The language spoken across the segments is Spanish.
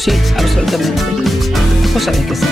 Sí, absolutamente. Vos sabés que sí.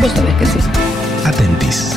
Vos sabés que sí. Atentis.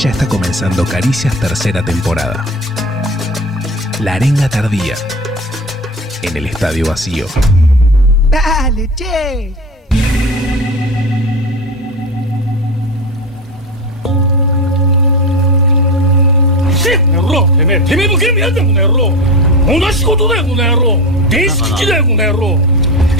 Ya está comenzando Caricias tercera temporada. La arenga tardía. En el estadio vacío. Dale, che.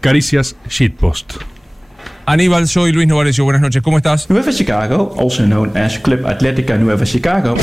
Caricias Shitpost. Aníbal, soy Luis Novarecio. Buenas noches, ¿cómo estás? Nueva Chicago, also known as Club Atlética Nueva Chicago.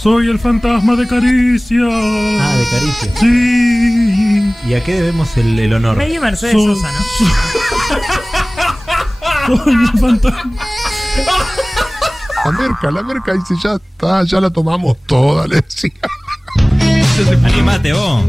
Soy el fantasma de Caricia. Ah, de caricia. Sí. ¿Y a qué debemos el, el honor? Medio Mercedes Soy- Sosa, ¿no? Soy el fantasma. La merca, la merca dice ya está, ya la tomamos toda, le decía. Animate vos.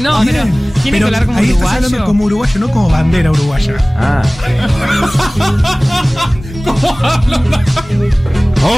No, pero tiene que hablar como ahí estás uruguayo. hablando como uruguayo, no como bandera uruguaya. Ah.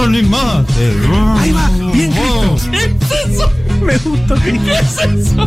Animate. Ahí va, bien Cristo. Me gustó. ¿Qué es eso?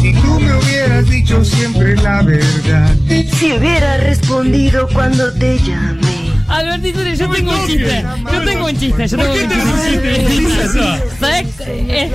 Si tú me hubieras dicho siempre la verdad. Si hubiera respondido cuando te llamé. Albertito, yo tengo un chiste. Yo tengo un chiste. Yo tengo un chiste. ¿Sabes? Eh,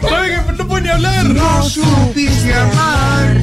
¿Sabe que no puede ni hablar? No supiste amar.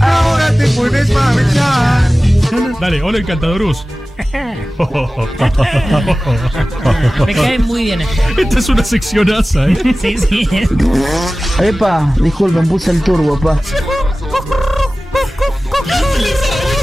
Ahora te puedes marchar. Dale, hola encantadorus. me cae muy bien esto. Esta es una seccionaza, ¿eh? Sí, sí. Epa, disculpen, puse el turbo, pa.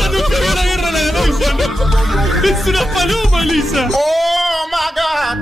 guerra a la granja, ¿no? Es una paloma, Elisa. Oh my god.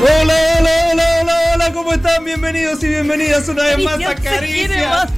Hola, hola, Bienvenidos y bienvenidas una vez más a Caricias.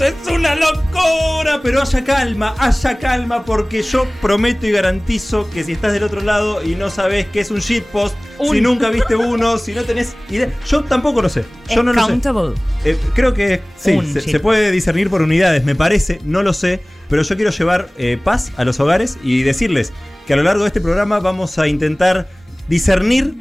Esto es una locura, pero haya calma, haya calma, porque yo prometo y garantizo que si estás del otro lado y no sabes qué es un shitpost, si Un- nunca viste uno, si no tenés idea, yo tampoco lo sé. Yo no lo sé. Accountable. Eh, creo que sí, se puede discernir por unidades, me parece, no lo sé, pero yo quiero llevar eh, paz a los hogares y decirles que a lo largo de este programa vamos a intentar discernir,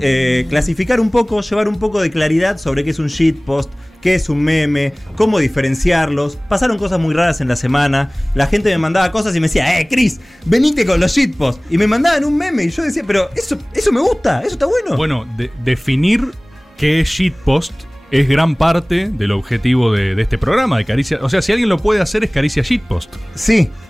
eh, clasificar un poco, llevar un poco de claridad sobre qué es un shitpost, qué es un meme, cómo diferenciarlos. Pasaron cosas muy raras en la semana, la gente me mandaba cosas y me decía, eh, Chris, venite con los shitposts. Y me mandaban un meme y yo decía, pero eso, eso me gusta, eso está bueno. Bueno, de- definir qué es shitpost es gran parte del objetivo de, de este programa, de Caricia. O sea, si alguien lo puede hacer es Caricia Shitpost. Sí,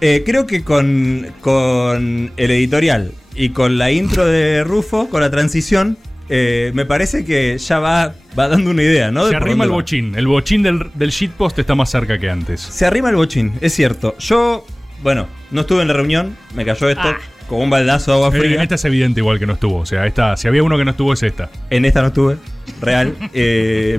eh, creo que con, con el editorial y con la intro de Rufo, con la transición, eh, me parece que ya va, va dando una idea, ¿no? De Se arrima el va. bochín. El bochín del, del shitpost está más cerca que antes. Se arrima el bochín, es cierto. Yo, bueno, no estuve en la reunión, me cayó esto Ah. Con un baldazo de agua Eh, fría. esta es evidente igual que no estuvo. O sea, esta, si había uno que no estuvo es esta. En esta no estuve, real. Eh,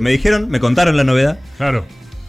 me dijeron, me contaron la novedad. Claro.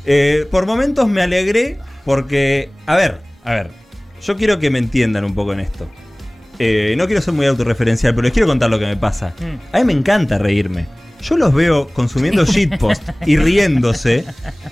Eh, por momentos me alegré porque, a ver, a ver, yo quiero que me entiendan un poco en esto. Eh, no quiero ser muy autorreferencial, pero les quiero contar lo que me pasa. A mí me encanta reírme. Yo los veo consumiendo shitpost y riéndose.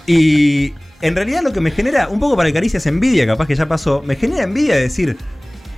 Y en realidad lo que me genera, un poco para caricias envidia, capaz que ya pasó, me genera envidia de decir,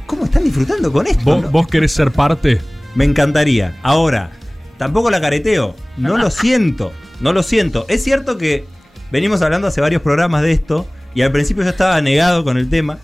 ¿cómo están disfrutando con esto? ¿Vos, no? vos querés ser parte? Me encantaría. Ahora, tampoco la careteo. No lo siento. No lo siento. Es cierto que venimos hablando hace varios programas de esto. Y al principio yo estaba negado con el tema.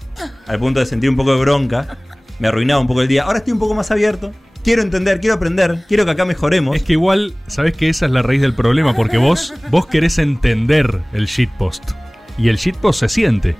Al punto de sentir un poco de bronca. Me arruinaba un poco el día. Ahora estoy un poco más abierto. Quiero entender, quiero aprender. Quiero que acá mejoremos. Es que igual, sabés que esa es la raíz del problema, porque vos, vos querés entender el shitpost. Y el shitpost se siente.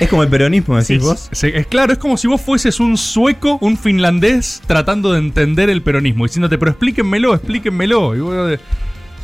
Es como el peronismo, decís vos. Se- es claro, es como si vos fueses un sueco, un finlandés, tratando de entender el peronismo, diciéndote, pero explíquenmelo, explíquenmelo. Eh,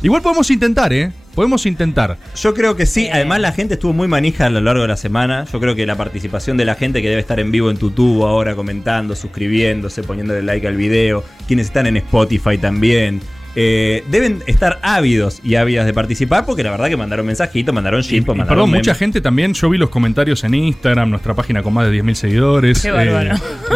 Igual podemos intentar, ¿eh? Podemos intentar. Yo creo que sí. Además, la gente estuvo muy manija a lo largo de la semana. Yo creo que la participación de la gente que debe estar en vivo en tu tubo ahora, comentando, suscribiéndose, poniéndole like al video, quienes están en Spotify también. Eh, deben estar ávidos y ávidas de participar porque la verdad que mandaron mensajitos, mandaron Y mandaron perdón, mucha gente también, yo vi los comentarios en Instagram, nuestra página con más de 10.000 seguidores, Qué bárbaro.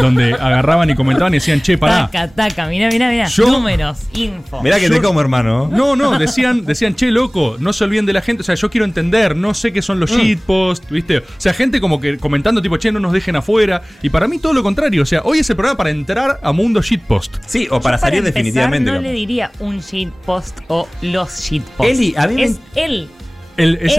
donde agarraban y comentaban y decían, che, pará. Taca, taca, mira, mira, mira. Números, info. Mirá que te como, hermano. No, no, decían, decían, che, loco, no se olviden de la gente. O sea, yo quiero entender, no sé qué son los Mm. shitposts, ¿viste? O sea, gente como que comentando, tipo, che, no nos dejen afuera. Y para mí todo lo contrario. O sea, hoy es el programa para entrar a mundo shitpost. Sí, o para Yo salir empezar, definitivamente. No le diría un shitpost o los shitposts. Eli, a mí me- Es él. El- es,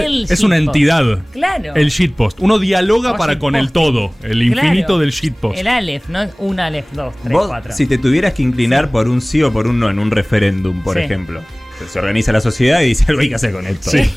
El es una entidad. Claro. El shitpost. Uno dialoga O para con el todo. El infinito Claro. del shitpost. El Aleph, no es un Aleph, dos, tres, Vos, cuatro. si te tuvieras que inclinar por un sí o por un no en un referéndum, por Sí. ejemplo, se organiza la sociedad y dice algo hay que hacer con esto. Sí.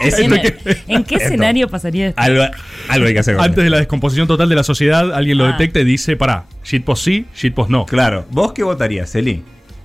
Es- ¿En, Esto en qué Esto. escenario pasaría esto? algo, algo hay que hacer con Antes de la descomposición total de la sociedad, alguien lo Ah. detecta y dice, pará, shitpost sí, shitpost no. Claro. ¿Vos qué votarías, Eli?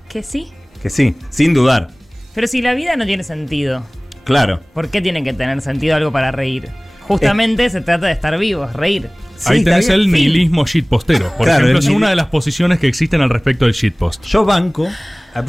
Que sí. Que sí, sin dudar. Pero si la vida no tiene sentido, Claro. ¿por qué tiene que tener sentido algo para reír? Justamente se trata de estar vivos, reír. Ahí Sí, tenés el Sí. nihilismo shitpostero. Por Claro, ejemplo, es una de las posiciones que existen al respecto del shitpost. Yo banco.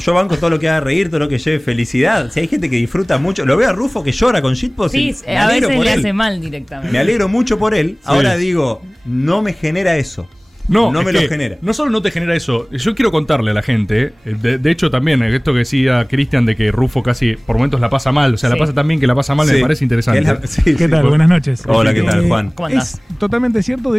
Yo banco todo lo que haga reír, todo lo que lleve felicidad. Si hay gente que disfruta mucho, lo veo a Rufo que llora con shitpost. Sí, y me a veces por le él. hace mal directamente. Me alegro mucho por él. Ahora digo, no me genera eso. No, No me lo genera. No solo no te genera eso, yo quiero contarle a la gente, eh, de, de hecho también, eh, esto que decía Cristian de que Rufo casi por momentos la pasa mal, o sea, Sí. la pasa también que la pasa mal, Sí. me parece interesante. La- sí, ¿Qué sí. tal? Buenas noches. Hola, ¿qué tal, Eh, Juan? ¿Cómo andás? Es totalmente cierto, de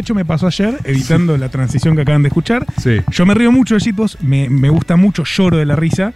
hecho me pasó ayer, evitando la transición que acaban de escuchar. Sí. Yo me río mucho de shitpost, me, me gusta mucho, lloro de la risa.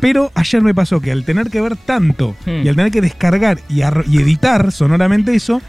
Pero ayer me pasó que al tener que ver tanto Hmm. y al tener que descargar y, y editar sonoramente eso,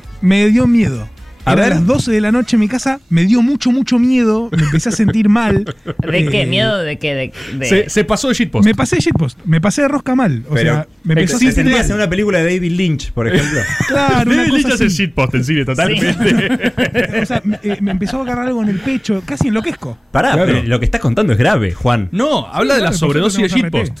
me dio miedo. A Era ver. las 12 de la noche en mi casa, me dio mucho, mucho miedo, me empecé a sentir mal. ¿De qué? Eh, ¿Miedo de qué? De, de- Se, se pasó de shitpost. Me pasé de shitpost, me pasé de rosca mal. O Pero sea, me empezó a sentir sentías en mal. una película de David Lynch, por ejemplo. Claro, una David Lynch cosa hace así. shitpost en cine, totalmente. O sea, me, eh, me empezó a agarrar algo en el pecho, casi enloquezco. Pará, Claro. pero lo que estás contando es grave, Juan. no, habla de claro, la sobredosis de shitpost.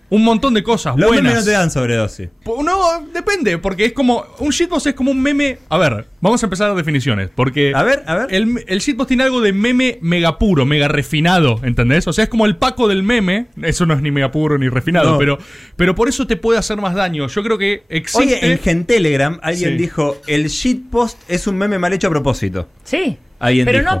Un montón de cosas Los memes buenas. no te dan sobredosis. Po- No, depende, porque es como. Un shitpost es como un meme. A ver, vamos a empezar las definiciones. Porque. A ver, a ver. El, el shitpost tiene algo de meme mega puro, mega refinado, ¿entendés? O sea, es como el paco del meme. Eso no es ni mega puro ni refinado, No. pero, pero por eso te puede hacer más daño. Yo creo que existe. Oye, en Gentelegram alguien Sí. dijo, el shitpost es un meme mal hecho a propósito. Sí. Alguien Pero dijo. no a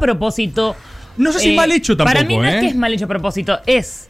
propósito. No sé si eh, mal hecho tampoco. Para mí no ¿eh? es que es mal hecho a propósito, es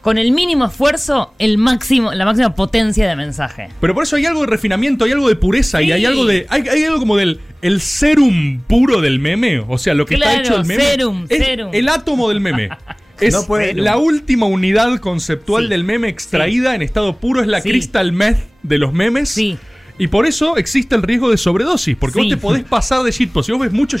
con el mínimo esfuerzo, el máximo, la máxima potencia de mensaje. Pero por eso hay algo de refinamiento, hay algo de pureza y hay algo de. Hay, hay algo como del. El serum puro del meme. O sea, lo que Claro, está hecho el meme. serum, es serum. El átomo del meme. Es No puede- la última unidad conceptual Sí. del meme extraída en estado puro, es la Sí. crystal meth de los memes. Sí. Y por eso existe el riesgo de sobredosis, porque Sí. vos te podés pasar de shitpost. Si vos ves muchos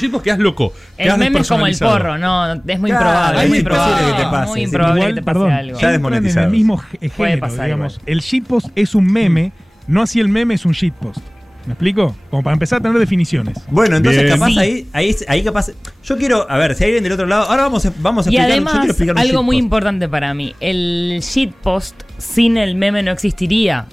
shitpost, quedás loco. El quedás meme es como el porro, no, no, es muy Claro, improbable. es muy improbable que te pase, Muy improbable Igual, que te pase perdón, algo. Ya desmonetizado. el mismo Puede pasar digamos. igual. El shitpost es un meme, no así el meme es un shitpost. ¿Me explico? Como para empezar a tener definiciones. Bueno, entonces Bien. capaz Sí. ahí, ahí, ahí capaz. Yo quiero, a ver, si hay alguien del otro lado, ahora vamos a, vamos a Y explicar. yo además, quiero explicar un algo muy importante para mí, el shitpost sin el meme no existiría,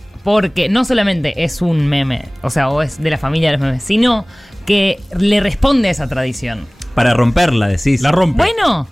porque no solamente es un meme, o sea, o es de la familia de los memes, sino que le responde a esa tradición. Para romperla, decís. La rompe. Bueno,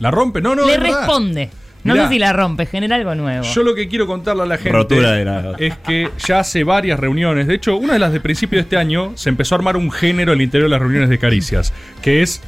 La rompe. No, no, le es verdad. responde. No Mirá. sé si la rompe, genera algo nuevo. Yo lo que quiero contarle a la gente Rotura de la- es que ya hace varias reuniones, de hecho, una de las de principio de este año se empezó a armar un género al interior de las reuniones de caricias, que es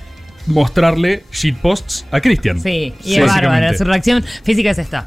mostrarle shitposts a Cristian. Sí, y Sí, es bárbaro. Su reacción física es esta.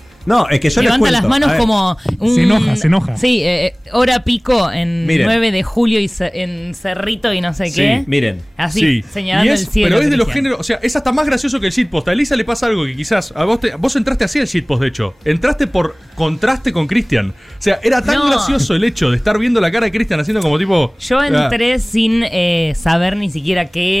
No, es que yo les Levanta cuento. las manos como un. Se enoja, se enoja. Sí, eh, eh, hora pico en Miren. 9 de julio y en Cerrito y no sé Sí, qué. Miren. Así, Sí, señalando y es- el cielo. Pero es de los Cristian. géneros, o sea, es hasta más gracioso que el shitpost. A Elisa le pasa algo que quizás a vos te- vos entraste así al shitpost, de hecho. Entraste por contraste con Cristian. O sea, era tan No. gracioso el hecho de estar viendo la cara de Cristian haciendo como tipo. Yo ah, entré sin eh, saber ni siquiera qué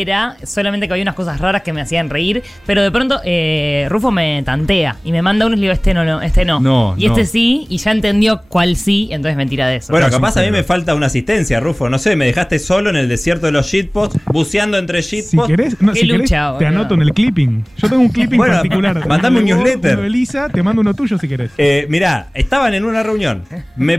era, solamente que había unas cosas raras que me hacían reír, pero de pronto eh, Rufo me tantea y me manda unos y le digo, este no lo no, este no. No, y no. este sí, y ya entendió cuál sí, entonces mentira de eso. Bueno, capaz a mí me falta una asistencia, Rufo. No sé, me dejaste solo en el desierto de los shitposts, buceando entre Si shitposts. querés, no, si querés, te anoto en el clipping. Yo tengo un clipping Bueno, particular. mandame un Uno de vos, newsletter. uno de Elisa, te mando uno tuyo si querés. Eh, mirá, estaban en una reunión, me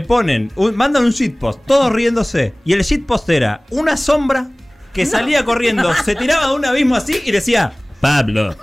ponen, un- mandan un shitpost, todos riéndose, y el shitpost era una sombra que salía corriendo, se tiraba de un abismo así y decía, Pablo.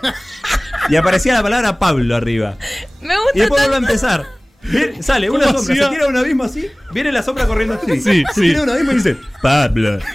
Y aparecía la palabra Pablo arriba. Me gusta Y después tanto. vuelve a empezar. Viene- Sale una ¿Cómo sombra, hacía? se tira un abismo así, viene la sombra corriendo así. Sí, se sí. tira un abismo y dice, Pablo.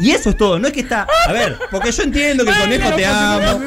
Y eso es todo, no es que está. A ver, porque yo entiendo que el conejo te amo.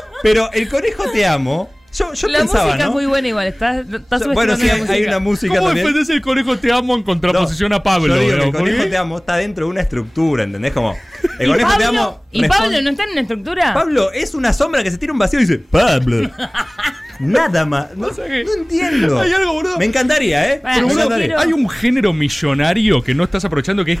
Pero el conejo te amo. Yo, yo la pensaba, música ¿no? es muy buena igual, está, está Bueno, sí, la hay, hay una música ¿Cómo también. defendés el conejo te amo en contraposición a Pablo? Yo digo que bro? el ¿Por conejo qué? te amo está dentro de una estructura, ¿entendés? Como, el ¿Y conejo te Pablo? amo. ¿Y Pablo no está en una estructura? Pablo es una sombra que se tira un vacío y dice, Pablo. Nada más. No, no entiendo. Hay algo, boludo. Me encantaría, ¿eh? Bueno, Pero, Me boludo, encantaría. hay un género millonario que no estás aprovechando que es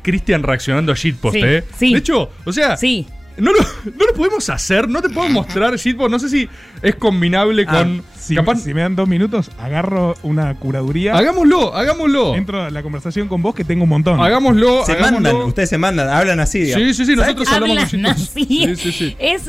Cristian reaccionando a shitpost, Sí, ¿eh? sí. De hecho, o sea, Sí. No, lo, no lo podemos hacer, no te puedo mostrar shitpost, no sé si es combinable Ah, con... si, capaz- si me dan dos minutos, agarro una curaduría. Hagámoslo, hagámoslo. Entro a la conversación con vos que tengo un montón. Hagámoslo, Se hagámoslo. mandan, ustedes se mandan, hablan así. digamos. Sí, sí, sí, ¿Sabés nosotros hablamos con así. Sí, sí, sí. Es.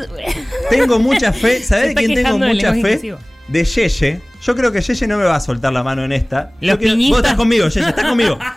Tengo mucha fe. Se ¿Sabés de está quién tengo quejando del mucha lenguaje fe? inclusivo. De Yeye. Yo creo que Yeye no me va a soltar la mano en esta. Los piñistas- Vos estás conmigo, Yeye, estás conmigo.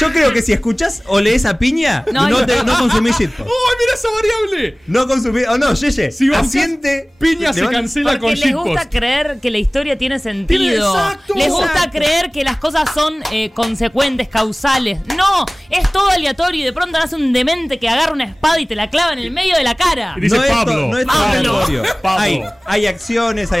Yo creo que si escuchás o lees a piña, No, no, yo- te- no consumís shitpost. ¡Oh, mira esa variable! No consumís. Oh, no, Yeye. Si asiente. Piña se cancela con Porque les gusta shitpost. creer que la historia tiene sentido. exacto, les gusta exacto. creer que las cosas son eh, consecuentes, causales. No, es todo aleatorio y de pronto nace un demente que agarra una espada y te la clava en el medio de la cara. Y dice no es to- Pablo. no es todo Pablo. aleatorio. Pablo. Hay, hay acciones, hay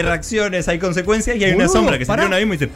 reacciones, hay consecuencias y hay una Boludo, sombra que se tira un abismo y.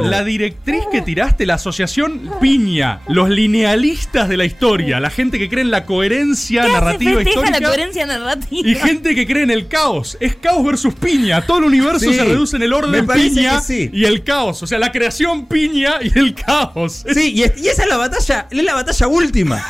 La directriz que tiraste, la asociación Piña, los linealistas de la historia, la gente que cree en la coherencia ¿Qué hace narrativa histórica. la coherencia narrativa? Y gente que cree en el caos. Es caos versus piña. Todo el universo Sí, se reduce en el orden piña sí. y el caos. O sea, la creación piña y el caos. Es- Sí, y, es- y esa es la batalla, es la batalla última.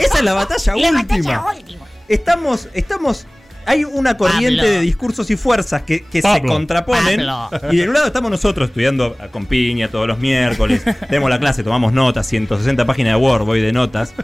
Esa es la batalla La última. batalla última. Estamos, estamos. Hay una corriente Pablo. de discursos y fuerzas que, que se contraponen. Pablo. Y de un lado estamos nosotros estudiando con piña todos los miércoles. Tenemos la clase, tomamos notas, 160 páginas de Word, voy de notas.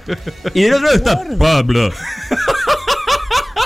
Y del otro lado está Pablo.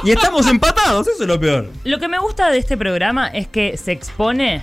Y estamos empatados, eso es lo peor. Lo que me gusta de este programa es que se expone,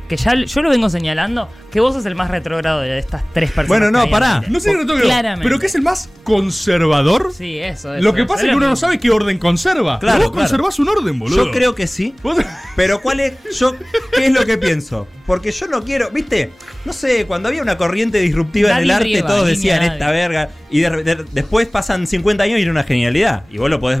que ya yo lo vengo señalando, que vos sos el más retrógrado de estas tres personas. Bueno, no, pará. No sé retrógrado, Claramente. pero que es el más conservador. Sí, eso, eso Lo que pasa es que uno no sabe qué orden conserva. Claro, Pero vos claro. conservás un orden, boludo. Yo creo que sí. Vos- Pero ¿cuál es? Yo, ¿qué es lo que pienso? Porque yo no quiero, ¿viste? No sé, cuando había una corriente disruptiva en el arte, todos decían esta verga. Y de- de- después pasan 50 años y era una genialidad. Y vos lo podés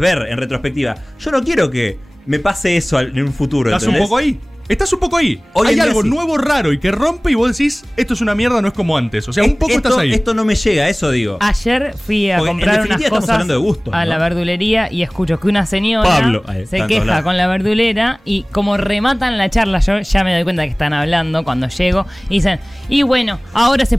ver en retrospectiva. Yo no quiero que me pase eso en un futuro. Estás un poco ahí. Estás un poco ahí. Hoy Hay algo sí. nuevo, raro y que rompe y vos decís, esto es una mierda, no es como antes. O sea, un poco esto, estás ahí. Esto no me llega, eso digo. Ayer fui a Porque comprar unas cosas hablando de gustos, a ¿no? la verdulería y escucho que una señora Pablo, ahí, se queja hablar. con la verdulera y como rematan la charla, yo ya me doy cuenta que están hablando cuando llego y dicen, y bueno, ahora se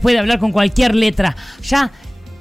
puede hablar con cualquier letra. Ya,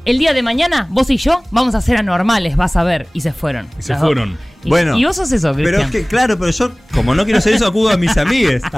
el día de mañana, vos y yo vamos a ser anormales, vas a ver. Y se fueron. Y se fueron. Y, Bueno, y vos sos eso, Pero Cristian. es que, claro, pero yo, como no quiero hacer eso, acudo a mis amigues.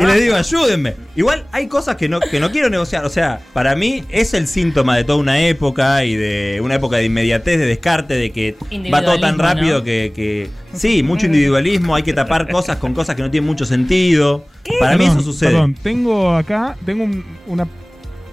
Y les digo, ayúdenme. Igual hay cosas que no, que no quiero negociar. O sea, para mí es el síntoma de toda una época y de una época de inmediatez, de descarte, de que va todo tan rápido ¿no? que, que- Sí, mucho individualismo, hay que tapar cosas con cosas que no tienen mucho sentido. Para mí eso sucede. Perdón, tengo acá, tengo un- una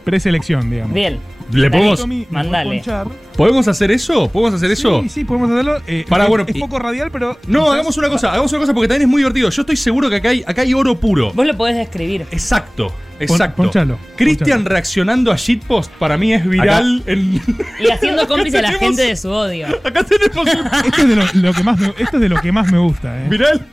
preselección, digamos. Bien. ¿Le podemos, Tommy, me Mandale. ponchar. ¿Podemos hacer eso? ¿Podemos hacer eso? Sí, sí, podemos hacerlo. Eh, Pará, es, bueno, es poco radial, pero. No, quizás- hagamos una cosa, hagamos una cosa porque también es muy divertido. Yo estoy seguro que acá hay, acá hay oro puro. Vos lo podés describir. Exacto, exacto. ponchalo, Cristian ponchalo. reaccionando a shitpost para mí es viral en. Y haciendo cómplice a la tenemos- gente de su odio. Acá tenemos un Esto es de lo, lo que más me, esto es de lo que más me gusta, eh. viral.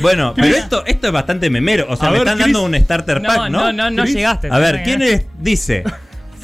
Bueno, pero esto, esto es bastante memero. O sea, A me ver, están Chris. dando un starter pack, No, ¿no? no, no, no Chris. llegaste. A ver, ¿quién es? Dice.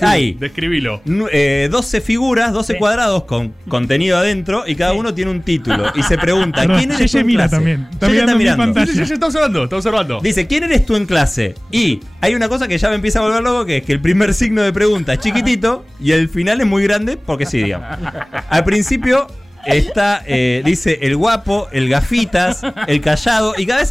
Hay Describilo. eh, 12 figuras, 12 Sí. cuadrados con contenido adentro y cada uno tiene un título. Y se pregunta, Perdón, ¿quién eres Yeye tú en mira clase? también. Está Yeye mirando mi pantalla. Sí, sí, sí, está observando, está observando. Dice, ¿quién eres tú en clase? Y hay una cosa que ya me empieza a volver loco, que es que el primer signo de pregunta es chiquitito y el final es muy grande, porque sí, digamos. Al principio Está, eh, dice, el guapo, el gafitas, el callado. Y cada vez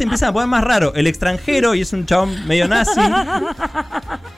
empiezan a poner más raro. El extranjero, y es un chabón medio nazi.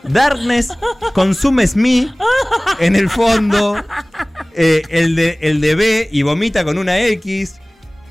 Darkness, consumes me, en el fondo. Eh, el, de, el de B y vomita con una X.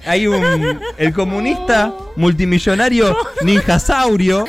Hay un. El comunista multimillonario ninjasaurio.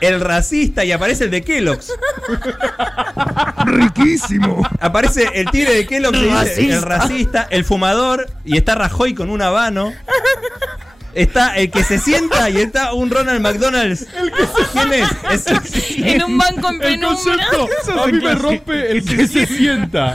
El racista y aparece el de Kellogg's. Riquísimo. Aparece el tigre de Kellogg's, y dice, Racista. el racista, el fumador, y está Rajoy con un habano. Está el que se sienta y está un Ronald McDonald's. ¿Quién es? Es- En un banco en El penumbra. a mí me rompe el que se sienta.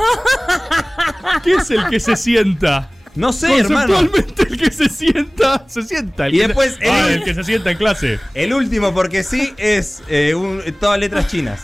¿Qué es el que se sienta? No sé, hermano. El que se sienta, se sienta. El Y que se- después el- Ah, el que se sienta en clase. El último, porque sí, es eh, un- todas letras chinas.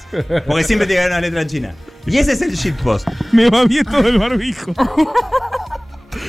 Porque siempre tiene que haber una letra en China. Y ese es el shitpost. Me va bien todo el barbijo.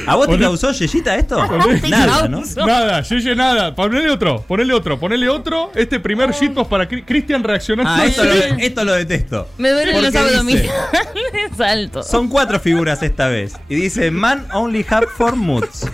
¿A vos te causó Yeyita esto? Poné- Nada, ¿no? Nada, Yeye nada. Ponele otro, ponele otro, ponele otro. Este primer shitpost para Cri- Cristian reaccionando. Ah, esto lo, esto lo detesto. Me duelen los abdominales altos. Son cuatro figuras esta vez. Y dice, man only have four moods.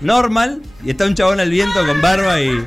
Normal, y está un chabón al viento con barba y...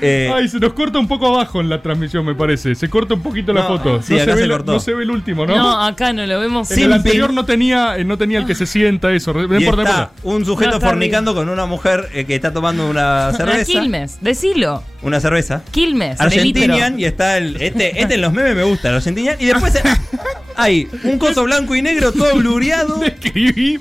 eh, Ay, se nos corta un poco abajo en la transmisión, me parece. Se corta un poquito la No, foto. sí, no, acá se ve, cortó. no se ve el último, ¿no? No, acá no lo vemos. en el anterior no tenía, eh, no tenía el que se sienta eso. No y importa, está un sujeto No, está fornicando con una mujer eh, que está tomando una cerveza. Quilmes, decilo. Una cerveza. Quilmes, Argentinian y está el. Este, este en los memes me gusta, el Argentinian. Y después hay un coso blanco y negro todo blureado. Escribí,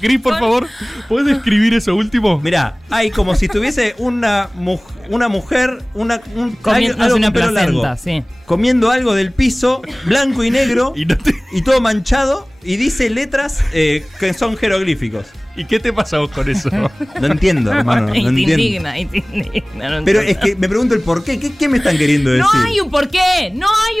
Cris, por favor. ¿Puedes describir eso último? Mirá, hay como si tuviese una, mu- una mujer, una, un, Comiendo algo una con pelo placenta, largo, sí. comiendo algo del piso, blanco y negro, y, todo manchado, y dice letras eh, que son jeroglíficos. ¿Y qué te pasa vos con eso? No entiendo, hermano, no y te entiendo. indigna, y te indigna. no Pero entiendo. es que me pregunto el por qué. ¿Qué, qué me están queriendo decir? No hay un porqué, no hay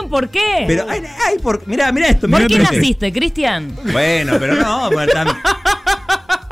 un porqué. Pero hay, hay por. Mirá, mirá esto. ¿Por mirá qué naciste, Cristian? Bueno, pero no, bueno, tam-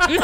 Me-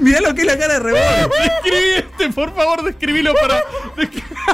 mirá lo que es la cara de Rebord. Describí este, por favor, describilo para.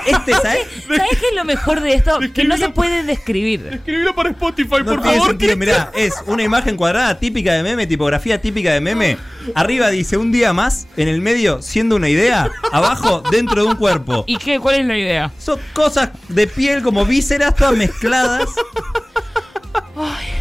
Este, ¿sabes? ¿Sabes qué es lo mejor de esto? Que no se puede describir. Describilo para Spotify, No por tiene favor. sentido, mirá, es una imagen cuadrada típica de meme, tipografía típica de meme. Arriba dice un día más, en el medio siendo una idea, abajo dentro de un cuerpo. ¿Y qué? ¿Cuál es la idea? Son cosas de piel como vísceras, todas mezcladas.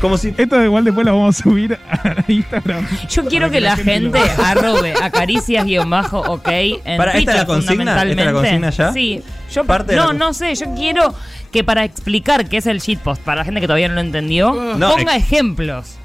Como si. Esto igual después lo vamos a subir a Instagram. Yo quiero que la gente arrobe acaricias guion bajo ok en Para, ¿esta la consigna? ¿Esta es la consigna ya? Sí. Yo Parte no, la- no sé, yo quiero que para explicar qué es el shitpost, para la gente que todavía no lo entendió, No, ponga ex- ejemplos.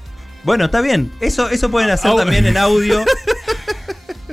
Bueno, está bien. Eso, eso pueden hacer también en audio.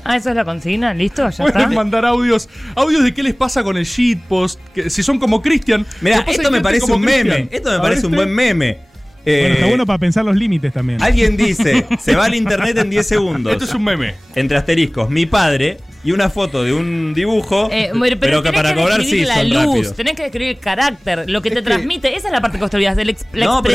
Ah, eso es la consigna, listo, ya Pueden está. mandar audios, audios de qué les pasa con el shitpost, que si son como Cristian. Mira, hay esto me parece un meme. Esto me parece un este. buen meme. Bueno, está Eh, bueno para pensar los límites también. Alguien dice, se va al internet en 10 segundos. Esto es un meme. Entre asteriscos, mi padre y una foto de un dibujo. Eh, pero, pero que para que cobrar sí la son luz, rápidos. tenés que describir el carácter, lo que te transmite. Esa es la parte que vos te olvidás, de la, ex- la No, pero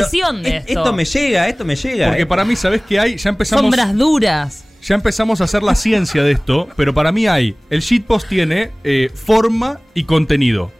expresión de es- esto. Esto me llega, esto me llega. Porque eh. para mí, ¿sabes qué hay? Ya empezamos. Sombras duras. Ya empezamos a hacer la ciencia de esto, pero para mí hay. El shitpost tiene eh, forma y contenido.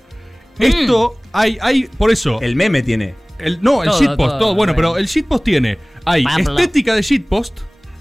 Esto hay, hay, por eso. El meme tiene. El, no, el Todo, shitpost, todo. todo, Bueno, pero el shitpost tiene. Hay Pablo. estética de shitpost.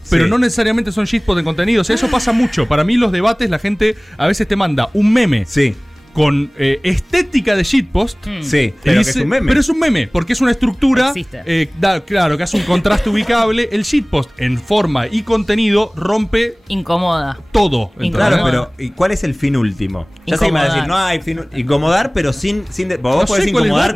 Pero Sí. no necesariamente son shitpost de contenido. O sea, eso pasa mucho. Para mí, los debates, la gente a veces te manda un meme Sí, con eh, estética de shitpost. sí. y Pero que es un meme. Pero es un meme, porque es una estructura. Existe. eh, da- claro, que hace un contraste ubicable. El shitpost, en forma y contenido, rompe Incomoda. todo. Claro, pero ¿y cuál es el fin último? Ya sé que me va a decir, no Incomodar. hay fin Incomodar, pero sin. sin de- vos No podés incomodar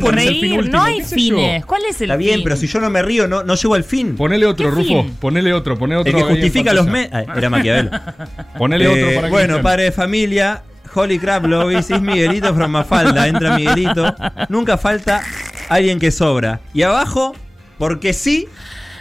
con el fin último, no hay fines. yo. ¿Cuál es el Está bien, fin? pero si yo no me río, no, no llego al fin. Ponele otro, ¿Qué Rufo. fin? Ponele otro, ponele otro. El que justifica los memes. Era Maquiavelo. Ponele otro Eh, para Bueno, padre de familia, Holy Crap Lobbies, es Miguelito from Mafalda. Entra Miguelito. Nunca falta alguien que sobra. Y abajo, porque sí,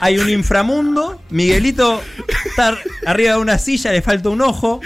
hay un inframundo. Miguelito está arriba de una silla, le falta un ojo.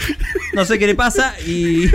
No sé qué le pasa. Y,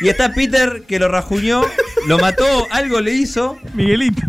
y está Peter que lo rajuñó, lo mató, algo le hizo. Miguelito.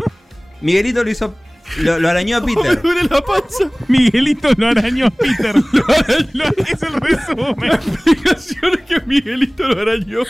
Miguelito lo hizo. Lo, lo arañó a Me Peter. duele la panza. Miguelito lo arañó a Peter. Lo- es el resumen. La explicación es que Miguelito lo arañó.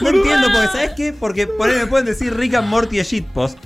No entiendo, porque ¿sabes qué? Porque por ahí me pueden decir Rick and Morty es shitpost.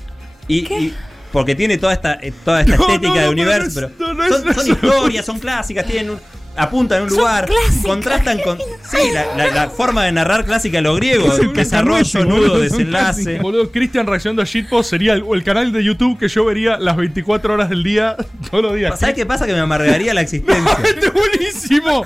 Y, y porque tiene toda esta, eh, toda esta No, estética no, de no, universo. pero no no, son, no es son historias, son clásicas, tienen un- apuntan en un lugar, clásicas. contrastan con. Sí, la, la- la forma de narrar clásica de los griegos, desarrollo, nudo, desenlace. Boludo, Cristian reaccionando a Shitpost sería el, el canal de YouTube que yo vería las 24 horas del día, todos los días. ¿Sabes qué pasa? Que me amargaría la existencia. ¡Este es buenísimo!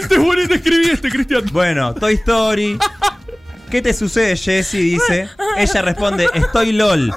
Este es buenísimo, escribí este, Cristian. Bueno, Toy Story. ¿Qué te sucede, Jesse? Dice. Ella responde, estoy LOL.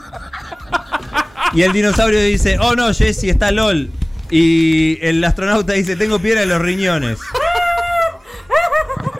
Y el dinosaurio dice, oh no, Jesse, está LOL. Y el astronauta dice, tengo piedra en los riñones.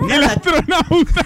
El astronauta.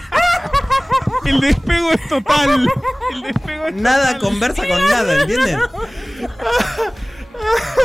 El despego es total. El despego es nada conversa con nada, ¿entienden?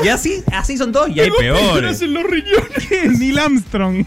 Y así, así son todos. Y hay peores. en los riñones. total. Neil Armstrong.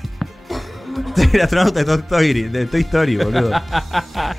El astronauta de Toy Story, de Toy Story, boludo.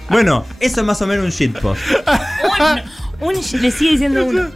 Bueno, eso es más o menos un shitpost. Un, un- le sigue diciendo uno.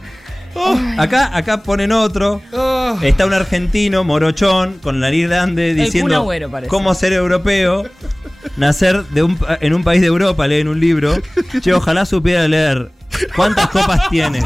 Acá, acá ponen otro. Ah. Está un argentino, morochón, con nariz grande, diciendo Agüero cómo ser europeo. Nacer de un, pa- en un país de Europa, leen un libro. Che, ojalá supiera leer. ¿Cuántas copas tienes?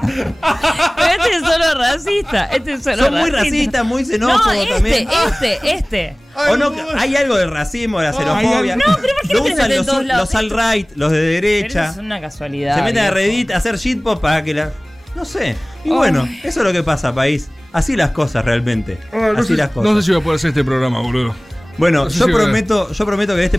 Pero este es solo racista. Este es solo Son muy racista. racistas, muy No, xenófobos este, también. este, este. ¿O no? Hay algo del racismo, de la xenofobia. No, pero ¿por qué Lo no usan los, todos lados? los alt-right, los de Pero derecha. eso es una casualidad. Se meten a. Reddit a hacer shitpost para que la. No sé. Y bueno, eso es lo que pasa, país. Así las cosas realmente. Ah, no, Así sé, las cosas. no sé si voy a poder hacer este programa, boludo. Bueno, No sé yo si prometo, yo prometo que en este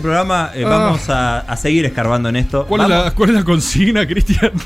programa eh, Ah. vamos a, a seguir escarbando en esto. ¿Cuál es, la, ¿Cuál es la consigna, Cristian?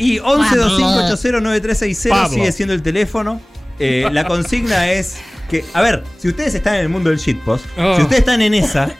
Y 1125809360 Pablo. sigue siendo el teléfono. Eh, la consigna es que, a ver, si ustedes están en el mundo del shitpost, Ah. si ustedes están en esa,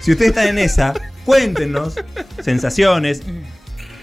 si ustedes están en esa, cuéntenos sensaciones,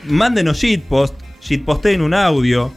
mándenos shitpost, shitposteen un audio.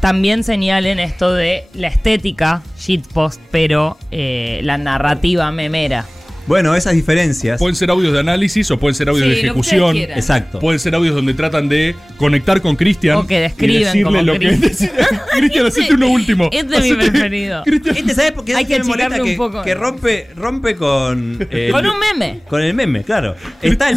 También señalen esto de la estética shitpost, pero eh, la narrativa memera. Bueno, esas diferencias. Pueden ser audios de análisis o pueden ser audios Sí, de lo que ejecución. Exacto. Pueden ser audios donde tratan de conectar con Cristian. O que describen y decirle como lo que Cristian. Hacete uno último. Este es mi preferido. Este, ¿sabes por qué Hay que me molesta? un Que, poco. que rompe, rompe con. el- Con un meme. Con el meme, claro. Está el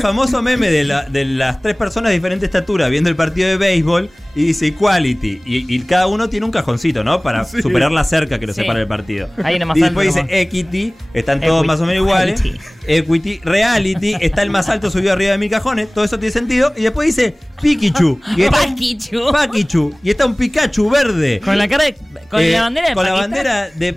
famoso meme de, la- de las tres personas de diferente estatura viendo el partido de béisbol y dice equality. Y, y cada uno tiene un cajoncito, ¿no? Para Sí. superar la cerca que lo Sí. separa del partido. Hay uno más y después dice equity, están todos más o menos iguales. Equity. Equity, reality, está el más alto subido arriba de mil cajones. Todo eso tiene sentido. Y después dice Pikachu. Y está un- Paquichu. Paquichu. Y está un Pikachu verde. Con la cara de, con Eh, la bandera de con la bandera de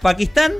Pakistán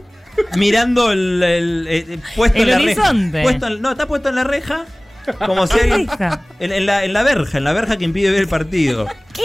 mirando el, el- eh, puesto El en la horizonte. reja. Puesto no, está puesto en la reja. Como si ¿Qué alguien. En, en la, en la verja, en la verja que impide ver el partido. ¿Qué?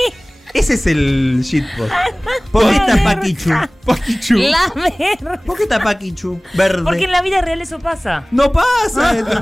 Ese es el shitpost. ¿Por qué está Paquichu? Paquichu. La ver. ¿Por qué está Paquichu? Verde. Porque en la vida real eso pasa. No pasa. esto.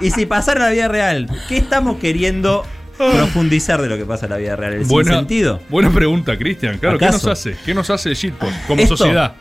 y si pasara en la vida real, ¿qué estamos queriendo profundizar de lo que pasa en la vida real? ¿El Buena, sentido? buena pregunta, Cristian. Claro, ¿qué nos hace? ¿Qué nos hace el shitpost como Esto. sociedad?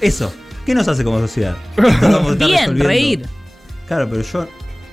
Eso. ¿Qué nos hace como sociedad? Bien, reír. Claro, pero yo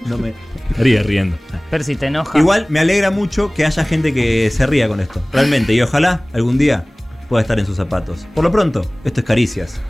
no me estaría riendo. Pero si te enoja. Igual me alegra mucho que haya gente que se ría con esto. Realmente. Y ojalá algún día pueda estar en sus zapatos. Por lo pronto, esto es Caricias.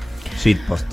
Shitpost.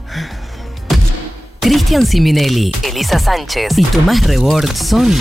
Cristian Siminelli, Elisa Sánchez y Tomás Rebord son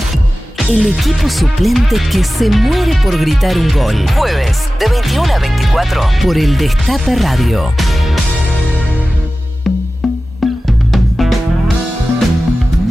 el equipo suplente que se muere por gritar un gol. Jueves, de 21 a 24, por el Destape Radio.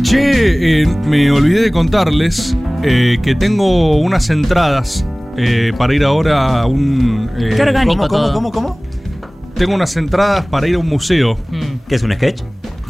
Che, eh, me olvidé de contarles eh, que tengo unas entradas eh, para ir ahora a un. eh, Qué orgánico ¿Cómo, cómo, todo. cómo, cómo? tengo unas entradas para ir a un museo. Mm. ¿Qué es un sketch?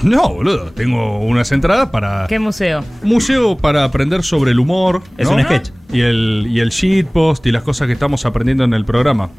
No, boludo, tengo unas entradas para. ¿Qué museo? Un museo para aprender sobre el humor. Es ¿no? un sketch. Y el, y el shitpost y las cosas que estamos aprendiendo en el programa.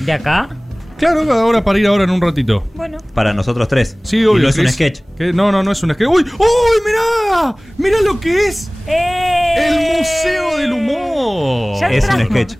¿De acá? Claro, ahora para ir ahora en un ratito. Bueno. Para nosotros tres. Sí, Y obvio. no es un sketch. ¿Qué? No, no, no es un sketch. ¡Uy! ¡Uy! ¡Mirá! ¡Mirá lo que es! ¡Eh! ¡El Museo del Humor! Ya Es un sketch.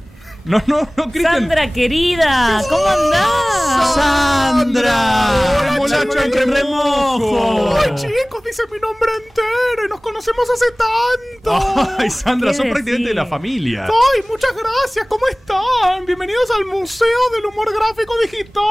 No, no, no, Cristian. Sandra querida, ¿cómo andás? ¡Sandra! ¡Molacha en remojo! ¡Ay, chicos! Dice mi nombre entero y nos conocemos hace tanto. Ay, Sandra, ¿Qué son prácticamente de la familia. ¡Ay, muchas gracias! ¿Cómo están? Bienvenidos al Museo del Humor Gráfico Digital.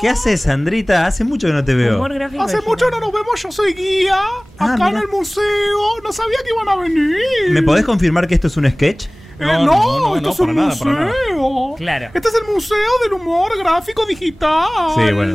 ¿Qué haces, Sandrita? Hace mucho que no te veo. Humor gráfico. Hace mucho no nos vemos, yo soy guía. Ah, acá en el museo. No sabía que iban a venir. ¿Me podés confirmar que esto es un sketch? Eh, no, esto es un nada, museo. Claro. Este es el Museo del Humor Gráfico Digital.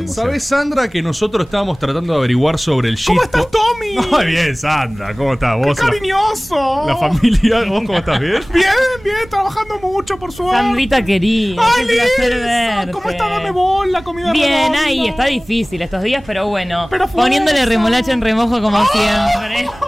¿Sabes, Sandra, que nosotros estábamos tratando de averiguar sobre el ¿Cómo shitpost? estás, Tommy? Muy bien, Sandra. ¿Cómo estás ¡Qué vos? La, cariñoso! la familia, ¿vos cómo estás? ¿Bien? Bien, bien, trabajando mucho, por suerte. Sandrita querida, ¡Ay, qué Lisa! ¿Cómo está? Dame bola, comida Bien, redonda. ahí, está difícil estos días, pero bueno. Pero fue poniéndole eso. remolacha en remojo como siempre.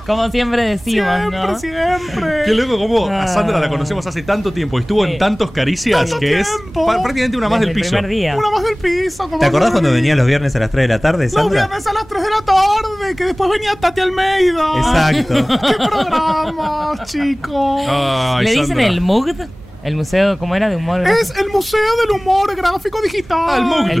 como siempre decimos, ¿no? Siempre. Qué loco como a Ah. Sandra la conocemos hace tanto tiempo y estuvo en tantos caricias Tanto que tiempo. es pa- prácticamente una más Desde del el piso. primer día. Una más del piso. como ¿Te acordás cuando venía los viernes a las 3 de la tarde, Los Sandra? viernes a las 3 de la tarde, que después venía Tati Almeida. Exacto. ¡Qué programa, chicos! Ay, ¿Le dicen Sandra. el MUGD? El museo, ¿cómo era? De humor. Es el Museo del Humor Gráfico Digital. Ah, el MUG. ¿El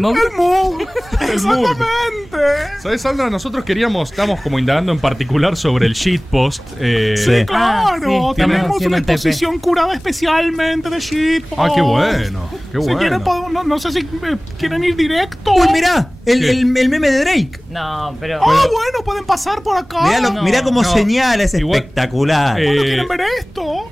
MUG? El MUG. Exactamente. ¿Sabes, Sandra? Nosotros queríamos, estamos como indagando en particular sobre el shitpost. eh, Sí. Ah, Claro, sí, tenemos una exposición curada especialmente de shitpost. Ah, qué bueno. Qué Si bueno. quieren, podemos- no, no sé si eh, quieren ir directo. ¡Uy, mirá! El, el- el meme de Drake. No, pero. Ah, bueno, pueden pasar por acá. Mirá, lo- No. mirá cómo No. señala, es Igual- espectacular. Eh, Bueno, ¿quieren ver esto?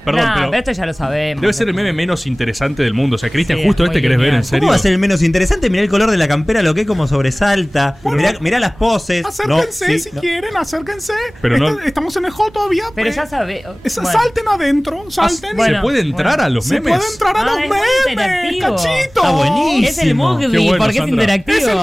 Perdón, Nah, pero pero esto ya lo sabemos. debe ser el meme menos interesante del mundo. O sea, Cristian, Sí, justo es este querés ver en serio. ¿Cómo va a ser el menos interesante? Mirá el color de la campera, lo que como sobresalta. Mirá, mirá las poses. Acérquense No, sí, si no. quieren, acérquense. Pero no- Este- Estamos en el hall todavía. Pero eh, ya sabe. es- bueno. Salten adentro, salten. bueno. ¿Se puede entrar bueno. a los Se memes? puede entrar a Ah, los es memes, interactivo. cachito. Está buenísimo. Es el bueno, porque es Sandra. Es el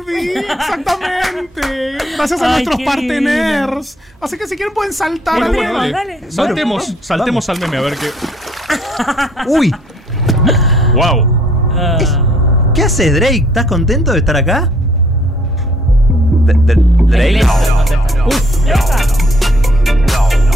exactamente. Gracias a Ay, nuestros qué parteners. Así que si quieren pueden saltar Bueno, al bueno, meme. dale. dale. Saltemos, Vamos, saltemos al meme a ver qué. Uy, ¡Wow! Ah. ¿qué haces, Drake? ¿Estás contento de estar acá? D- d- Drake.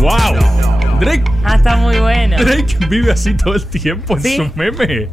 ¡Wow! Drake, Ah, está muy bueno. Drake vive así todo el tiempo en Sí. sus memes.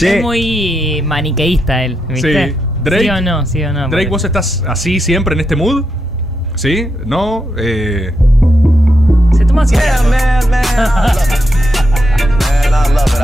Es muy maniqueísta él, ¿viste? Sí. Drake- ¿Sí o no? ¿Sí o no? Drake, ¿vos estás así siempre en este mood? ¿Sí? ¿No? Eh, Se toma su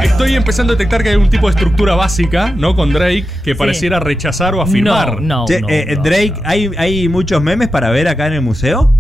estoy empezando a detectar que hay un tipo de estructura básica, ¿no? Con Drake que pareciera rechazar o afirmar. No, no, che, no, eh, no, Drake, no. ¿hay, ¿hay muchos memes para ver acá en el museo?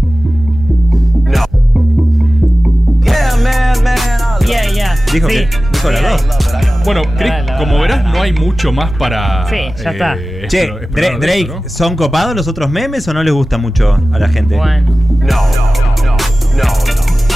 Dijo Sí. que dijo las dos. Bueno, Crick, como verás, no hay mucho más para. Sí, ya está. Che, Drake, esto, ¿no? ¿son copados los otros memes o no les gusta mucho a la gente? Bueno.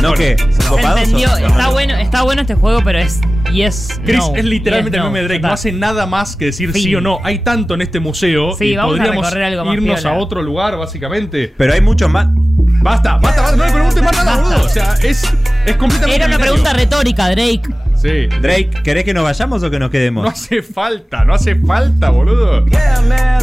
¿No qué? ¿Son Se copados? o- entendió. o Está no? bueno, está bueno este juego, pero es. Y es. Chris no, es literalmente y el meme de Drake, no hace nada más que decir sí o no. Hay tanto en este museo Sí, y vamos a podríamos recorrer algo más irnos piola. a otro lugar, básicamente. Pero hay muchos más. Basta, basta, basta, no le preguntes más nada, Basta. boludo. O sea, es, es completamente. Era una binario. pregunta retórica, Drake. Sí. Drake, ¿querés que nos vayamos o que nos quedemos? No hace falta, no hace falta, boludo.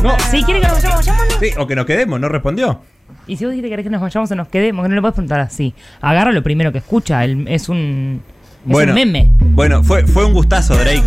No, Si quiere que nos vayamos, vayámonos. Sí, o que nos quedemos, no respondió. Y si vos dijiste que querés que nos vayamos o nos quedemos, que no le puedes preguntar así. Agarra lo primero que escucha. el- es un. Es Bueno. un meme. Bueno, fue, fue un gustazo, Drake.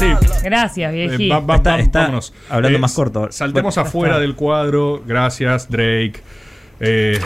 sí. Gracias, Eh, viejí. va- va- Está- está hablando Eh, más corto. Saltemos Bueno, afuera está. del cuadro. Gracias, Drake. Eh,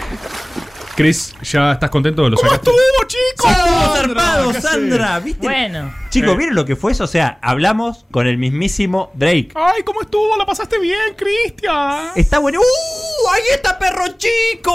Chris, ¿ya estás contento de los ¿Cómo sacaste? estuvo, chicos? Estuvo zarpado. Sandra, ¿viste? Bueno. Chicos, Eh. ¿vieron lo que fue eso? O sea, hablamos con el mismísimo Drake. Ay, ¿cómo estuvo? ¿La pasaste bien, Cristian? Está bueno. ¡Uh! ¡Ahí está perro chico!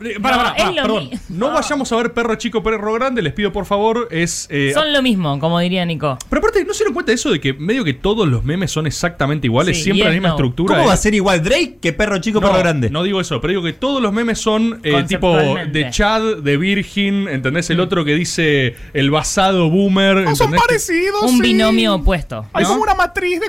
No, eh, para, No, para, es para, lo perdón. mi- No Ah. vayamos a ver perro chico, perro grande. Les pido por favor. Es. eh, Son lo mismo, como diría Nico. Pero aparte, ¿no se dieron cuenta de eso de que medio que todos los memes son exactamente iguales? Sí, siempre la misma no. estructura. ¿Cómo va a ser igual Drake que perro chico, no, perro grande? no digo eso, pero digo que todos los memes son eh, tipo Conceptualmente. de Chad, de Virgin, ¿entendés? El otro que dice el basado boomer. No, son ¿entendés? Parecidos, Un sí. binomio opuesto. Hay ¿no? como una matriz de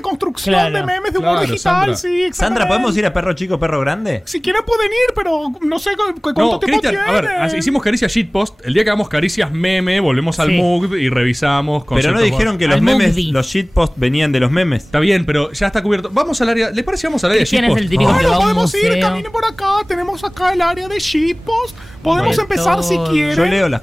construcción Claro. de memes de humor Claro, digital, Sandra. sí. Sandra, ¿podemos ir a perro chico, perro grande? Si quieren pueden ir, pero no sé cu- cu- cuánto No, tiempo Cristian, a ver, tienen. hicimos caricias shitpost. El día que hagamos caricias meme, volvemos al Sí. MUG y revisamos. Pero no dijeron que los memes, los shitposts venían de los memes. Está bien, pero ya está cubierto. Vamos al área. ¿Les parece que vamos al área de Cristian es shitpost? el típico que Bueno, podemos ir, caminen por acá. Tenemos acá el área de shitpost. Podemos empezar si quieren. Yo leo las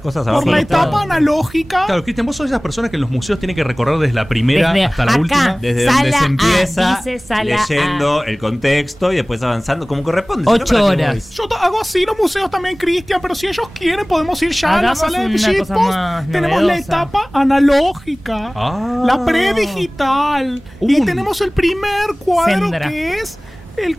cosas abajo. Por la etapa analógica. Claro, Cristian, vos sos esas personas que en los museos anuncios tiene que recorrer desde la primera Desde hasta la acá, última. Desde donde se A, empieza dice sala leyendo el contexto y después avanzando como corresponde. si no, Ocho ¿para qué horas. Yo hago así los museos también, Cristian, pero si ellos quieren podemos ir ya a la Hagamos sala de shitpost. Tenemos la etapa analógica, Ah. la predigital y tenemos el primer cuadro Sendra. que es el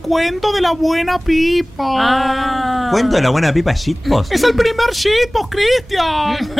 cuento de la buena pipa. Ah. ¿Cuento de la buena pipa shitpost? Es el primer shitpost, Cristian.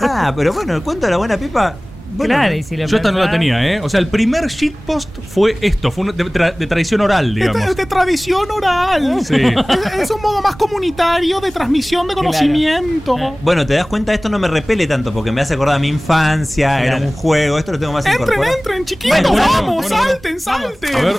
Ah, pero bueno, el cuento de la buena pipa. Bueno, claro, y si lo Yo esta no la tenía, ¿eh? O sea, el primer shitpost fue esto, fue de, tra- de tradición oral, Es digamos. de, de tradición oral. Sí. Es, es un modo más comunitario de transmisión de conocimiento. Bueno, te das cuenta, esto no me repele tanto porque me hace acordar a mi infancia, era un juego, esto lo tengo más Entren, incorporado. entren, chiquitos, Bueno, bueno, vamos, bueno, bueno. salten, salten. A ver,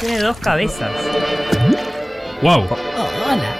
Tiene dos cabezas. wow. Hola,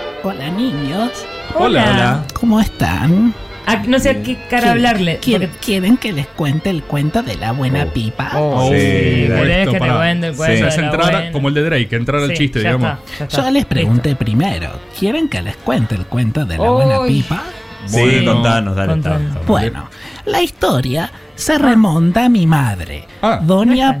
hola niños. Hola. Hola. ¿Cómo están? Ah, no sé a qué cara ¿Quieren- hablarle. ¿quieren, porque- quieren que les cuente el cuento de la buena pipa? Oh, Sí, sí, que te pará. cuente el Sí. cuento Es de la entrar buena. como el de Drake, entrar al Sí, chiste, ya digamos. está, ya está. Yo les pregunté primero, ¿quieren que les cuente el cuento de la buena pipa? Sí, Bueno. contanos, dale. Contanos. está, está. Bueno, la historia se remonta a mi madre, Ah. Doña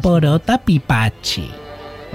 Porota Pipachi.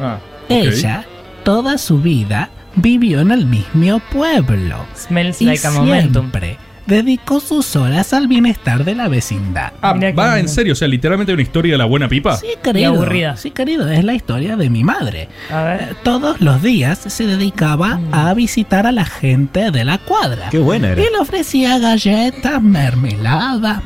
Ah. Ella, toda su vida, vivió en el mismo pueblo. Smells Y like a momentum. siempre dedicó sus horas al bienestar de la vecindad. Ah, Mirá que va en serio, o sea, literalmente una historia de la buena pipa. Sí, querido. aburrida. Sí, querido, es la historia de mi madre. A Eh, ver. Todos los días se dedicaba Mm. a visitar a la gente de la cuadra. Qué buena era. Y le ofrecía galletas, mermeladas,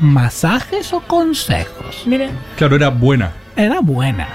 masajes o consejos. Miren. Claro, era buena. Era buena.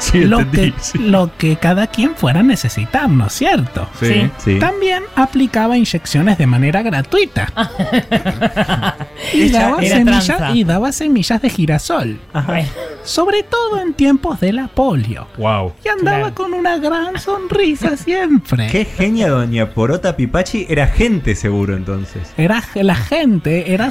Sí, lo, entendí. que, sí. lo que cada quien fuera a necesitar, ¿no es cierto? Sí. Sí. Sí. También aplicaba inyecciones de manera gratuita. y, daba semillas, y daba semillas de girasol. Bueno, Sobre todo en tiempos de la polio. Wow. Y andaba Claro. con una gran sonrisa siempre. Qué genia doña Porota Pipachi. Era gente seguro entonces. Era la gente, era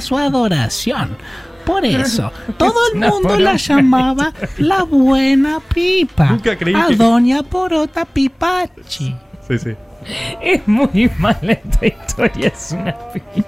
su adoración. Por eso, todo el mundo la llamaba la buena pipa. Nunca creí a que- Doña Porota Pipachi. Sí, sí. es muy mala esta historia. Es una pila.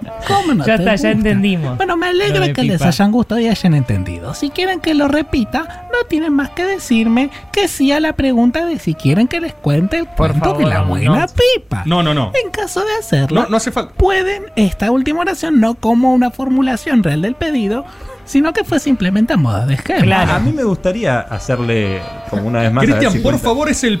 ¿Cómo no Ya te está, ya entendimos. Bueno, me alegra que les hayan gustado y hayan entendido. Si quieren que lo repita, no tienen más que decirme que sí a la pregunta de si quieren que les cuente el Por cuento favor, de la no. buena pipa. No, no, no. En caso de hacerlo, No, no hace falta. pueden esta última oración no como una formulación real del pedido, sino que fue simplemente a modo de esquema. Claro. A mí me gustaría hacerle como una vez más. Cristian, si por cuenta. favor, es el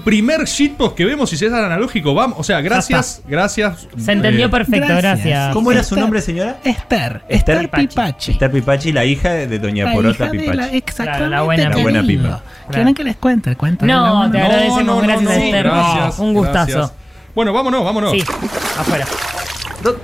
primer shitpost que vemos y si es analógico. Vamos, o sea, gracias, gracias. Se entendió eh, perfecto, gracias. gracias. ¿Cómo era su nombre, señora? Esther, Esther Esther Pipachi. Esther Pipachi, la hija de doña La Porota hija de Pipachi. la- exactamente, Claro, la buena La buena pipa. ¿Quieren que les cuente el cuento No, te agradecemos. no, no, gracias, no, Esther. gracias, Un gustazo. gracias. Bueno, vámonos, vámonos. Sí, afuera. ¿Dó-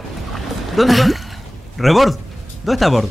¿Dónde? ¿Rebord? ¿Dónde está Bord?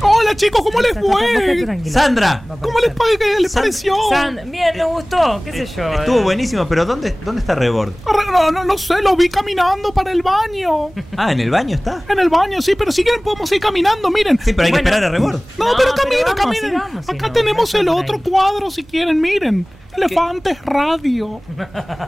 Hola chicos, ¿cómo les fue? ¡Sandra! ¿Cómo les, les San- pareció? San- bien, nos gustó, qué sé yo. Estuvo eh. buenísimo, pero ¿dónde, dónde está Rebord? No, no, no sé, lo vi caminando para el baño. Ah, ¿en el baño está? En el baño, sí, pero si quieren podemos ir caminando, miren. Sí, pero hay Bueno. que esperar a Rebord. No, No, pero pero caminen, vamos, caminen. sí, vamos, sí, Acá no, tenemos el otro cuadro si quieren, miren. Elefantes Radio.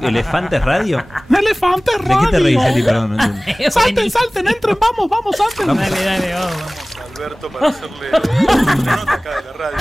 ¿Elefantes Radio? Elefantes ¿De qué te reís, Eli? Radio. Perdón, no entiendo. Salten, salten, entren, vamos, vamos, salten. Dale, dale, vamos. Alberto para hacerle una nota acá de la radio.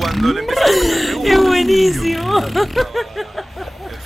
Cuando le empecé a Es buenísimo.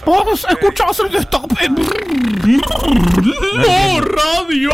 Vos escuchás el destape. No, radio.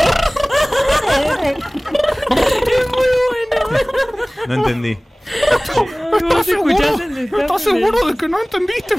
No entendí. ¿Estás seguro? ¿Estás seguro de que no entendiste?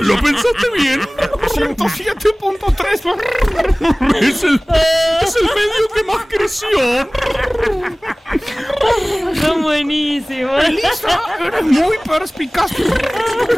¿Lo pensaste bien? 107.3 Es el, es el medio que más creció. Son buenísimos. Elisa, eres muy perspicaz.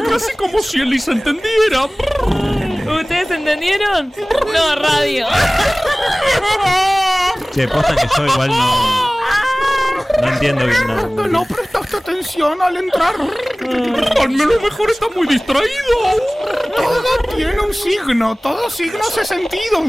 Casi como si Elisa entendiera. ¿Ustedes entendieron? No, radio. Che, posta que yo igual no. No entiendo bien nada. No, no prestaste atención al entrar. Al menos mejor está muy distraído. Todo tiene un signo, todo signo hace sentido.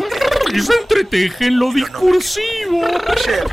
Y se entreteje en lo discursivo.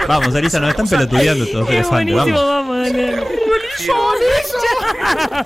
Vamos, Elisa, nos están pelotudeando estos Es elefantes. buenísimo, Vamos. vamos. Elisa, Elisa.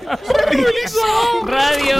Elisa. Radio.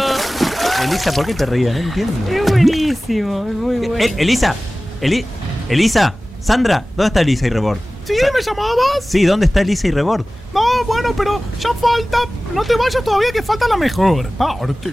Elisa, ¿por qué te reías? No entiendo. Es buenísimo, es muy bueno. El- Elisa, Eli- Elisa, Sandra, ¿dónde está Elisa y Rebord? ¿Sí? ¿Me llamabas? Sí, ¿dónde está Elisa y Rebord? No, bueno, pero ya falta. No te vayas todavía, que falta la mejor parte.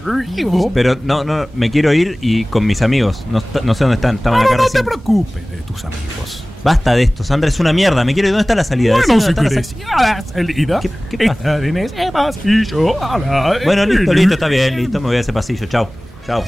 Pero no, no, me quiero ir y con mis amigos. No, no sé dónde están, estaban No, acá no, no te preocupes de tus amigos. Basta de esto, Sandra, es una mierda. Me quiero ir. ¿Dónde está la salida? Bueno, si querés ir a la salida, estar en ese pasillo a la Bueno, listo, listo, está bien, listo. Me voy a ese pasillo. Chao. Chao.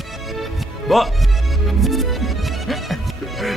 Vos.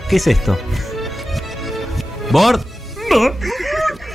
¿Qué es esto? ¿Bord? No.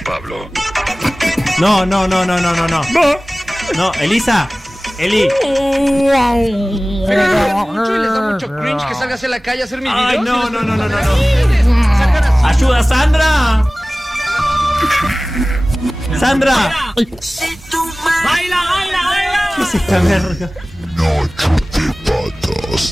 Pablo. No, no, no, no, no, no, no. No, Elisa. Eli. Pero le da mucho les da mucho cringe que salga hacia la calle a hacer mis Ay, videos. no, les no, no, no, no, no. ¡Ayuda, Sandra! ¡Sandra! ¡Baila, baila, baila! ¿Qué es esta verga?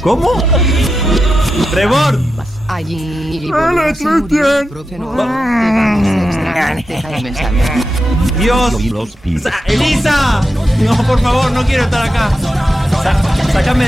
¿Cómo? ¡Rebord! Allí. ¡Dios! Sa- ¡Elisa! No, por favor, no quiero estar acá. Sa- sácame.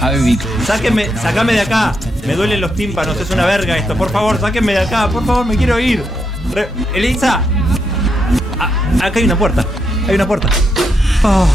Sáqueme, sáqueme, sácame de acá. Me duelen los tímpanos, es una verga esto. Por favor, sáquenme de acá. Por favor, me quiero ir. Re- Elisa. Ah, acá hay una puerta. Hay una puerta. Oh.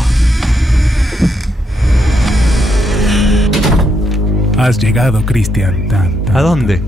Has llegado, Cristian. ¿A dónde?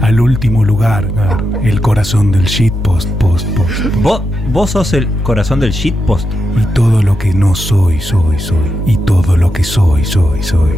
Al último lugar, ah, el corazón del shitpost, post, post. ¿Vos, vos sos el corazón del shitpost. Y todo lo que no soy, soy, soy. Y todo lo que soy, soy, soy.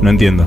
No entiendo.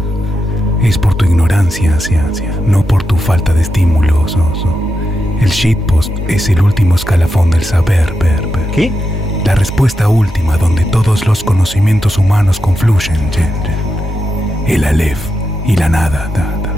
Es por tu ignorancia, ciencia, no por tu falta de estímulos. no, no. El shitpost es el último escalafón del saber, ver, ver. ¿Qué? La respuesta última donde todos los conocimientos humanos confluyen, yen, yen. El alef y la nada, da, da.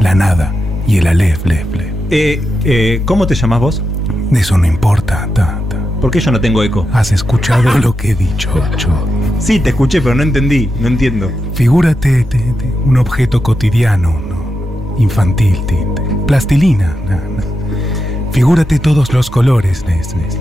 La nada y el alef, lef, lef. Eh, eh, ¿Cómo te llamas vos? Eso no importa, da, da. ¿Por qué yo no tengo eco? ¿Has escuchado lo que he dicho, Cho? Sí, te escuché, pero no entendí, no entiendo. Figúrate te- te- un objeto cotidiano, ¿no? infantil, te- plastilina. na, na. Figúrate todos los colores, ¿ves? ¿ves?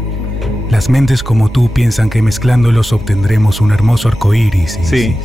Las mentes como tú piensan que mezclándolos obtendremos un hermoso arco iris. Sí.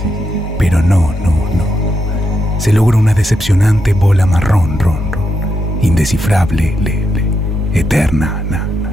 Pero no, no, no. Se logra una decepcionante bola marrón, ron, ron. Indescifrable, le, le, eterna, na, na.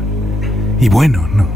Y bueno, no.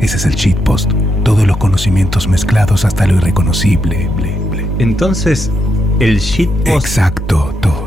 Ese es el shitpost. Todos los conocimientos mezclados hasta lo irreconocible. ble, ble. Entonces, el shitpost. Exacto, todo.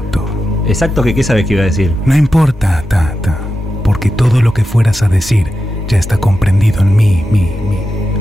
Exacto, que qué sabes que iba a decir. No importa, ta, ta, porque todo lo que fueras a decir ya está comprendido en mí, mí, mí.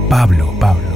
Pablo, Pablo,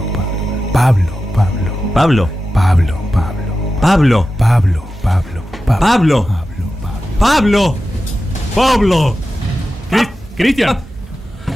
Pablo, Pablo, Pablo. Pablo, Pablo, Pablo. Pablo, Pablo, Pablo. Pablo. Pablo. Cristian.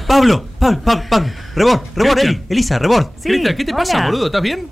Pablo. Pablo. Pablo. Pablo. Rebord. Rebord, Cristian. Eli. Elisa, Rebord. Cristian, ¿qué te pasa, boludo? ¿Estás bien?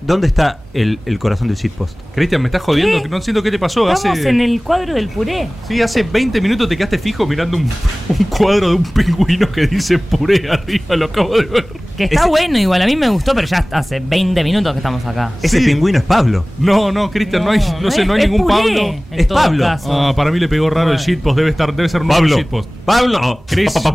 ¿Dónde está el, el corazón del shitpost? Cristian, me estás jodiendo, que no entiendo qué te pasó. Estamos Hace, en el cuadro del puré. Sí, hace 20 minutos te quedaste fijo mirando un, un cuadro de un pingüino que dice puré arriba, lo acabo de ver. Que está bueno igual, a mí me gustó, pero ya hace 20 minutos que estamos acá. Ese pingüino es Pablo. No, no, Cristian, no, hay, no, no sé, es- no hay ningún puré, Pablo. Es Pablo. Ah, para mí le pegó raro el shitpost, debe estar, debe ser un Pablo. shitpost. Pablo. Chris, Pa- pa-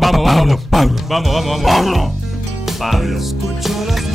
pa- vamos, Pablo, vamos. Pablo. Vamos, vamos, vamos. Pablo.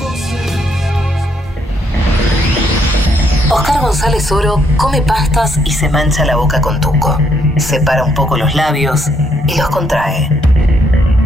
Oscar González Oro come pastas y se mancha la boca con tuco. Separa un poco los labios y los contrae.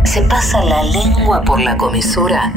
Se pasa la lengua por la comisura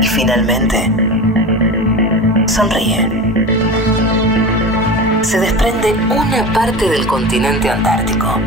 y finalmente sonríe. Se desprende una parte del continente antártico.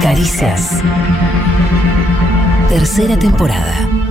Caricias. Tercera temporada.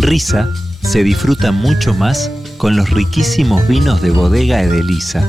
Risa se disfruta mucho más con los riquísimos vinos de bodega Edelisa.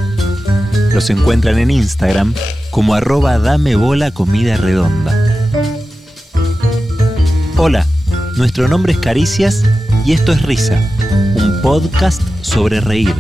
Los encuentran en Instagram como arroba dame bola comida redonda. Hola, nuestro nombre es Caricias y esto es Risa, un podcast sobre reír.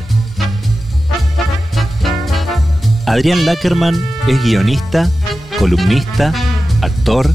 Adrián Lackerman es guionista, columnista, actor,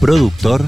productor,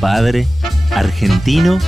padre, argentino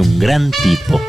un gran tipo.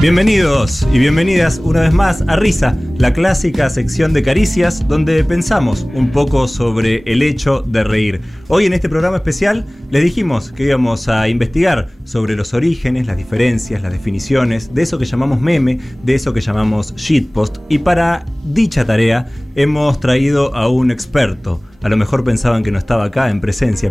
Bienvenidos y bienvenidas una vez más a Risa, la clásica sección de caricias donde pensamos un poco sobre el hecho de reír. Hoy en este programa especial les dijimos que íbamos a investigar sobre los orígenes, las diferencias, las definiciones de eso que llamamos meme, de eso que llamamos shitpost y para dicha tarea hemos traído a un experto. A lo mejor pensaban que no estaba acá en presencia,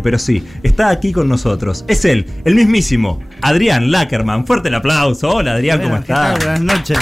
pero sí, está aquí con nosotros. Es él, el mismísimo, Adrián Lackerman. Fuerte el aplauso. Hola Adrián, ¿cómo estás? Buenas noches.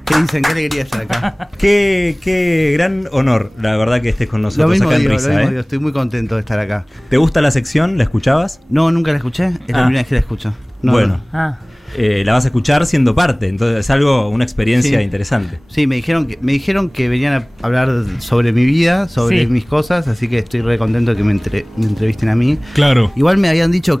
¿Qué dicen? Qué alegría estar acá. Qué, qué gran honor, la verdad, que estés con Lo nosotros mismo acá en digo, lo Risa. mismo ¿eh? digo, estoy muy contento de estar acá. ¿Te gusta la sección? ¿La escuchabas? No, nunca la escuché, es la Ah. primera vez que la escucho. No, bueno, no. Ah. eh, la vas a escuchar siendo parte, entonces es algo, una experiencia Sí. interesante. Sí, me dijeron que me dijeron que venían a hablar sobre mi vida, sobre Sí. mis cosas, así que estoy re contento de que me, entre- me entrevisten a mí. Claro. Igual me habían dicho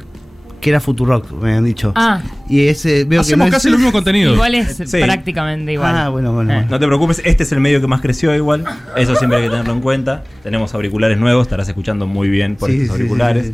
que era Futurock, me habían dicho. Ah. Y ese veo que Hacemos no es- casi el mismo contenido. Igual es Sí. prácticamente igual. Ah, bueno, bueno. bueno. No te preocupes, este es el medio que más creció igual. Eso siempre hay que tenerlo en cuenta. Tenemos auriculares nuevos, estarás escuchando muy bien por Sí, estos sí, auriculares. sí,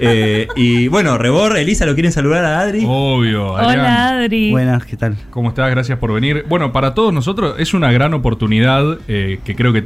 Eh, y bueno, Rebor, Elisa, ¿lo quieren saludar a Adri? Obvio, Adrián. Hola, Adri. Buenas, ¿qué tal? ¿Cómo estás? Gracias por venir. Bueno, para todos nosotros es una gran oportunidad eh, que creo que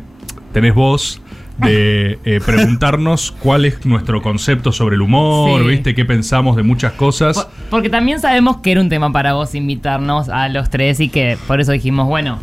tenés vos de eh, preguntarnos cuál es nuestro concepto sobre el humor, Sí. ¿viste? ¿Qué pensamos de muchas cosas? Por- Porque también sabemos que era un tema para vos invitarnos a los tres y que por eso dijimos, bueno,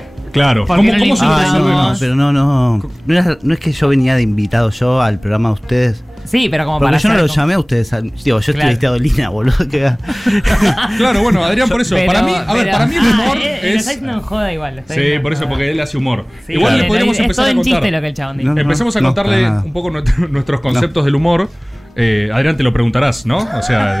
Claro, ¿Por ¿cómo, no se lo Ah, no, resolvemos? pero no, no. No, era- no es que yo venía de invitado yo al programa de ustedes. Sí, pero como Porque para yo no lo como- llamé a ustedes. Digo, yo Claro. estoy a Dolina, boludo. que- Claro, bueno, Adrián, por eso. Pero- para mí, a ver, pero- para mí el Ah, humor Lo es. en joda igual. Sí, por eso, porque él hace humor. Sí, Igual le podríamos es empezar todo a contar. chiste lo que el chabón dice. No, no, Empecemos a no, contarle un poco nuestro- nuestros conceptos del humor. Eh, Adrián, te lo preguntarás, ¿no? O sea,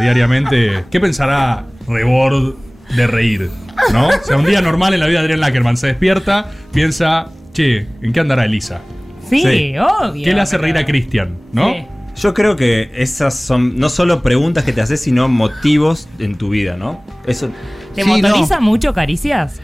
diariamente, ¿qué pensará Rebord de reír? ¿No? O sea, un día normal en la vida de Adrián Lackerman se despierta, piensa, che, ¿en qué andará Elisa? Sí, Sí. obvio. ¿Qué le hace pero- reír a Cristian? ¿no? Sí. Yo creo que esas son no solo preguntas que te haces, sino motivos en tu vida, ¿no? Eso. ¿Te Sí, motoriza mucho caricias?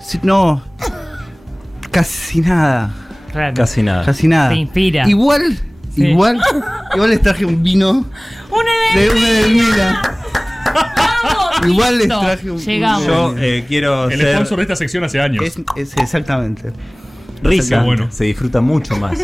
Sí, no. Casi nada. Claro. Casi nada. Casi nada. Te inspira. Igual, Sí. igual, igual les traje un vino ¡Una de una Edelmira. ¡Vamos! Igual les listo, traje un- Llegamos. Yo eh, quiero El ser sponsor de esta sección hace años. Es, es exactamente. Risa. Bueno. Se disfruta mucho más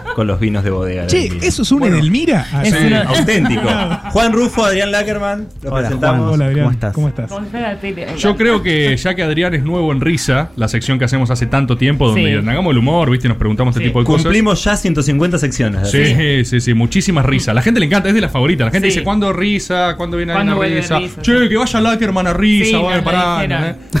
con los vinos de bodega. de Che, Edelmira. ¿eso es un Edelmira? Ah, Es sí. una- Auténtico. Juan Rufo, Adrián Lackerman, los Hola, presentamos. Juan. Hola, Adrián. ¿Cómo estás? ¿Cómo estás? Yo creo que ya que Adrián es nuevo en Risa, la sección que hacemos hace tanto tiempo, donde Sí. hagamos el humor, ¿viste? Y nos preguntamos Sí. este tipo de cosas. Cumplimos ya 150 secciones. Sí, sí, sí, muchísimas risas. La gente le encanta, es de las favoritas. La gente Sí. dice, ¿cuándo risa? ¿Cuándo viene ¿Cuándo una risa? Risa? Che, que vaya Lackerman a risa, bueno, lo pará. dijeron. ¿no?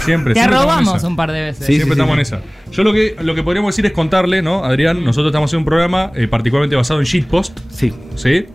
Siempre, Te esa. un par de veces. Sí, Siempre sí, estamos sí. en esa. Yo lo que, lo que podríamos decir es contarle, ¿no? Adrián, nosotros estamos haciendo un programa eh, particularmente basado en shitpost, Sí. ¿sí?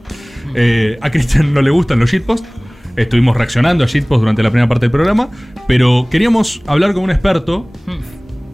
Eh, a Cristian no le gustan los shitposts. Estuvimos reaccionando a shitpost durante la primera parte del programa, pero queríamos hablar con un experto,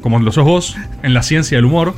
como lo sos vos, en la ciencia del humor,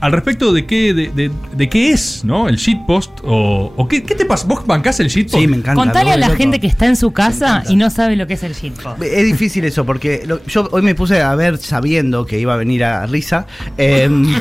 al respecto de qué, de, de- de qué es, ¿no? El shitpost, o, o qué, qué te pasa. ¿Vos bancás el shitpost? Sí, me encanta. Contale a la gente loco. que está en su casa y no sabe lo que es el shitpost. Es difícil eso, porque lo- yo hoy me puse a ver sabiendo que iba a venir a Risa. em,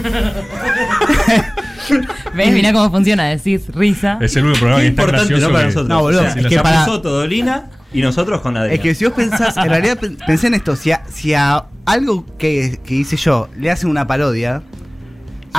¿Ves? Mirá cómo funciona. Decís risa. Es el único programa Qué que importante gracioso ¿no? para que- nosotros. No, boludo, O sea, es si que para- puso Todolina y nosotros con Adrián. es que si vos pensás, en realidad pen- pensé en esto, si a, si a algo que, que hice yo le hacen una parodia,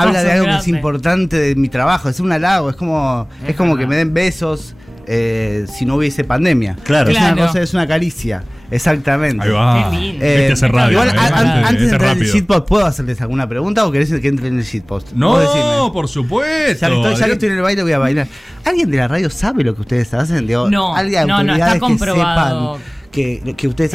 habla de algo que es grande. importante de mi trabajo, es un halago, es como, es como que me den besos eh, si no hubiese pandemia. Claro. Es una Claro. cosa, es una caricia. Exactamente. Ahí va. Qué lindo. Eh, radio. igual, ¿eh? a- a- Viste- antes de entrar en el shitpost, ¿puedo hacerles alguna pregunta o querés que entre en el shitpost? No, por supuesto. Ya que, estoy, ya que Adrián. estoy en el baile voy a bailar. ¿Alguien de la radio sabe lo que ustedes hacen? Digo, No, ¿alguien no, no, está autoridades que comprobado. sepan que, que ustedes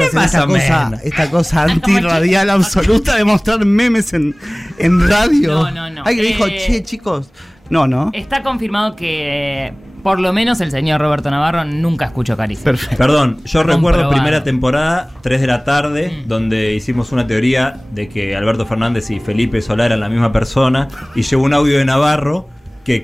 hacen esta cosa, esta cosa antirradial absoluta de mostrar memes en, en radio? No, no, no. Alguien dijo, Eh, che, chicos. No, no. Está confirmado que eh, por lo menos el señor Roberto Navarro nunca escuchó caricias. Perfecto. Perdón, yo Está recuerdo comprobado. primera temporada, 3 de la tarde, Mm. donde hicimos una teoría de que Alberto Fernández y Felipe Solá eran la misma persona, y llegó un audio de Navarro que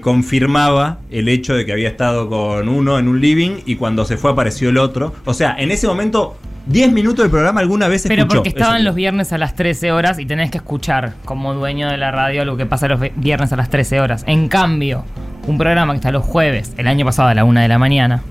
confirmaba el hecho de que había estado con uno en un living y cuando se fue apareció el otro. O sea, en ese momento, 10 minutos del programa alguna vez Pero escuchó. porque estaban Eso. los viernes a las 13 horas y tenés que escuchar como dueño de la radio lo que pasa los viernes a las 13 horas. En cambio, un programa que está los jueves, el año pasado a la 1 de la mañana,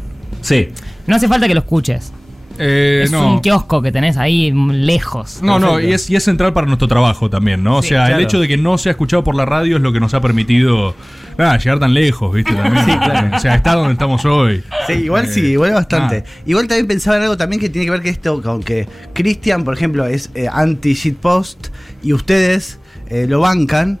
Sí. no hace falta que lo escuches. Eh, es no. un kiosco que tenés ahí lejos. No, no, y es, y es central para nuestro trabajo también, ¿no? O sea, el hecho de que no sea escuchado por la radio es lo que nos ha permitido nada, llegar tan lejos, ¿viste? También. Sí, claro. O sea, estar donde estamos hoy. Sí, igual sí, Eh, igual bastante. ah. Igual también pensaba en algo también que tiene que ver que esto, con que Christian, por ejemplo, es eh, anti-shitpost y ustedes eh, lo bancan.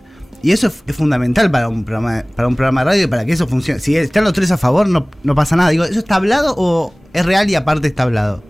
Y eso es, es fundamental para un programa para un programa de radio, para que eso funcione. Si están los tres a favor, no, no pasa nada. Digo, ¿eso está hablado o es real y aparte está hablado?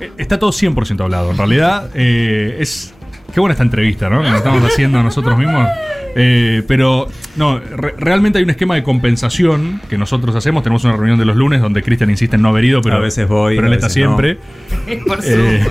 Eh, Está todo 100% hablado. En realidad, eh, es. Qué buena esta entrevista, ¿no? Que nos estamos haciendo nosotros mismos. Eh, pero, no, re- realmente hay un esquema de compensación que nosotros hacemos. Tenemos una reunión de los lunes donde Cristian insiste en no haber ido, pero A veces voy, Pero él está no. siempre. Por Eh,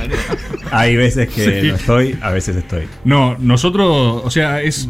Hay veces que Sí. no estoy, a veces estoy. No, nosotros, o sea, es.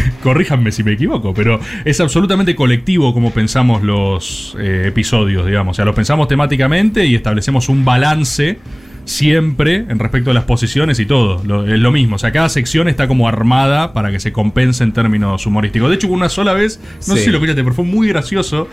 Corríjanme si me equivoco, pero es absolutamente colectivo como pensamos los eh, episodios, digamos. O sea, los pensamos temáticamente y establecemos un balance siempre en respecto a las posiciones y todo. Lo- es lo mismo. O sea, cada sección está como armada para que se compense en términos humorísticos. De hecho, hubo una sola vez, no sé Sí. si lo escuchaste, pero fue muy gracioso.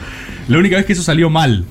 La única vez que eso salió mal.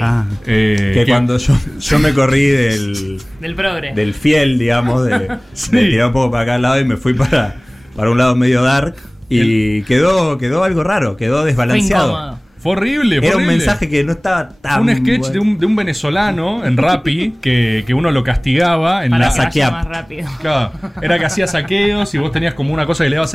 Ah. Eh, que cuando yo, yo me corrí del, Del progre. del fiel, digamos, de, Sí. de tirar un poco para acá al lado y me fui para, para un lado medio dark y quedó, quedó algo raro, quedó desbalanceado. Fue horrible. fue Era un mensaje que no estaba tan un sketch bueno. de, un, de un venezolano en Rappi que, que uno lo castigaba en Para la que vaya más rápido. Claro, era que hacía saqueos y vos tenías como una cosa que le dabas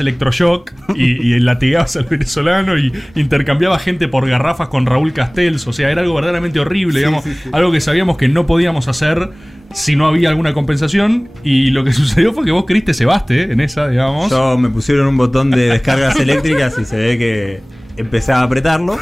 electroshock y, y latigabas al venezolano y intercambiaba gente por garrafas con Raúl Castells. O sea, era algo verdaderamente horrible, digamos. Algo que sabíamos que no podíamos hacer si no había alguna compensación. Y lo que sucedió fue que vos queriste cebaste en esa, digamos. Yo me pusieron un botón de descargas eléctricas y se ve que empecé a apretarlo.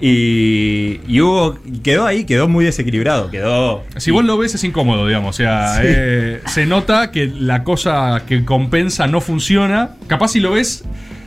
Y, y hubo. Quedó ahí, quedó muy desequilibrado. Quedó. Si vos lo ves es incómodo, digamos. O sea, Sí. eh, se nota que la cosa que compensa no funciona. Capaz si lo ves,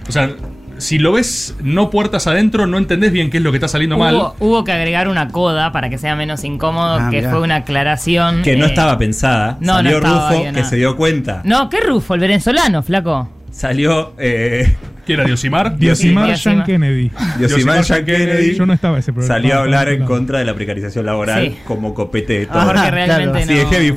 o sea, si lo ves no puertas adentro, no entendés bien qué es lo que está saliendo mal. Hubo, que agregar una coda para que sea menos incómodo, Ah, que mirá. fue una aclaración. Que no eh, estaba pensada. no, no Salió estaba Rufo bien, que no. se dio cuenta. No, ¿qué Rufo? El venezolano, flaco. Salió. Eh, ¿Quién era Diosimar? Diosimar. Jean Kennedy. Diosimar Jean Kennedy. Yo no estaba ese programa. Salió a hablar en contra de la precarización laboral Sí. como copete de todo. porque realmente no. de heavy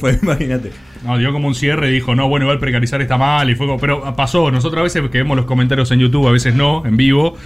fue, imagínate. No, dio como un cierre y dijo, no, bueno, igual precarizar está mal. Y fue como- pero pasó, nosotros a veces que vemos los comentarios en YouTube, a veces no, en vivo.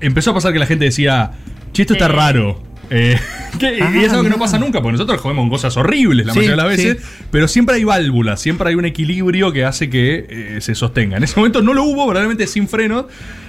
Empezó a pasar que la gente decía, che, esto está Eh. raro. Eh, que- y Ah, es algo que no pasa nunca, porque nosotros jodemos con cosas horribles la Sí, mayoría de las veces, sí. pero siempre hay válvulas, siempre hay un equilibrio que hace que eh, se sostenga. En ese momento no lo hubo, verdaderamente sin frenos.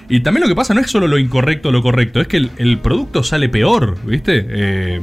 Y también lo que pasa no es solo lo incorrecto o lo correcto, es que el, el producto sale peor, ¿viste? Eh,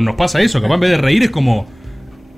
nos pasa eso, capaz en vez de reír es como,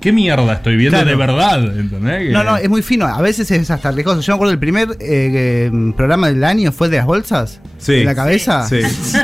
¿qué mierda estoy viendo Claro. de verdad? ¿Entendés? Que- No, no, es muy fino. A veces es hasta riesgoso. Yo me acuerdo el primer eh, eh, programa del año fue de las bolsas. Sí. ¿En la cabeza? Sí.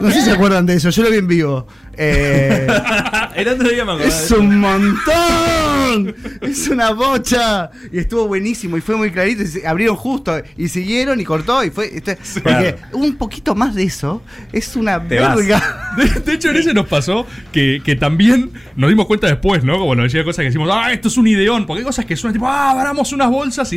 No sé si se acuerdan de eso. Yo lo vi en vivo. Eh, El otro día me acordaba es eso. un montón. Es una bocha. Y estuvo buenísimo y fue muy clarito. y se- abrieron justo y siguieron y cortó y fue. este- porque un poquito más de eso es una Te vas. verga. De, de hecho, en ese nos pasó que, que también nos dimos cuenta después, ¿no? Como nos decía cosas que decimos, ah, esto es un ideón. Porque hay cosas que suenan tipo, ah, varamos unas bolsas y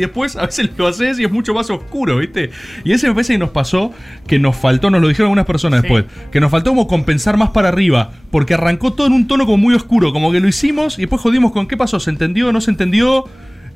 después a veces lo haces y es mucho más oscuro, ¿viste? Y ese me parece que nos pasó que nos faltó, nos lo dijeron algunas personas después, que nos faltó como compensar más para arriba. Porque arrancó todo en un tono como muy oscuro, como que lo hicimos y después jodimos con qué pasó, se entendió, no se entendió.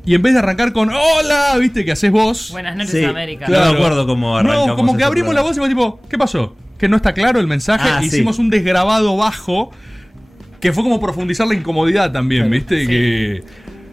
Y en vez de arrancar con hola, ¿viste? Que haces vos. Buenas noches, Sí, América. claro. No me acuerdo cómo arrancamos No, como que abrimos la voz y fue tipo, ¿qué pasó? Que no está claro el mensaje. Ah, sí. Hicimos un desgrabado bajo que fue como profundizar la incomodidad también, ¿viste? Que.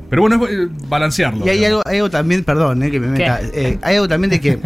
Pero bueno, es eh, balancearlo. Y hay algo, hay algo también, perdón, eh, que me meta. eh, hay algo también de que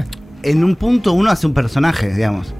en un punto uno hace un personaje, digamos.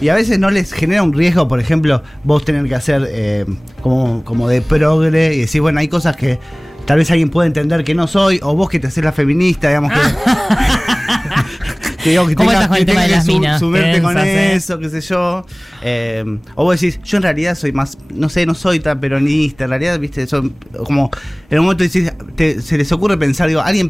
Y a veces no les genera un riesgo, por ejemplo, vos tener que hacer eh, como, como de progre y decir, bueno, hay cosas que tal vez alguien puede entender que no soy, o vos que te haces la feminista, digamos que. que digo, que ¿Cómo tengas que, de que su- subirte con densas, eh. eso, qué sé yo. Eh, o vos decís, yo en realidad soy más, no sé, no soy tan peronista, en realidad, viste, son como, en un momento decís, te- se les ocurre pensar, digo, ¿alguien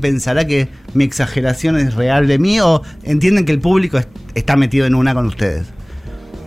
pensará que mi exageración es real de mí o entienden que el público es- está metido en una con ustedes?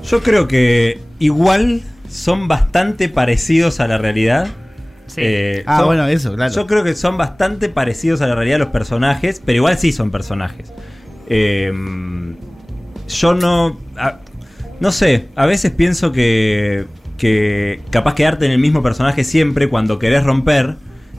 Yo creo que igual son bastante parecidos a la realidad. Sí. Eh, Ah, son- bueno, eso, claro. Yo creo que son bastante parecidos a la realidad los personajes, pero igual sí son personajes. Eh, yo no. a- no sé, a veces pienso que. que capaz quedarte en el mismo personaje siempre cuando querés romper,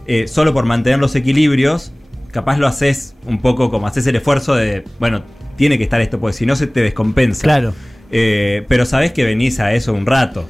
eh, solo por mantener los equilibrios, capaz lo haces un poco como haces el esfuerzo de, bueno, tiene que estar esto, porque si no se te descompensa. Claro. Eh, pero sabés que venís a eso un rato.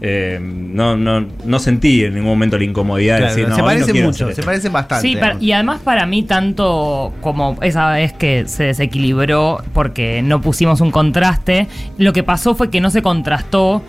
Eh, no, no, no sentí en ningún momento la incomodidad de Claro, decir, no, se no parecen mucho, se esto". parecen bastante. Sí, para- y además para mí tanto como esa vez que se desequilibró porque no pusimos un contraste, lo que pasó fue que no se contrastó.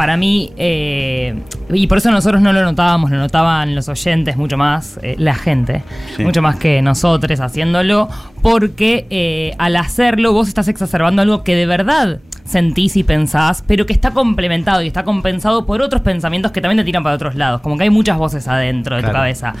Para mí, eh, y por eso nosotros no lo notábamos, lo notaban los oyentes mucho más, eh, la gente, Sí. mucho más que nosotros haciéndolo, porque eh, al hacerlo vos estás exacerbando algo que de verdad sentís y pensás, pero que está complementado y está compensado por otros pensamientos que también te tiran para otros lados, como que hay muchas voces adentro de tu cabeza.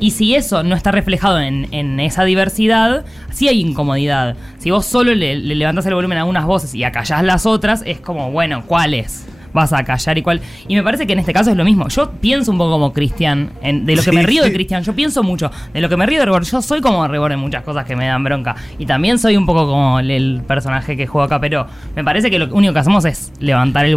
Y si eso no está reflejado en, en esa diversidad, sí hay incomodidad. Si vos solo le, le levantás el volumen a unas voces y acallás las otras, es como, bueno, ¿cuáles? Vas a callar y cuál. Y me parece que en este caso es lo mismo. Yo pienso un poco como Cristian, de lo que Sí, me río de. Cristian. Yo pienso mucho de lo que me río de Rebor. Yo soy como Rebor en muchas cosas que me dan bronca. Y también soy un poco como el, el personaje que juego acá. Pero me parece que lo único que hacemos es levantar el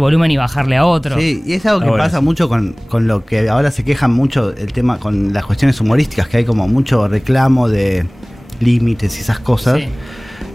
volumen y bajarle a otro. Sí, y es algo que pasa sí. mucho con, con lo que ahora se quejan mucho el tema con las cuestiones humorísticas, que hay como mucho reclamo de límites y esas cosas. Sí.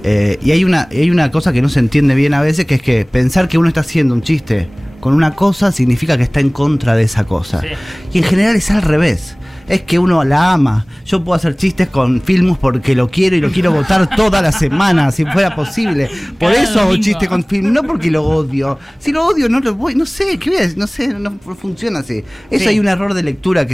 Eh, y hay una, hay una cosa que no se entiende bien a veces, que es que pensar que uno está haciendo un chiste con una cosa significa que está en contra de esa cosa. Sí. Y en general es al revés. Es que uno la ama. Yo puedo hacer chistes con Filmus porque lo quiero y lo quiero votar toda la semana, si fuera posible. Por Cada eso hago chistes con Filmus, no porque lo odio. Si lo odio, no lo voy. No sé, ¿qué voy a decir? No sé, no funciona así. Eso Sí. hay un error de lectura que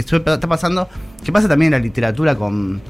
está pasando, que pasa también en la literatura con.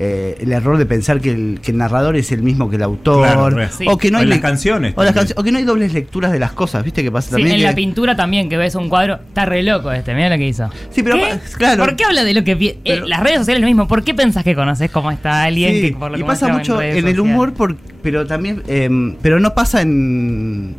Eh, el error de pensar que el, que el narrador es el mismo que el autor Claro, re. Sí. o que no hay las canciones o, las que no hay dobles lecturas de las cosas viste que pasa Sí, también en que- la pintura también, que ves un cuadro, está re loco este, mira lo que hizo. Sí, pero claro. ¿Por qué habla de lo que eh, las redes sociales es lo mismo? ¿Por qué pensás que conoces cómo está alguien Sí, que por lo y que pasa mucho en el humor, por- pero también, eh, pero no pasa en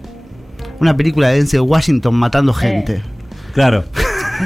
una película de Denzel Washington matando gente. Claro.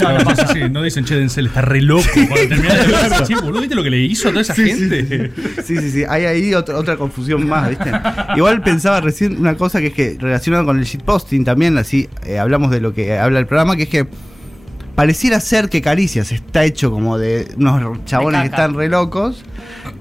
No, no pasa así, no dicen, che, Denzel está re loco cuando termina de hablar. Sí, boludo, ¿viste lo que le hizo a toda esa Sí, gente? Sí, sí, sí, hay ahí otra, otra confusión más, ¿viste? Igual pensaba recién una cosa que es que relacionado con el shitposting también, así eh, hablamos de lo que habla el programa, que es que pareciera ser que Caricias está hecho como de unos chabones que están re locos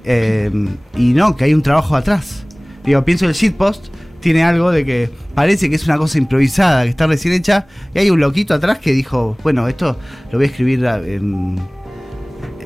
eh, y no, que hay un trabajo atrás. Digo, pienso el shitpost tiene algo de que parece que es una cosa improvisada, que está recién hecha, y hay un loquito atrás que dijo, bueno, esto lo voy a escribir en-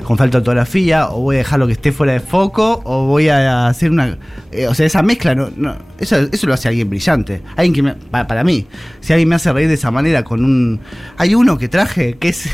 con falta de ortografía, o voy a dejarlo que esté fuera de foco, o voy a hacer una... eh, o sea, esa mezcla, no, no, eso, eso lo hace alguien brillante. Alguien que me- pa- para, mí, si alguien me hace reír de esa manera con un... Hay uno que traje que es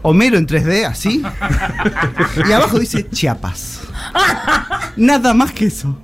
Homero en 3D, así, y abajo dice Chiapas. Nada más que eso.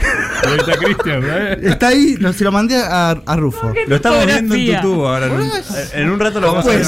Ahí está Cristian, ¿eh? Está ahí, lo- se lo mandé a, a Rufo. Lo estamos viendo en tu tubo ahora. En un, en un rato lo vamos a ver.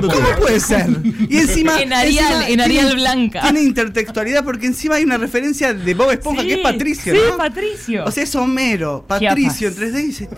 ¿Cómo puede ser? Y encima. En Arial, encima en Arial tiene- blanca. Tiene intertextualidad porque encima hay una referencia de Bob Esponja Sí, que es Patricio, sí, ¿no? Patricio. O sea, es Homero, Patricio en 3D y dice.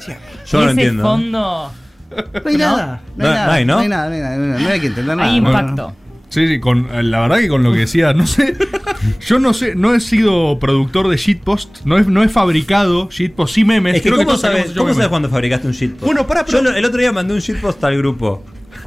Yo no entiendo. fondo. No hay nada. No, hay nada. no hay, nada, no hay nada, no hay que nada. Impacto. Sí, sí, con, eh, la verdad que con lo que decía, no sé, yo no sé, no he sido productor de shitpost, no he, no he fabricado shitpost, sí memes. Es que creo ¿cómo, todos sabes, ¿cómo memes. sabes cuándo fabricaste un shitpost? Bueno, pará, Yo lo- el otro día mandé un shitpost al grupo.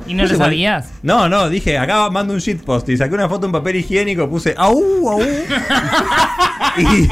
¿Y no lo sé cuál- sabías? No, no, dije, acá mando un shitpost y saqué una foto en papel higiénico, puse au, au. y,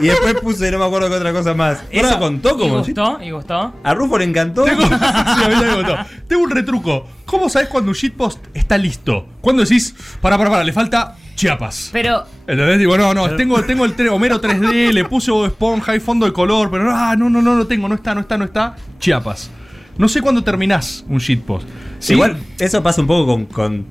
y después puse, no me acuerdo qué otra cosa más. Eso contó ¿Y como shit- gustó? ¿Y gustó? A Rufo le encantó. Sí, a mí también me gustó. Tengo un retruco. ¿Cómo sabes cuando un shitpost está listo? Cuando decís, para, para, para, le falta Chiapas. Pero ¿Entendés? Digo, no, no, tengo, tengo el Homero 3D, le puse esponja, hay fondo de color, pero no, ah, no, no, no lo tengo, no está, no está, no está. Chiapas. No sé cuándo terminás un shitpost. Sí, Igual, eso pasa un poco con, con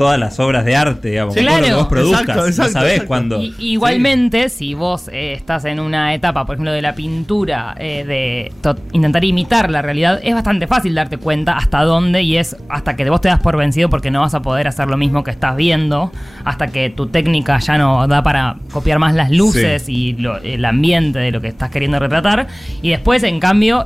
todas las obras de arte, digamos, Sí, todo lo que claro. vos produzcas. Exacto, exacto, no sabés cuándo. Y- igualmente, si vos eh, estás en una etapa, por ejemplo, de la pintura, eh, de intentar imitar la realidad, es bastante fácil darte cuenta hasta dónde y es hasta que vos te das por vencido porque no vas a poder hacer lo mismo que estás viendo, hasta que tu técnica ya no da para copiar más las luces y lo- el ambiente de lo que estás queriendo retratar. Y después, en cambio,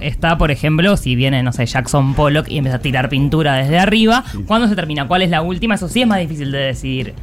está, por ejemplo, si viene, no sé, Jackson Pollock y empieza a tirar pintura desde arriba, ¿cuándo se termina? ¿Cuál es la última? Eso sí es más difícil de decidir.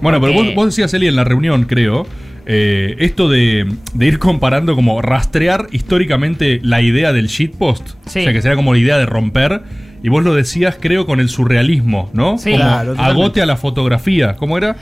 Bueno, pero vos, vos decías, Eli, en la reunión, creo, eh, esto de, de ir comparando, como rastrear históricamente la idea del shitpost. Sí. O sea, que sería como la idea de romper. Y vos lo decías, creo, con el surrealismo, ¿no? Sí. Como Claro, agote a la fotografía. ¿Cómo era?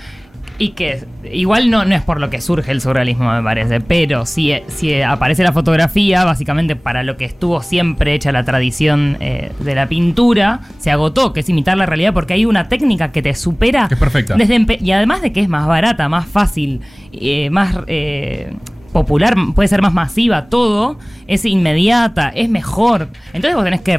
Y que igual no, no es por lo que surge el surrealismo, me parece, pero si, si aparece la fotografía, básicamente para lo que estuvo siempre hecha la tradición eh, de la pintura, se agotó, que es imitar la realidad, porque hay una técnica que te supera. Que es perfecta. Desde y además de que es más barata, más fácil, eh, más eh, popular, puede ser más masiva, todo, es inmediata, es mejor. Entonces vos tenés que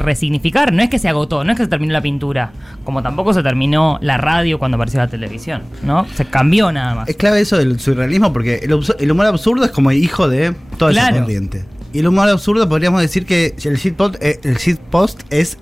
resignificar, no es que se agotó, no es que se terminó la pintura, como tampoco se terminó la radio cuando apareció la televisión, ¿no? Se cambió nada más. Es clave eso del surrealismo porque el, humor absurdo es como hijo de esa Claro. corriente. Y el humor absurdo podríamos decir que el shitpost, eh, el shitpost es,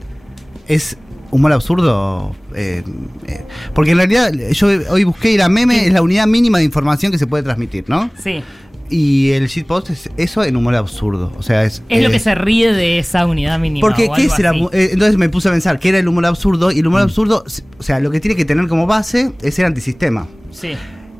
es humor absurdo. eh, eh, porque en realidad yo hoy busqué y la meme es la unidad mínima de información que se puede transmitir, ¿no? Sí. Y el shitpost es eso en humor absurdo. O sea, es. Es lo eh, que se ríe de esa unidad mínima. Porque, o ¿qué algo es el eh, Entonces me puse a pensar, ¿qué era el humor absurdo? Y el humor absurdo, s- o sea, lo que tiene que tener como base es ser antisistema. Sí.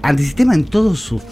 Antisistema en todas sus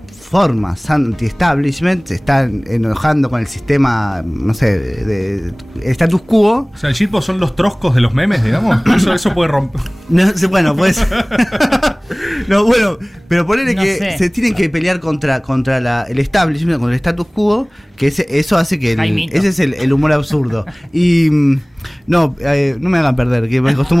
formas. Anti-establishment, se están enojando con el sistema, no sé, de, de- status quo. O sea, el shitpost son los troscos de los memes, digamos. Eso, eso puede romper. No sé, bueno, pues. no, bueno, pero ponerle No que sé. se tienen que pelear contra, contra la- el establishment, contra el status quo, que ese- eso hace que. el- ese es el, el humor absurdo. Y. mm, No, eh, no me hagan perder, que me costó un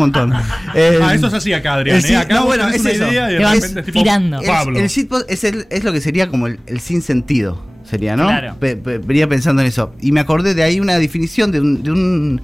montón. Eh, ah, eso es así acá, Adrián. el ¿eh? sí- Acá no, bueno, es eso. idea y de repente es tipo, tirando. El- Pablo. El, shitpost es, el- es lo que sería como el, el sin sentido, sería, ¿no? Claro. Pe- pe- venía pensando en eso. Y me acordé de ahí una definición de un, de un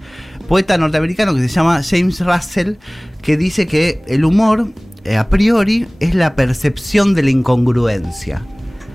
poeta norteamericano que se llama James Russell, que dice que el humor, eh, a priori, es la percepción de la incongruencia.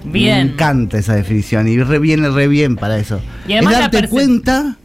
Bien. Me encanta esa definición y re viene re bien para eso. Y además es darte cuenta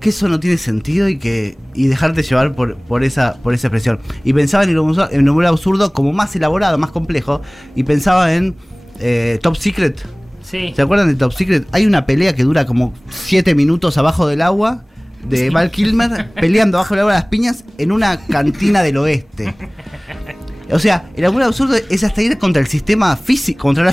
que eso no tiene sentido y que y dejarte llevar por, por esa por esa expresión. Y pensaba en el en humor absurdo como más elaborado, más complejo y pensaba en eh, Top Secret. Sí. ¿Se acuerdan de Top Secret? Hay una pelea que dura como 7 minutos abajo del agua de Val Kilmer peleando abajo del agua de las piñas en una cantina del oeste. O sea, el humor absurdo es hasta ir contra el sistema físico, contra la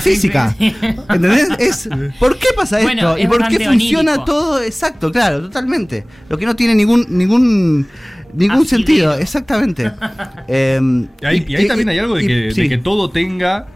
física. ¿Entendés? Es, ¿Por qué pasa esto? Bueno, ¿Y es por qué funciona onírico. todo? Exacto, claro, totalmente. Lo que no tiene ningún ningún ningún Asidero. sentido, exactamente. Em, Y ahí, y ahí y- también hay algo de y- que, de que todo tenga.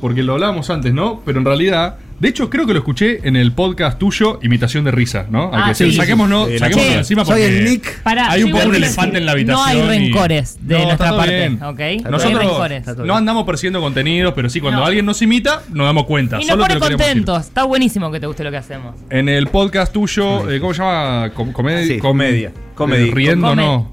Porque lo hablábamos antes, ¿no? Pero en realidad. De hecho, creo que lo escuché en el podcast tuyo, Imitación de Risa, ¿no? Al Ah, que sí. sí, saquémonos, Sí, saquémonos de encima soy porque el Nick. Pará, hay yo un poco quiero elefante decir, en la habitación. No hay y- rencores de No, está nuestra todo parte, bien. ¿ok? No hay Nosotros no andamos persiguiendo contenidos, pero sí, cuando No. alguien nos imita, nos damos cuenta. Y nos Solo te pone lo queremos decir. contentos. Está buenísimo que te guste lo que hacemos. En el podcast tuyo, eh, ¿cómo se llama? Com- comedia. Sí, com- comedia. eh, Comedia. riendo, Come- no.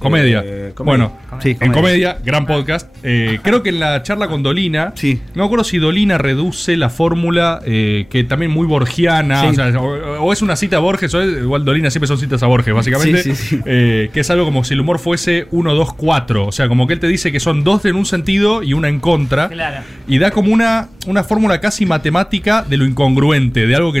Comedia. Eh, comedia. Bueno, Sí, en comedia. comedia, gran podcast. Eh, creo que en la charla con Dolina, Sí. no me acuerdo si Dolina reduce la fórmula, eh, que también muy borgiana, Sí. o, sea, o- o es una cita a Borges, o es- igual Dolina siempre son citas a Borges, básicamente. Sí, sí, sí. eh, que es algo como si el humor fuese 1, 2, 4. O sea, como que él te dice que son dos en un sentido y una en contra. Claro. Y da como una, una fórmula casi matemática de lo incongruente, de algo que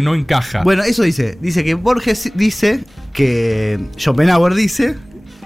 no encaja. Bueno, eso dice. Dice que Borges dice que Schopenhauer dice.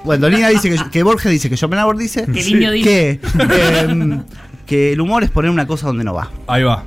Bueno, Dolina dice que, que Borges dice que Schopenhauer dice. Que el niño dice. Que, em, que el humor es poner una cosa donde no va. Ahí va.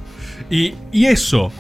Y, y eso,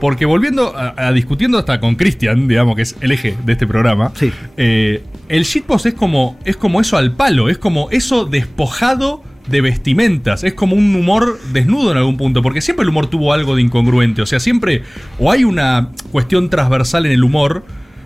porque volviendo a, a discutiendo hasta con Cristian, digamos que es el eje de este programa, Sí. eh, el shitpost es como, es como eso al palo, es como eso despojado de vestimentas, es como un humor desnudo en algún punto, porque siempre el humor tuvo algo de incongruente, o sea, siempre o hay una cuestión transversal en el humor,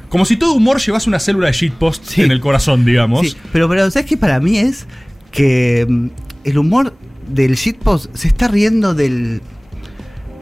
como si todo humor llevase una célula de shitpost Sí. en el corazón, digamos. Sí, pero, pero ¿sabes qué para mí es? Que mm, el humor del shitpost se está riendo del,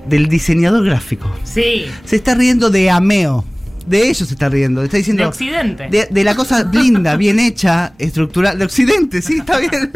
del diseñador gráfico. Sí. Se está riendo de Ameo. De ellos se está riendo. Está diciendo. De Occidente. De, de la cosa linda, bien hecha, estructural. De Occidente, sí, está bien.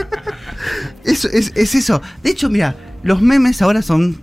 Eso, es, es eso. De hecho, mira, los memes ahora son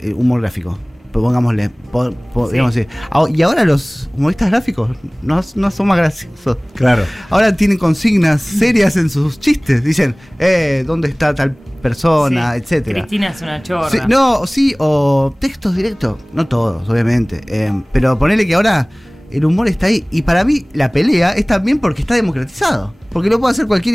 eh, humor gráfico. Pongámosle. po- po- Sí. digamos así. Y ahora los humoristas gráficos no, no son más graciosos. Claro. Ahora tienen consignas serias en sus chistes. Dicen, eh, ¿dónde está tal persona? Sí. etcétera. Cristina es una chorra. Sí, no, sí, o textos directos. No todos, obviamente. eh, pero ponele que ahora el humor está ahí. Y para mí la pelea es también porque está democratizado. Porque lo puede hacer cualquier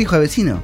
hijo de vecino.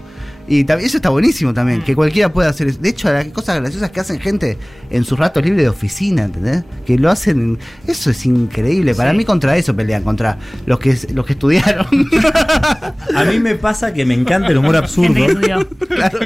Y eso está buenísimo también, que cualquiera pueda hacer eso. De hecho, las cosas graciosas que hacen gente en sus ratos libres de oficina, ¿entendés? Que lo hacen. Eso es increíble. Para mí, contra eso pelean, contra los que, los que estudiaron. A mí me pasa que me encanta el humor absurdo.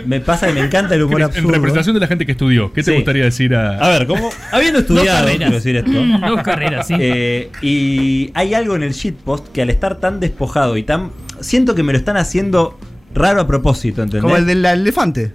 Me pasa que me encanta el humor En absurdo. representación de la gente que estudió, ¿qué te Sí. gustaría decir a.? A ver, ¿cómo? Habiendo estudiado, carreras. quiero decir esto. Mm, dos carreras, sí. Eh, y hay algo en el shitpost que al estar tan despojado y tan. Siento que me lo están haciendo raro a propósito, ¿entendés? Como el del elefante.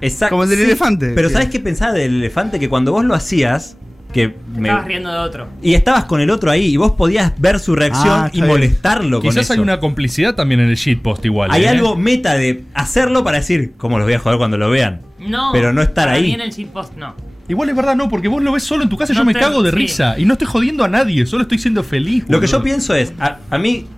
Exacto. como el del sí. elefante. Pero ¿sabes qué pensaba del elefante? Que cuando vos lo hacías, que me- Estabas riendo de otro. y estabas con el otro ahí y vos podías ver su reacción Ah, y molestarlo con Quizás eso. hay una complicidad también en el shitpost igual. Hay ¿eh? algo meta de hacerlo para decir, ¿cómo los voy a joder cuando lo vean? No. Pero no estar ahí. en el shitpost no. Igual es verdad, no, porque vos lo ves solo en tu casa y No yo me te- cago de sí. risa. Y no estoy jodiendo a nadie, solo estoy siendo feliz. Lo que yo pienso es, a, a mí,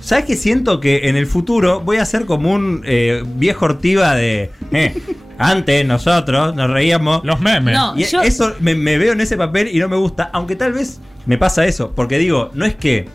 ¿sabes qué siento? Que en el futuro voy a ser como un eh, viejo ortiva de... eh, antes nosotros nos reíamos. Los memes. No, y yo- eso me, me veo en ese papel y no me gusta, aunque tal vez me pasa eso, porque digo, no es que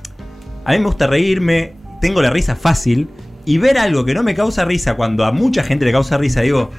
a mí me gusta reírme, tengo la risa fácil, y ver algo que no me causa risa cuando a mucha gente le causa risa, digo,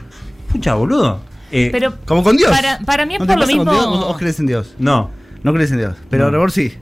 pucha boludo. Eh, Pero Como con Dios. Para, para mí es ¿No te por lo mismo. Vos crees en Dios? No. No crees en Dios. Pero No. Rebor sí.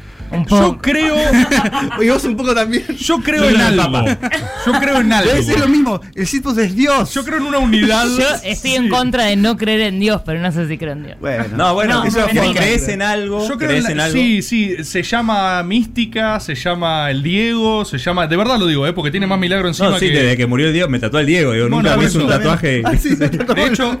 Un Yo creo. y vos un poco también. Yo creo Yo en algo. Papa. Yo creo en algo. Debe ser lo mismo. El shitpost es Dios. Yo creo en una unidad. Yo estoy en contra de no creer en Dios, pero no sé si creo en Dios. Bueno. No, bueno, No, eso no, crees en algo, Yo creo en, algo. Sí, sí, se llama mística, se llama el Diego, se llama. De verdad lo digo, ¿eh? porque tiene más milagro encima No, sí, que. desde que murió el Diego me tatuó el Diego. Digo, Bueno, nunca me hizo un tatuaje. Ah, sí, De hecho,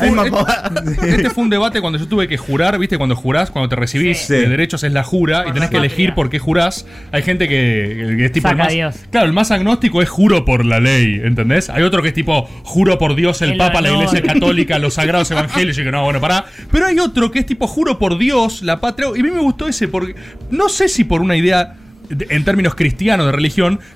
un- este fue un debate cuando yo tuve que jurar, ¿viste? Cuando jurás, cuando te recibís Sí. de derechos es la jura y tenés que elegir por qué jurás. Hay gente que, que es tipo. el Saca más, a Dios. Claro, el más agnóstico es juro por la ley, ¿entendés? Hay otro que es tipo juro por Dios, el, El Papa, la. Iglesia Católica, los sagrados evangelios. Y que no, bueno, pará. Pero hay otro que es tipo juro por Dios, la patria. Y a mí me gustó ese porque. No sé si por una idea de- en términos cristianos de religión,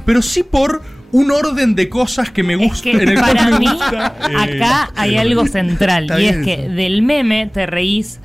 pero sí por un orden de cosas que me Es gusta. que en el para me mí, gusta, eh, acá hay algo central. Y es que del meme te reís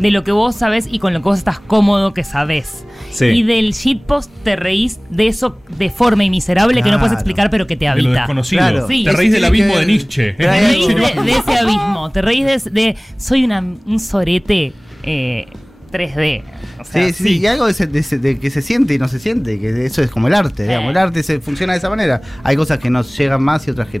de lo que vos sabés y con lo que vos estás cómodo que sabés. Sí. Y del shitpost te reís de eso deforme y miserable que no puedes explicar, pero que te de lo habita. desconocido. Claro. Sí. Te reís del abismo de Nietzsche. Te reís de, de ese abismo, te reís de, de- soy una, un sorete eh, 3D. O sea, Sí, sí, y algo de, que se siente y no se siente, que eso es como el arte, digamos. El arte se funciona de esa manera. Hay cosas que nos llegan más y otras que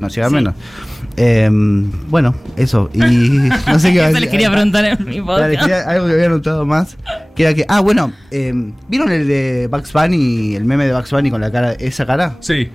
nos llegan Sí. menos. Eh, bueno, eso. Y no sé qué Eso les quería preguntar en mi Dale, podcast. quería- algo que había notado más. Que era que. Ah, bueno. eh, ¿Vieron el de Bugs Bunny, el meme de Bugs Bunny con la cara, esa cara? Sí.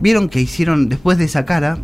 ¿Vieron que hicieron, después de esa cara,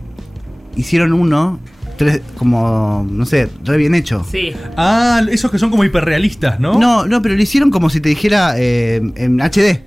hicieron uno, tres, como, no sé, re bien hecho? Sí. Ah, esos que son como hiperrealistas, ¿no? No, no, pero lo hicieron como si te dijera eh, en HD.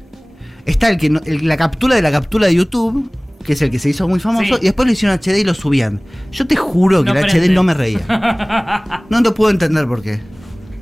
Está el que no- el- la captura de la captura de YouTube, que es el que se hizo muy famoso, Sí. y después lo hicieron HD y lo subían. Yo te juro que No el HD no me reía. No lo puedo entender por qué.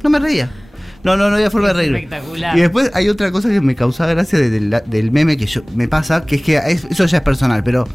No me reía. No, no, no había forma de reírme. Espectacular. Y después hay otra cosa que me causaba gracia de- del, del meme que yo, me pasa, que es que es- eso ya es personal, pero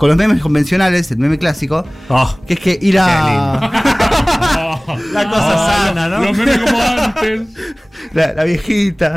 con los memes convencionales, el meme clásico, Oh, que es que ir a la cosa sana, ¿no? Los memes como antes. la, la viejita,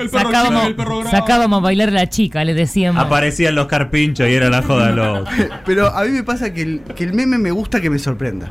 El perro Sacábamos, sacábamos a bailar a la chica, le decíamos. aparecían los carpinchos y era la joda loca. Pero a mí me pasa que el, que el meme me gusta que me sorprenda.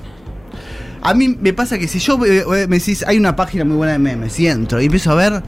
A mí me pasa que si yo eh, eh, me decís, hay una página muy buena de memes, y entro y empiezo a ver,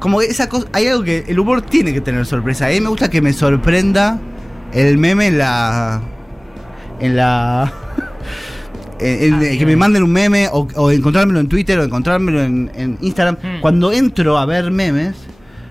como que esa cosa, hay algo que el humor tiene que tener sorpresa. A mí me gusta que me sorprenda el meme en la. en la. en- en- que me manden un meme o, o encontrármelo en Twitter o encontrármelo en, en Instagram. Hmm. Cuando entro a ver memes,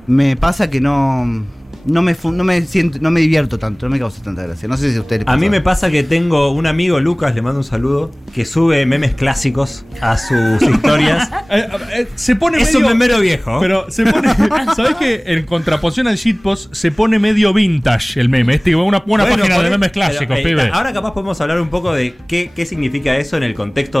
me pasa que no. No me, no me siento, no me divierto tanto, no me causa tanta gracia. No sé si a ustedes A mí me pasa que tengo un amigo, Lucas, le mando un saludo, que sube memes clásicos a sus historias. Eh, eh, se pone es medio. un memero viejo. Pero se pone. ¿Sabés que en contraposición al shitpost se pone medio vintage el meme? Es tipo una, una Bueno, página de memes pero, clásicos, eh, pibe. Ahora capaz podemos hablar un poco de qué, qué significa eso en el contexto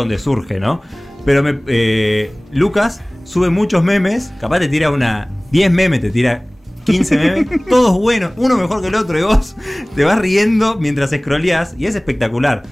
donde surge, ¿no? Pero me- eh, Lucas sube muchos memes, capaz te tira una 10 memes, te tira 15 memes, todos buenos, uno mejor que el otro, y vos te vas riendo mientras scrolleás, y es espectacular.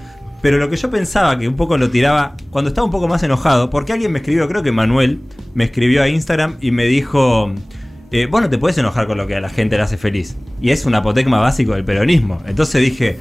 Pero lo que yo pensaba que un poco lo tiraba cuando estaba un poco más enojado, porque alguien me escribió, creo que Manuel, me escribió a Instagram y me dijo, eh, vos no te puedes enojar con lo que a la gente le hace feliz. Y es un apotecma básico del peronismo. Entonces dije,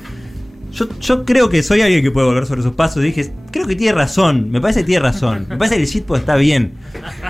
Yo, yo creo que soy alguien que puede volver sobre sus pasos. Dije, creo que tiene razón. Me parece que tiene razón. Me parece que el shitpost está bien.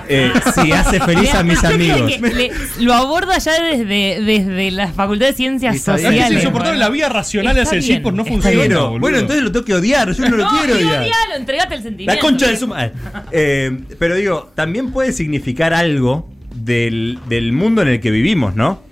Eh, si hace feliz a mis Yo creo amigos. que le- lo aborda ya desde, desde la Facultad de Ciencias Está bien. Sociales. Es insoportable, la vía racional hacia el shitpost no funciona. Bueno, entonces lo tengo que odiar. Yo no lo quiero odiar. odialo, entregate el sentimiento. La concha de su madre. Eh, pero digo, también puede significar algo del, del mundo en el que vivimos, ¿no?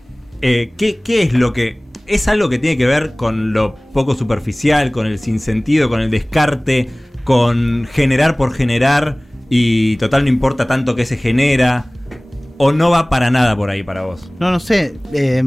Eh, ¿qué, qué es lo que.? Es algo que tiene que ver con lo poco superficial, con el sinsentido, con el descarte, con generar por generar y total no importa tanto que se genera. ¿O no va para nada por ahí para vos? No, no sé. eh,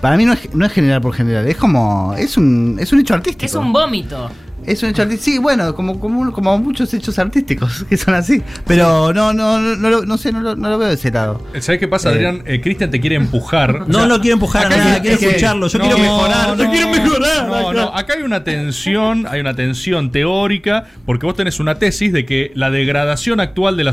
para mí no es, no es general por general. Es como. Es un, es un hecho artístico. Es un vómito. Es un hecho artístico. Sí, bueno, como, como, como muchos hechos artísticos que son así. Pero no, no, no, no, lo- no sé, no lo, no lo veo de ese lado. ¿Sabes qué pasa, Eh. Adrián? Eh, Cristian te quiere empujar. No lo quiero empujar a acá quiero es que- escucharlo, yo quiero mejorar, yo quiero mejorar, No, acá. no, acá hay una tensión, hay una tensión teórica, porque vos tenés una tesis de que la degradación actual de la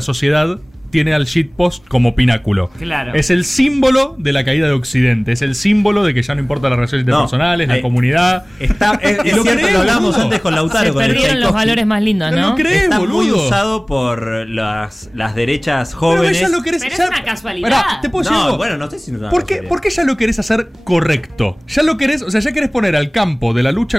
sociedad tiene al shitpost como pináculo. Claro. Es el símbolo de la caída de Occidente, es el símbolo de que ya no importan las relaciones No, interpersonales, la eh, comunidad. Está, es, es ¿Lo cierto, crees, lo hablamos boludo? antes con Lautaro. Se con el perdieron los valores más lindos, ¿no? Está muy usado por las, las derechas jóvenes. ya lo querés- Pero ya- es una casualidad. Pará, ¿te puedo decir No, algo? bueno, no sé si no ¿Por qué. ¿Por qué ya lo querés hacer correcto? Ya lo querés, o sea, ya querés poner al campo de la lucha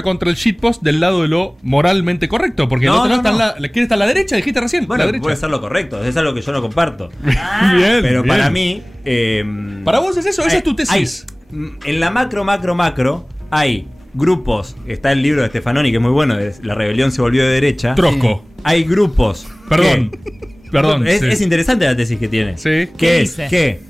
contra el shitpost del lado de lo moralmente correcto. Porque el No, otro lado no, está, no. en la, ¿quién está a la derecha? Dijiste recién. Bueno, la derecha. puede ser lo correcto, es algo que yo no comparto. Bien, Pero bien. para mí. eh, Para vos es eso, esa hay- es tu tesis. hay- mm, en la macro, macro, macro, hay grupos. Está el libro de Stefanoni, que es muy bueno, de La rebelión se volvió de derecha. Trosco. Hay grupos. Perdón. que- Perdón, Es, sí. es interesante la tesis que tiene. Sí. Que ¿Qué es dice? que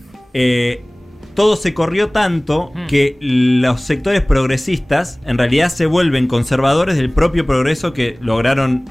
eh, todo se corrió tanto Mm. que los sectores progresistas en realidad se vuelven conservadores del propio progreso que lograron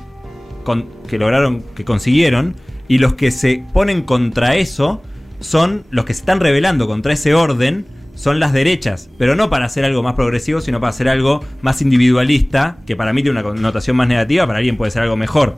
con- que lograron, que consiguieron, y los que se ponen contra eso son los que se están rebelando contra ese orden, son las derechas, pero no para hacer algo más progresivo, sino para hacer algo más individualista, que para mí tiene una connotación más negativa, para alguien puede ser algo mejor.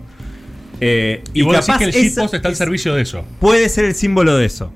Eh, Y, vos decís capaz que el shitpost está al servicio de eso. puede ser el símbolo de eso.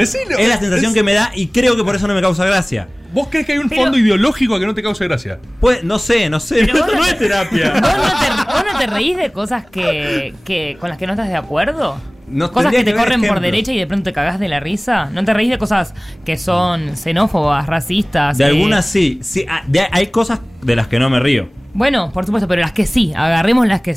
Decilo. Es la sensación que me da y creo que por eso no me causa gracia. ¿Vos crees que hay un Pero- fondo ideológico que no te cause gracia? Pues, no sé, no sé. Pero vos no no es te- terapia. ¿Vos no, te, vos no te reís de cosas que, que con las que no estás de acuerdo? No, cosas tendría que te ver corren por ejemplos. derecha y de pronto te cagás de la risa. ¿No te reís de cosas que son xenófobas, racistas? De eh, algunas sí. sí ah, de- hay cosas de las que no me río. Bueno, por supuesto, pero las que sí, agarremos las que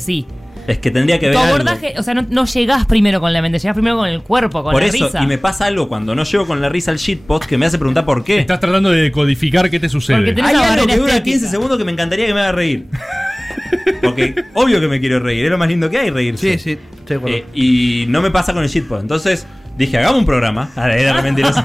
sí. Es que tendría que ver Tu algo. abordaje, o sea, no, no llegás primero con la mente, llegás primero con el cuerpo, con Por la eso, risa. y me pasa algo cuando no llego con la risa al shitpost que me hace preguntar por qué. Estás tratando de decodificar qué te sucede. Porque tenés Hay algo que dura estética. 15 segundos que me encantaría que me haga reír. Porque obvio que me quiero reír, es lo más lindo que hay reírse. Sí, sí, estoy de acuerdo. Eh, y no me pasa con el shitpost. Entonces dije, hagamos un programa. Ahora era re mentiroso.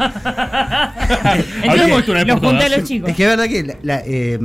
Entonces, los junté a los chicos. Es que es verdad que la, la, eh,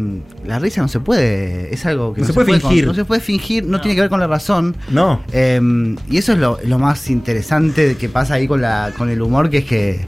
la risa no se puede. Es algo que No se puede con- fingir. no se puede fingir, no, tiene que ver con la razón. No. Eh, y eso es lo, lo más interesante que pasa ahí con, la, con el humor, que es que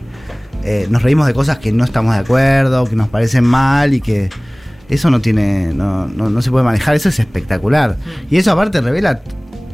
eh, nos reímos de cosas que no estamos de acuerdo, que nos parecen mal y que eso no tiene. No, no, no se puede manejar. Eso es espectacular. Y eso aparte revela.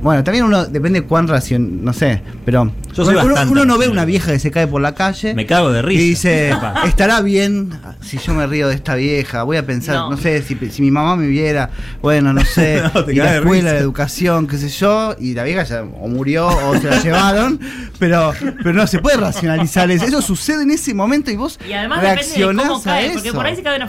Bueno, también uno depende cuán ración, no sé, pero Yo soy uno, bastante uno no ve racional. una vieja que se cae por la calle Me cago de risa. y dice, estará bien si yo me río de esta vieja, voy a pensar, no, No. sé, si, si mi mamá me viera, bueno, no sé, No, te y la de escuela, risa. la educación, qué sé yo, y la vieja ya o murió o se la llevaron, pero, pero no se puede racionalizar eso, eso sucede en ese momento y vos Y además depende de reaccionás cómo a cae, eso. porque por ahí si cae de una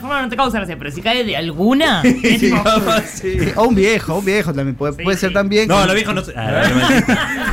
forma no te causa gracia, pero si cae de alguna, es Sí, tipo, sí. O un viejo, un viejo también puede, puede ser también. No, con- los viejos no se. Ah,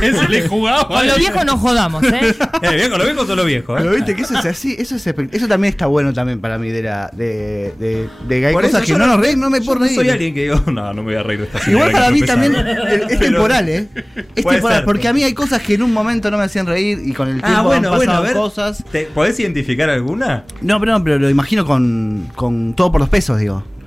no, Ese le jugaba. con los viejos no jodamos, ¿eh? Eh, viejo, los viejos son los viejos. ¿eh? Pero viste que eso es así, eso es eso también está bueno también para mí de la de, de, de que hay Por cosas eso que no nos reír, no me puedo reír. soy alguien que digo, no, no me voy a reír de esta Igual para mí tropezaba". también es, Pero- temporal, ¿eh? Es temporal, ser. porque a mí hay cosas que en un momento no me hacían reír y con el tiempo Ah, bueno, han bueno, a pasado ver. cosas. ¿Te- ¿Podés identificar alguna? No, pero no, pero lo imagino con, con todo por los pesos, digo.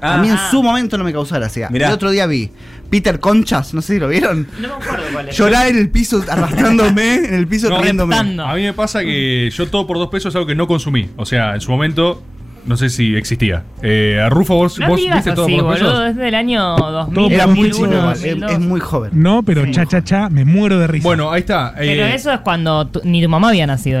Ah. a mí en Ah. su momento no me causó gracia. Mirá. El otro día vi Peter Conchas, no sé si lo vieron. No me acuerdo cuál es. Llorar en el piso, arrastrándome en el piso, No, riéndome. A mí me pasa que yo todo por dos pesos es algo que no consumí. O sea, en su momento, no sé si existía. Eh, a Rufo, vos, No vos digas viste todo así, por dos boludo, pesos. desde el año 2000, Era muy 2001, chico, es, 2002. es muy joven. No, pero cha cha cha, me muero de risa. Bueno, ahí está. Pero eh, eso es cuando tu- ni tu mamá había nacido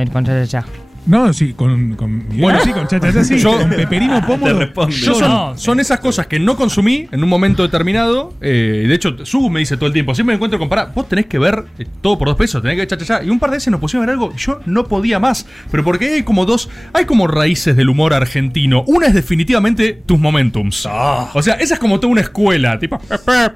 en Concha de Ya. No, sí, con, con Bueno, sí, con chachacha, sí. yo- con peperino pomo. Yo son, son esas cosas que no consumí en un momento determinado. eh, de hecho, Su me dice todo el tiempo: siempre me encuentro con pará, vos tenés que ver eh, todo por dos pesos, tenés que ver cha-cha-cha. Y un par de veces nos pusimos a ver algo y yo no podía más. Pero porque hay como dos, hay como raíces del humor argentino. Una es definitivamente tus momentums. O sea, esa es como toda una escuela, tipo,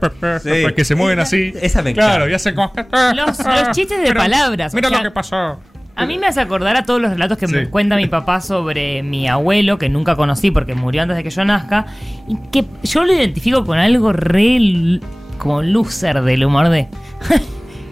que se mueven así. Esa me Claro, y hacen como. Los, los chistes de Pero palabras. Mira o sea, lo que pasó. A mí me hace acordar a todos los relatos que me cuenta mi papá sobre mi abuelo, que nunca conocí porque murió antes de que yo nazca, y que yo lo identifico con algo re como loser del humor de.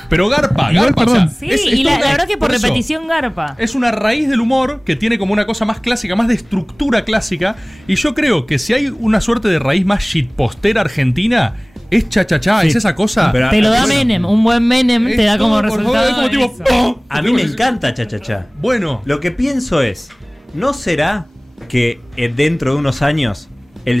Pero garpa, Igual, garpa. o perdón. sea, Sí, es- es y la, una- verdad que por, repetición garpa. Es una raíz del humor que tiene como una cosa más clásica, más de estructura clásica. Y yo creo que si hay una suerte de raíz más shitpostera argentina, es cha-cha-cha, es esa cosa. Te lo da Menem, un buen Menem te da como favor, resultado. es como tipo, eso. ¡pum! A mí me encanta cha-cha-cha. Bueno. Lo que pienso es, ¿no será que eh, dentro de unos años el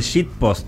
shitpost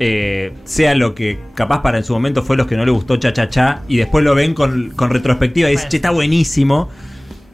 eh, sea lo que capaz para en su momento fue los que no le gustó cha-cha-cha y después lo ven con, con retrospectiva y dicen, che, está buenísimo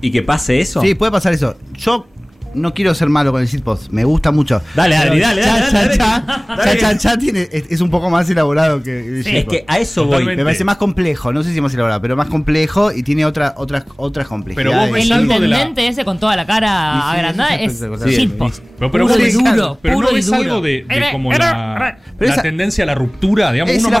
y que pase eso? Sí, puede pasar eso. Yo no quiero ser malo con el shitpost, me gusta mucho. Dale, Adri, Pero dale, cha, dale, cha, dale, cha, dale. cha, cha, cha tiene, es, es un poco más elaborado que el Sí. Es que a eso voy. Me parece más complejo, no sé si más elaborado, pero más complejo y tiene otra, otras, otras complejidades. El intendente ese con toda la cara Sí, sí, agrandada es es shitpost. Pero, pero puro vos y ves, duro, pero puro no ves algo de, de como la, Pero la esa- tendencia a la ruptura, digamos, es uno el más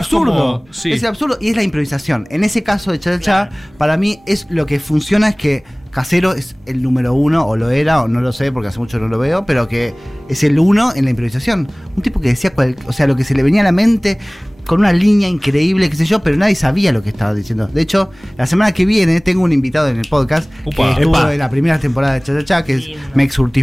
absurdo. como. Sí. Es el absurdo y es la improvisación. En ese caso de Cha Cha Cha, para mí es lo que funciona es que Casero es el número uno, o lo era, o no lo sé porque hace mucho no lo veo, pero que es el uno en la improvisación. Un tipo que decía, cual- o sea, lo que se le venía a la mente con una línea increíble, qué sé yo, pero nadie sabía lo que estaba diciendo. De hecho, la semana que viene tengo un invitado en el podcast Upa. que estuvo Epa. en la primera temporada de Cha Cha Cha, que es Mex Urtiz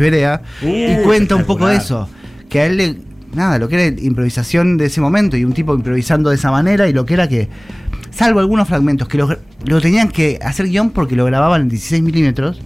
Berea, y Uh, cuenta un poco de eso. Que a él le, nada, lo que era improvisación de ese momento y un tipo improvisando de esa manera y lo que era que, salvo algunos fragmentos que lo, lo tenían que hacer guion porque lo grababan en 16 milímetros,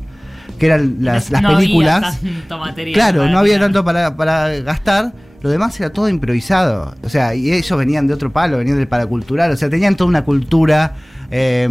que eran las, las No había películas. tanto material Claro, no había tanto para, para gastar. Lo demás era todo improvisado. O sea, y ellos venían de otro palo, venían del paracultural. O sea, tenían toda una cultura eh,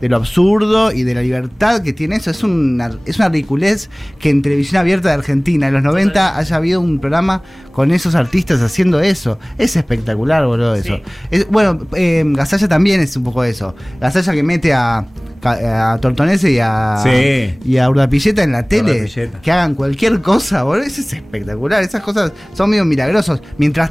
de lo absurdo y de la libertad que tiene eso. Es una, es una ridiculez que en televisión abierta de Argentina en los 90 haya habido un programa con esos artistas haciendo eso. Es espectacular, boludo, eso. Es- bueno, eh, Gasalla también es un poco eso. Gasalla que mete a, a Tortonese y a, Sí. y a Urdapilleta en la tele. Urdapilleta. Que hagan cualquier cosa, boludo. Eso es espectacular. Esas cosas son medio milagrosos. Mientras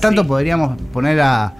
tanto, podríamos poner a,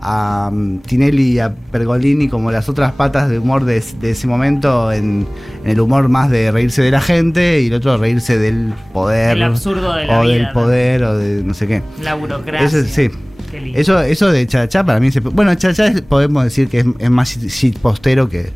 a um, Tinelli y a Pergolini como las otras patas de humor de, de ese momento en, en el humor más de reírse de la gente y el otro reírse del poder. El absurdo de la o vida, del ¿no? poder o de no sé qué. La burocracia. Eso, sí. Qué lindo. Eso, eso de Chachá para mí se, Bueno, Chachá es- podemos decir que es, es más shit postero que,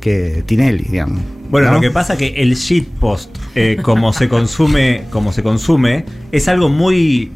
que Tinelli, digamos. Bueno, ¿no? lo que pasa que el shitpost, eh, como se consume, como se consume, es algo muy.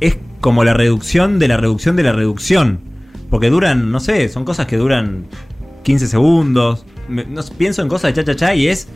es como la reducción de la reducción de la reducción. Porque duran, no sé, son cosas que duran 15 segundos. Pienso en cosas de cha cha cha y es.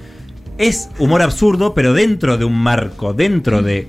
Es humor absurdo, pero dentro de un marco, dentro de,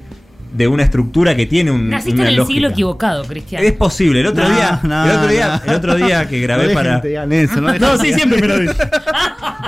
de una estructura que tiene un, Naciste una en el lógica. siglo equivocado, Cristian. Es posible. El otro No, día, no, el otro día, no. el otro día que grabé para. eso, no sí, siempre me lo dicen.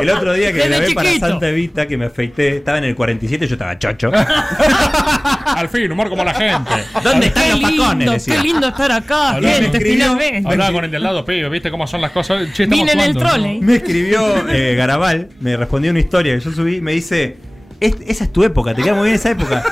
El otro día que Desde grabé para. Santa Evita, que me afeité, estaba en el 47 y yo estaba chocho. Al fin, humor como la gente. ¿Dónde están los Decía. qué lindo estar acá, Hablaba- gente, escribió-. Hablaba con el de al lado, pibe, ¿viste cómo son las cosas? Che, Vine en el trole. Me escribió eh, Garabal, me respondió una historia que yo subí, me dice, "Es- esa es tu época, te queda muy bien esa época.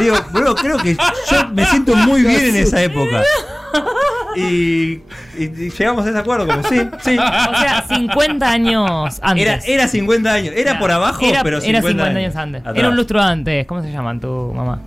Digo, bro, creo que yo me siento muy bien en esa época. Y, y- y llegamos a ese acuerdo, como sí, sí. O sea, 50 años antes. Era, era 50 años, era por abajo, Era- pero era 50, 50 años antes. atrás. Era un lustro antes. ¿Cómo se llaman tu mamá?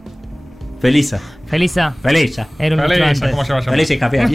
Felisa. Felisa. Felisa. Era un lustro Felisa, antes. ¿cómo se va a llamar? Felisa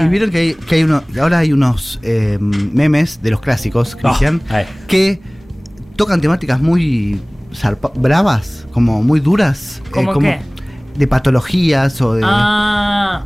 y. Y, vieron que hay, que hay uno, ahora hay unos eh, memes de los clásicos, Cristian, a ver. que tocan temáticas muy bravas, como muy duras. eh, ¿Cómo como qué? De patologías o de. Ah.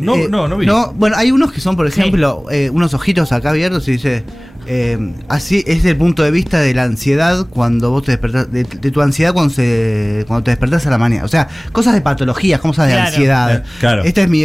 No, Eh, no, no vi. bueno, hay unos que son, por ejemplo, eh, unos ojitos acá abiertos y dice. eh, así es el punto de vista de la ansiedad cuando vos te despertás, de, de tu ansiedad cuando se cuando te despertás a la mañana. O sea, cosas de patologías, cosas de Claro. ansiedad. Claro. Esta es mi,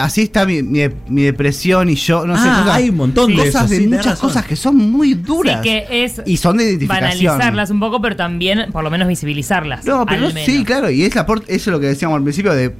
así está mi, mi- mi depresión y yo, no sé, Ah, cosas, hay un montón de cosas eso, de sí, muchas cosas que son muy duras. Sí, que es y son de identificación. banalizarlas un poco, pero también por lo menos visibilizarlas. No, pero no- sí, claro, y es la eso es lo que decíamos al principio de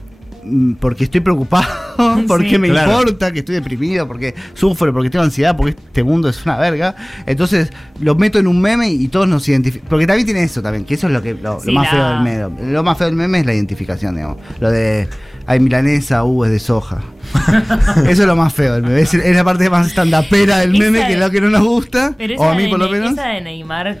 porque estoy preocupado, porque Sí. me Claro. importa, que estoy deprimido, porque sufro, porque tengo ansiedad, porque este mundo es una verga. Entonces lo meto en un meme y todos nos identifican. Porque también tiene eso también, que eso es lo que lo, lo más la- feo del meme. Lo más feo del meme es la identificación, digamos. Lo de hay milanesa, uh, es de soja. eso es lo más feo del meme. Es, la parte más standapera del meme, que es lo que no nos gusta. O a mí de, por lo menos. esa de Neymar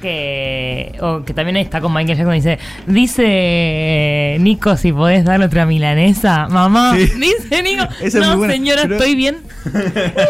que, o que también está con Michael Jackson dice, dice Nico si podés darle otra milanesa, mamá. Sí. Dice Nico, Esa no buena, señora, pero- estoy bien.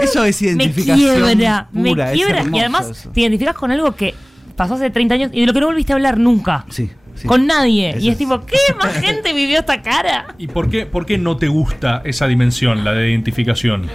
Eso es Me identificación. quiebra, pura, me quiebra. Y además eso. te identificas con algo que pasó hace 30 años y de lo que no volviste a hablar nunca. Sí. Sí. Con nadie. Eso y es, tipo, ¿qué más gente vivió esta cara? ¿Y por qué, por qué no te gusta esa dimensión, la de identificación?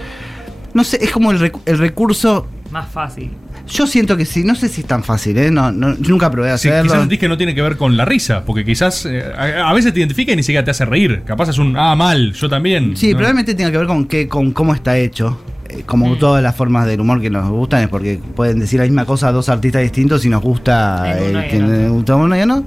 No sé, es como el, recu- el recurso. Más fácil. Yo siento que sí, no sé si es tan fácil, ¿eh? No, no, yo nunca probé a Sí, hacerlo. quizás sentís que no tiene que ver con la risa, porque quizás eh, a, a veces te identifica y ni siquiera te hace reír. Capaz es un, ah, mal, yo también. Sí, ¿no? probablemente tenga que ver con qué, con cómo está hecho. Eh, Como Mm. todas las formas del humor que nos gustan es porque pueden decir la misma cosa a dos artistas distintos y nos gusta el y que nos gusta uno y.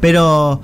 Pero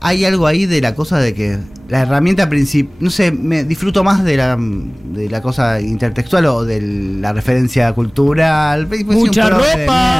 hay algo ahí de la cosa de que la herramienta principal, no sé, me disfruto más de la, de la cosa intertextual o de la referencia cultural. Pues un Mucha de ropa.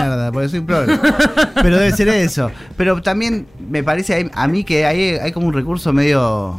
mierda, porque soy un progre. Pero debe ser eso. Pero también me parece a mí que hay, hay como un recurso medio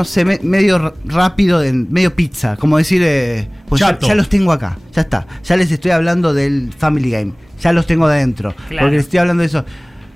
no sé, me- medio rápido, de- medio pizza, como decir, eh, pues ya, los tengo acá, ya está, ya les estoy hablando del Family Game, ya los tengo adentro, Claro. porque les estoy hablando de eso.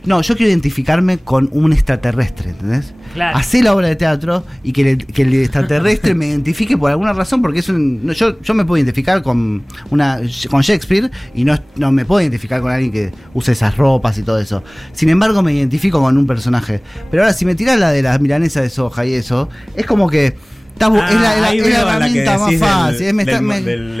No, yo quiero identificarme con un extraterrestre, ¿entendés? Claro. Hacé la obra de teatro y que, el- que el extraterrestre me identifique por alguna razón, porque es un, no, yo, yo me puedo identificar con una con Shakespeare y no, no me puedo identificar con alguien que use esas ropas y todo eso. Sin embargo, me identifico con un personaje. Pero ahora, si me tiras la de las milanesas de soja y eso, es como que está es la, Ah, es la la herramienta más del- fácil. es me está- del- me- del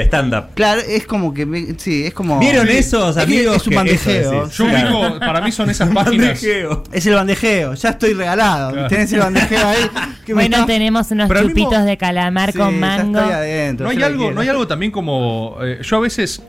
stand-up. Claro, es como que me- sí, es como. ¿Vieron Sí. esos amigos Es un bandejeo. eso? Yo Claro. ubico, para mí son esas páginas. Bandejeo. Es el bandejeo, ya estoy regalado. Claro. Tenés el bandejeo ahí. que Bueno, está- tenemos unos Pero al mismo- chupitos de calamar Sí, con ya mango. estoy adentro. No hay algo, no hay algo también como. eh, yo a veces.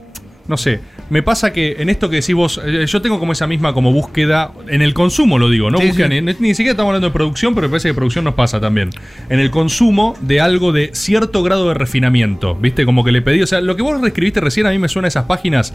No sé, me pasa que en esto que decís vos, eh, yo tengo como esa misma como búsqueda, en el consumo lo digo, no Sí, búsqueda, sí. Ni, ni siquiera estamos hablando de producción, pero me parece que producción nos pasa también. En el consumo de algo de cierto grado de refinamiento, ¿viste? Como que le pedí, o sea, lo que vos escribiste recién a mí me suena a esas páginas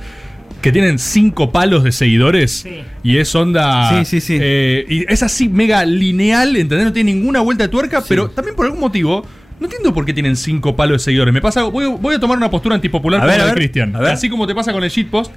que tienen cinco palos de seguidores Sí. y es onda... Sí, sí, sí. eh, y es así mega lineal, ¿entendés? No tiene ninguna vuelta de tuerca, pero también por algún motivo... No entiendo por qué tienen cinco palos de seguidores. Me pasa, voy, voy a tomar una postura antipopular ver, la de Cristian. Así como te pasa con el shitpost.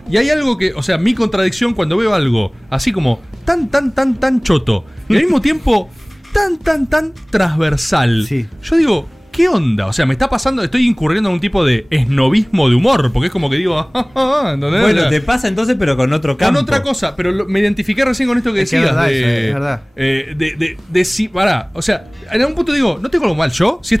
Y hay algo que, o sea, mi contradicción cuando veo algo así como tan, tan, tan, tan choto. Y al mismo tiempo tan, tan, tan transversal. Sí. Yo digo, ¿qué onda? O sea, me está pasando, estoy incurriendo en un tipo de esnobismo de humor. Porque es como que digo, "Ah, ¿entendés? O Bueno, sea, te pasa entonces, pero con otro campo. con otra cosa, pero lo- me identifiqué recién con esto que Es que es decías. verdad de, eso, es verdad. eh, de, de, de si, pará, o sea, en algún punto digo, ¿no tengo algo mal yo? Si es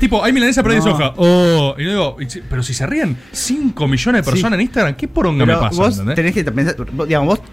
tipo, hay milanesa pero hay de No. soja. Oh, y yo digo, y si- pero si se ríen 5 millones de personas en Instagram, ¿qué poronga Pero me pasa? vos ¿entendés? tenés que pensar, vos, digamos, vos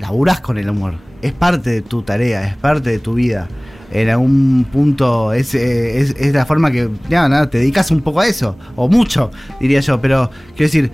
laburás con el humor. Es parte de tu tarea, es parte de tu vida. En algún punto es, eh, es, es la forma que ya, nada, te dedicas un poco a eso, o mucho, diría yo. Pero quiero decir,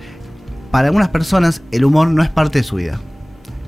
para algunas personas el humor no es parte de su vida.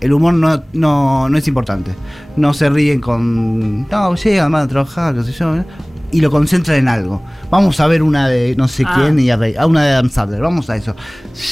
El humor no, no, no es importante. No se ríen con. No, llegan, van a trabajar, qué sé yo. ¿eh? Y lo concentran en algo. Vamos a ver una de no sé Ah. quién y a, reír. a una de Adam Sandler. Vamos a eso.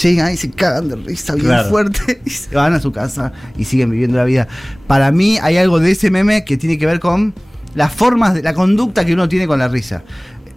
Llegan y se cagan de risa bien Claro. fuerte y se van a su casa y siguen viviendo la vida. Para mí hay algo de ese meme que tiene que ver con las formas, de la conducta que uno tiene con la risa.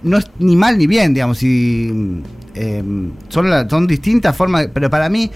No es ni mal ni bien, digamos. Si, eh, son, son distintas formas, pero para mí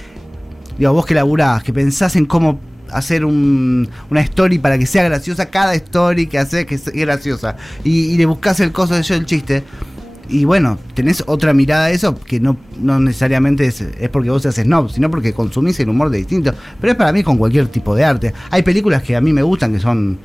digo, vos que laburás, que pensás en cómo hacer un- una story para que sea graciosa, cada story que haces que sea graciosa, y, y le buscas el coso de yo el chiste, y bueno, tenés otra mirada a eso que no, no necesariamente es, es porque vos seas snob, sino porque consumís el humor de distinto. Pero es para mí con cualquier tipo de arte. Hay películas que a mí me gustan que son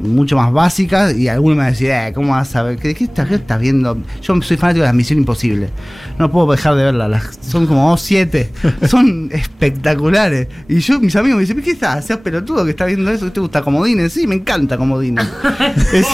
mucho más básicas y algunos me van a decir, eh, ¿cómo vas a ver? ¿Qué, qué estás, qué estás viendo? Yo soy fanático de las Misión Imposible. No puedo dejar de verlas. las- son como 7. son espectaculares. Y yo, mis amigos me dicen, ¿qué estás? ¿Seas pelotudo que estás viendo eso? ¿Qué te gusta Comodines? Sí, me encanta Comodines. Es-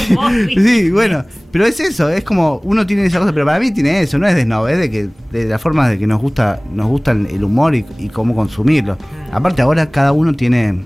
sí, bueno. Pero es eso, es como uno tiene esa cosa, pero para mí tiene eso, no es de snob, es de que de la forma de que nos gusta nos gusta el humor y, y cómo consumirlo. Aparte ahora cada uno tiene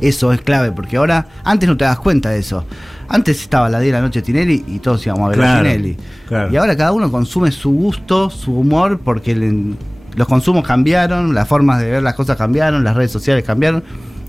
eso es clave, porque ahora, antes no te das cuenta de eso. Antes estaba la 10 de la noche Tinelli y todos íbamos a ver Claro, a Tinelli. claro. Y ahora cada uno consume su gusto, su humor, porque le- los consumos cambiaron, las formas de ver las cosas cambiaron, las redes sociales cambiaron.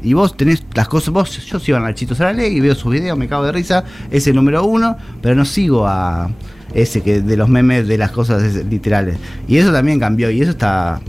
Y vos tenés las cosas, vos, yo sigo a Nachito Sarale y veo sus videos, me cago de risa, es el número uno, pero no sigo a ese que de los memes de las cosas es- literales. Y eso también cambió, y eso está,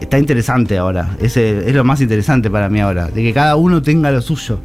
está interesante ahora. Ese es lo más interesante para mí ahora. De que cada uno tenga lo suyo.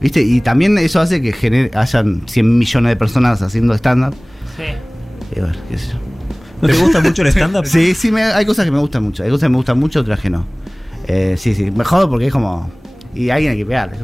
¿Viste? Y también eso hace que genere, hayan 100 millones de personas haciendo stand-up. Sí. Y bueno, qué sé yo. ¿No te gusta mucho el stand-up? Sí, sí, me- hay cosas que me gustan mucho. Hay cosas que me gustan mucho, otras que no. Eh, sí, sí. Me jodo porque es como. Y alguien hay que pegarle.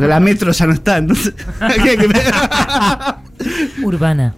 La metro ya no está, entonces. hay que pegar. Urbana.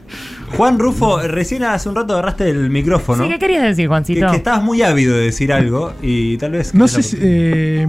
Juan Rufo, recién hace un rato agarraste el micrófono. Sí, ¿qué querías decir, que, Juancito? que estabas muy ávido de decir algo y tal vez. No sé si. eh,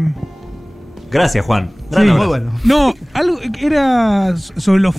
Gracias, Juan. sí, Gran abrazo. No, algo que era sobre los.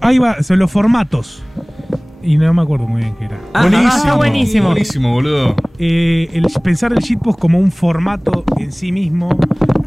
Ahí va, sobre los formatos. Y no me acuerdo muy bien qué era. Ah, buenísimo. buenísimo. Buenísimo, boludo. Eh, el, pensar el shitpost como un formato en sí mismo.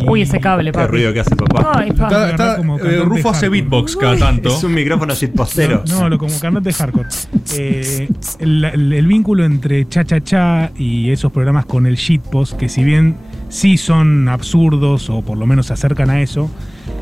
Uy, ese cable, papi. ruido que hace papá. Ay. Está- está- Como eh, Rufo hace beatbox cada tanto. Es un micrófono shitpostero. No, lo como cantante hardcore. Eh, el, el- el vínculo entre Cha Cha Cha y esos programas con el shitpost, que si bien sí son absurdos o por lo menos se acercan a eso,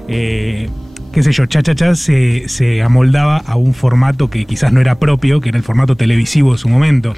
eh, qué sé yo, Cha Cha Cha se, se amoldaba a un formato que quizás no era propio, que era el formato televisivo de su momento.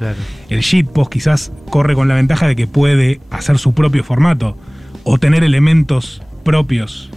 El shitpost quizás corre con la ventaja de que puede hacer su propio formato o tener elementos propios,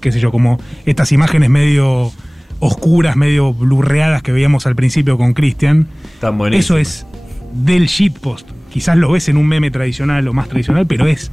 qué sé yo, como estas imágenes medio oscuras, medio blurreadas que veíamos al principio con Christian. Tan buenísimo. Eso es del shitpost. Quizás lo ves en un meme tradicional o más tradicional, pero es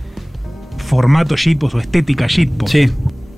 formato shitpost o estética shitpost. Sí,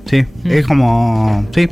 sí. Es como. Sí.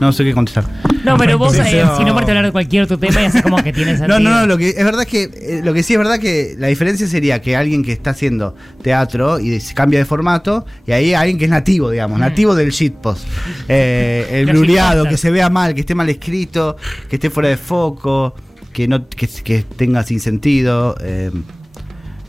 No sé qué contestar. No, pero vos, Sí, eh, si no parte hablar de cualquier otro tema, y así como que tiene sentido. No, no, no, lo que es verdad es que eh, lo que sí es verdad que la diferencia sería que alguien que está haciendo teatro y se cambia de formato y ahí alguien que es nativo, digamos, nativo del shitpost. Eh, el blureado, que se vea mal, que esté mal escrito, que esté fuera de foco, que no que, que tenga sin sentido. eh,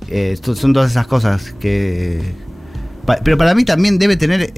eh, son todas esas cosas que pa- pero para mí también debe tener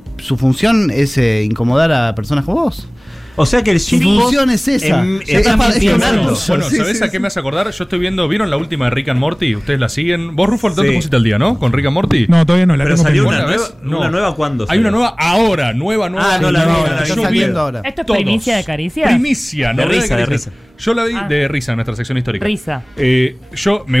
su función es eh, incomodar a personas como vos. O sea que el Su función es esa. em- para- es funcionando. para- Bueno, Sí, ¿sabés sí, a qué me hace acordar? Yo estoy viendo, ¿vieron la última de Rick and Morty? ¿Ustedes la siguen? Vos, Rufo, no te Sí. pusiste al día, ¿no? Con Rick and Morty. No, todavía no, la Pero tengo salió una ¿Buena nueva, vez? una No. nueva cuándo Hay una nueva ahora, nueva, nueva. Ah, no la vi, no la vi. Está Yo vi ahora. ¿Esto es todos. primicia de caricias? Primicia, De no risa, de risa. Yo la vi Ah. de risa en nuestra sección histórica. Risa. Eh, yo me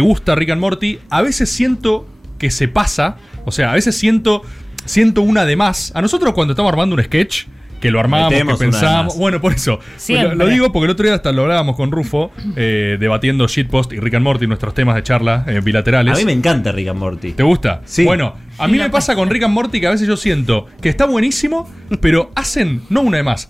gusta Rick and Morty. A veces siento que se pasa. O sea, a veces siento, siento una de más. A nosotros cuando estamos armando un sketch, que lo armamos, Metemos que más. Bueno, por eso. Lo digo porque el otro día hasta lo hablábamos con Rufo, eh, debatiendo shitpost y Rick and Morty, nuestros temas de charla eh, bilaterales. A mí me encanta Rick and Morty. ¿Te gusta? Sí. Bueno, a mí me pasa con Rick and Morty que a veces yo siento que está buenísimo, pero hacen no una de más,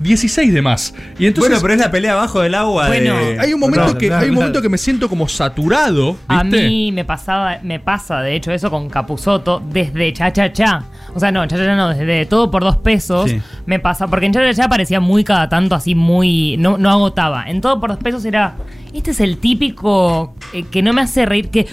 16 de más. Y entonces bueno, pero es la pelea abajo del agua Bueno, de... hay un momento Claro, que claro, hay un claro. momento que me siento como saturado, A mí me pasaba, me pasa de hecho eso con Capuzoto desde Cha Cha Cha. O sea, no, Cha Cha Cha no, desde todo por dos pesos Sí. me pasa. Porque en Cha Cha Cha parecía muy cada tanto así, muy. No, no agotaba. En todo por dos pesos era. Este es el típico eh, que no me hace reír, que.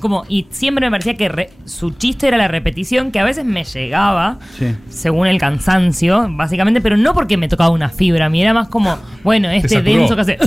como, y siempre me parecía que re- su chiste era la repetición, que a veces me llegaba, Sí. según el cansancio, básicamente, pero no porque me tocaba una fibra. A mí era más como, bueno, este denso que hace.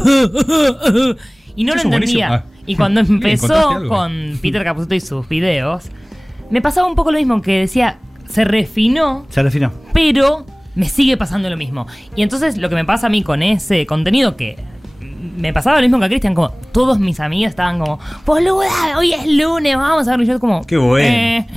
y no lo Eso entendía. Ah. Y cuando empezó con Peter Capuzotto y sus videos, me pasaba un poco lo mismo, que decía, se refinó, Se refinó. pero me sigue pasando lo mismo. Y entonces lo que me pasa a mí con ese contenido que me pasaba lo mismo que a Cristian, como todos mis amigas estaban como, boluda, hoy es lunes, vamos a ver. Y yo como, Qué bueno. "Eh".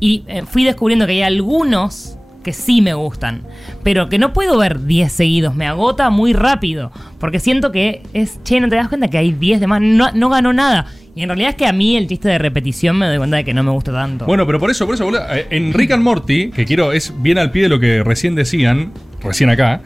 Y eh, fui descubriendo que hay algunos que sí me gustan, pero que no puedo ver 10 seguidos, me agota muy rápido, porque siento que es, che, no te das cuenta que hay 10 de más, no, no ganó nada. Y en realidad es que a mí el chiste de repetición me doy cuenta de que no me gusta tanto. Bueno, pero por eso, por eso, boludo, eh, en Rick and Morty, que quiero, es bien al pie de lo que recién decían, recién acá,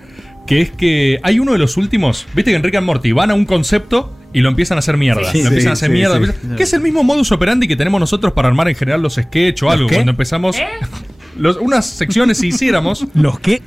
que es que hay uno de los últimos, viste que en Rick and Morty van a un concepto y lo empiezan a hacer mierda. Sí, lo empiezan sí, a hacer sí, mierda. empiezan- Que es el mismo modus operandi que tenemos nosotros para armar en general los sketch o algo. qué? Cuando empezamos los- unas secciones si hiciéramos. ¿Los qué?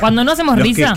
Cuando no hacemos risa.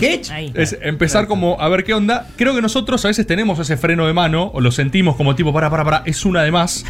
Es empezar como a ver qué onda. Creo que nosotros a veces tenemos ese freno de mano o lo sentimos como tipo, para, para, para, es una de más.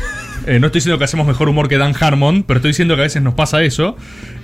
Eh, no estoy diciendo que hacemos mejor humor que Dan Harmon, pero estoy diciendo que a veces nos pasa eso.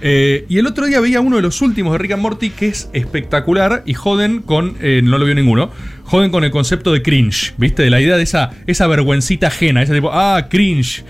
Eh, y el otro día veía uno de los últimos de Rick and Morty que es espectacular y joden con, eh, no lo vio ninguno, joden con el concepto de cringe, ¿viste? De la idea de esa, esa vergüencita ajena, ese tipo, ah, cringe.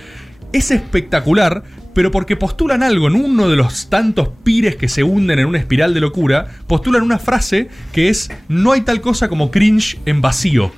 Es espectacular, pero porque postulan algo en uno de los tantos pires que se hunden en una espiral de locura, postulan una frase que es, no hay tal cosa como cringe en vacío.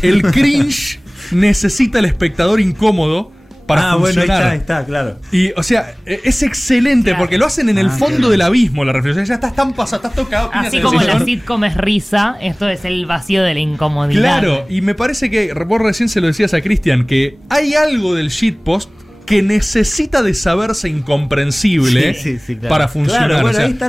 El cringe necesita el espectador incómodo para ah, bueno, ahí está, ahí está, claro. Y, o sea, e- es excelente porque lo hacen en el Ah, fondo claro. del abismo la reflexión. Ya estás tan pasado, estás tocado. Así como la sitcom es risa, esto es el vacío de la incomodidad. Claro, y me parece que vos recién se lo decías a Cristian, que hay algo del shitpost que necesita de saberse incomprensible Sí, sí, sí, claro. para funcionar. Claro, bueno, o sea, ahí está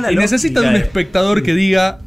la y necesita de un lógica. espectador que diga,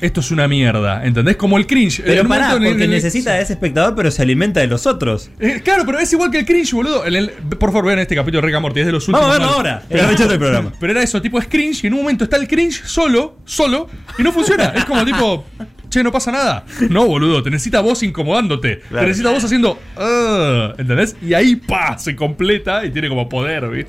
esto es una mierda, ¿entendés? Como el cringe. Pero un pará, el- porque en el- necesita de ese espectador, pero se alimenta de los otros. Eh, claro, pero es igual que el cringe, boludo. El- por favor, vean este capítulo de Rick and Morty, es de los últimos. Vamos a verlo ahora, fecha del programa. Pero era eso, tipo es cringe y en un momento está el cringe solo, solo, y no funciona. es como tipo, che, no pasa nada. No, boludo, te necesita vos incomodándote. Claro. Te necesita vos haciendo, "Ah", ¿entendés? Y ahí, pa, se completa y tiene como poder, ¿viste?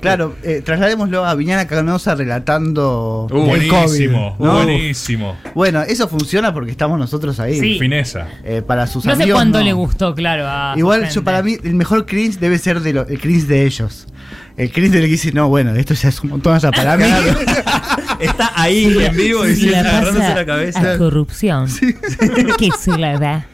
Claro, eh, trasladémoslo a Viñana Canosa relatando Uh, el buenísimo, COVID, ¿no? buenísimo. Bueno, eso funciona porque estamos nosotros ahí. Sí. Fineza. Eh, para sus No sé amigos. cuánto no. le gustó, claro. a Igual yo para mí el mejor cringe debe ser de lo- el cringe de ellos. El del que dice, no, bueno, esto ya es un montón hasta para mí. Está ahí en vivo y la agarrándose la cabeza. A corrupción. Que se la da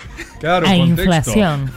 Claro, a contexto. inflación.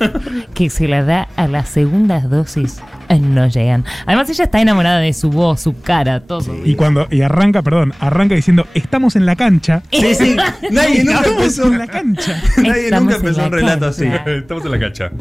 Que se la da a las segundas dosis. eh, No llegan. Además, ella está enamorada de su voz, su cara, todo. Y cuando y arranca, perdón, arranca diciendo, estamos en la cancha. Sí, sí. Nadie nunca Estamos empezó. en la cancha. Nadie Estamos nunca en empezó un relato así. Estamos en la cancha.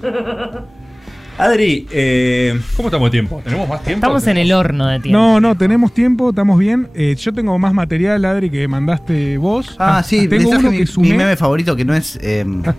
Adri, eh, ¿Cómo estamos de tiempo? ¿Tenemos más tiempo? Estamos en el horno de tiempo. No, no, tenemos tiempo, estamos bien. Eh, yo tengo más material, Adri, que mandaste vos. Ah, sí, les tengo uno mi, que sumé. mi meme favorito que no es. Eh, no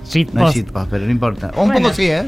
es shitpost, pero no importa. O un Bueno. poco sí, ¿eh?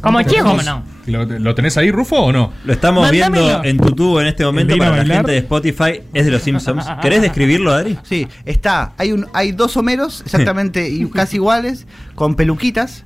Como chico, ¿cómo no? ¿Lo, lo tenés ahí, Rufo, o no? lo estamos Mándamelo. viendo en tu tubo en este momento ¿El de ir a para la gente de Spotify. Es de los Simpsons. ¿Querés describirlo, Adri? Sí, está. Hay un, hay dos Homeros exactamente y casi iguales, con peluquitas.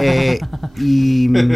eh, y mm,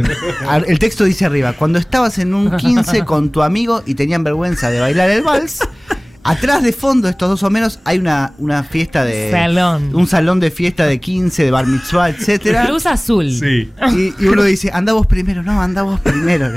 el texto dice arriba: Cuando estabas en un 15 con tu amigo y tenían vergüenza de bailar el vals, atrás de fondo de estos dos Homeros hay una, una fiesta de. Salón. Un salón de fiesta de 15, de bar mitzvah, etcétera. Luz azul. Sí. Y, y uno dice, anda vos primero, no, anda vos primero.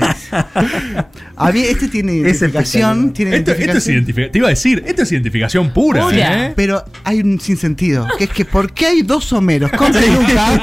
A mí este tiene identificación, tiene Esto, esto es identificación. identificación. Te iba a decir, esto es identificación pura, Pura. ¿eh? Pero hay un sinsentido, que es que ¿por qué hay dos Homeros con peluca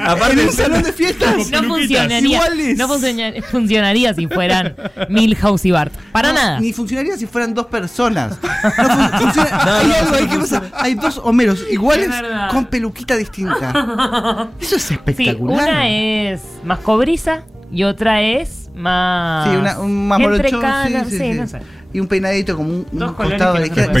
Aparte en un salón de fiestas? No funcionaría, iguales? no funcionaría, funcionaría si fueran Milhouse y Bart. Para No, nada. Ni funcionaría si fueran dos personas. No fun- funciona- hay algo ahí que pasa. Hay dos Homeros iguales con peluquita distinta. Eso es Sí, espectacular. una es más cobriza y otra es más. Sí, una, un más entre morochón, sí, sí, sí, sí. no sé. Y un peinadito como un, un Dos colores costado de izquierda. Ni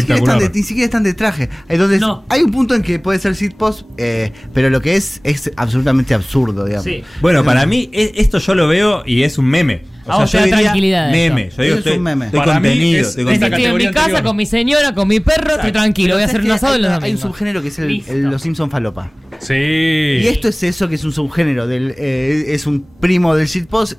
siquiera, están de, Espectacular. ni siquiera están de traje. Entonces, No. hay un punto en que puede ser sitpost, eh, pero lo que es es absolutamente absurdo, digamos. Sí. Bueno, para mí e- esto yo lo veo y es un meme. O A vos te yo da diría tranquilidad meme. esto. Yo digo, Eso es estoy, un meme. estoy Para mí contenido. es- estoy es Estoy en mi casa anterior. con mi señora, con mi perro, estoy tranquilo, voy a hacer un asado ¿sabes los hay, un domingos. subgénero que es el, Listo. el- los Simpson falopa. Sí. Y esto es eso que es un subgénero del eh, es un primo del shitpost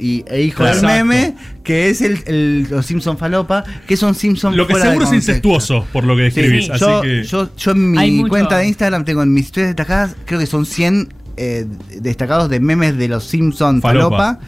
y e hijo del Exacto. meme que es el, el- los Simpson falopa que son Simpson Lo que fuera de seguro es contexto. incestuoso, por lo que Sí, describís. así yo, que. yo, yo en Hay mi mucho- cuenta de Instagram tengo en mis historias destacadas, creo que son 100 eh, destacados de memes de los Simpson Falopa. falopa,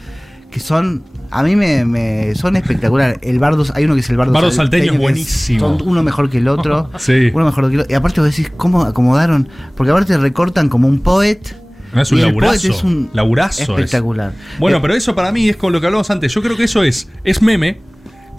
que son, a mí me, me- son espectaculares. El bardo, hay uno que es el bardo, Bardo salteño es que buenísimo. Son uno mejor que el otro. Sí. Uno mejor que el otro. Y aparte vos decís, ¿cómo acomodaron? Porque aparte recortan como un poet. No, es un laburazo. es un laburazo. es. espectacular. Bueno, Eh, pero eso para mí es con lo que hablábamos antes. Yo creo que eso es, es meme.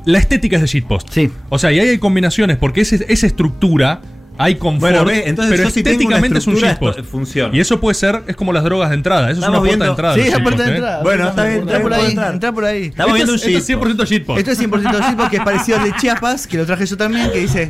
La estética es de shitpost. Sí. O sea, y ahí hay combinaciones, porque ese- esa estructura hay confort, Bueno, entonces pero yo si tengo una estéticamente es un shitpost. esto funciona. Y eso puede ser, es como las drogas de entrada. Eso Estamos es una puerta viendo- de entrada. Sí, del la puerta de shitpost, ¿eh? entrada. Bueno, está bien, Entrá está por ahí, entrá por ahí. Estamos viendo un es- esto es shitpost. 100% shitpost. Esto es 100% shitpost que es parecido al de Chiapas, que lo traje yo también, que dice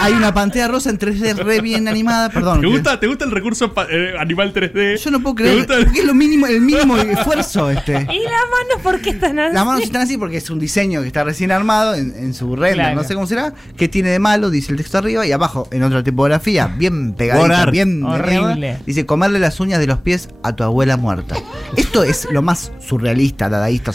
hay una pantalla rosa en 3D re bien animada, perdón. ¿Te gusta, ¿Te gusta el recurso eh, animal 3D? Yo no puedo ¿Te creer, gusta el- porque es lo mínimo, el mínimo esfuerzo este. ¿Y las manos por qué están así? Las manos están así porque es un diseño que está recién armado en, en su render, Claro. no sé cómo será. ¿Qué tiene de malo? Dice el texto arriba y abajo, en otra tipografía, bien pegadita, Borar. bien Horrible. dice comerle las uñas de los pies a tu abuela muerta. Esto es lo más surrealista, dadaísta. O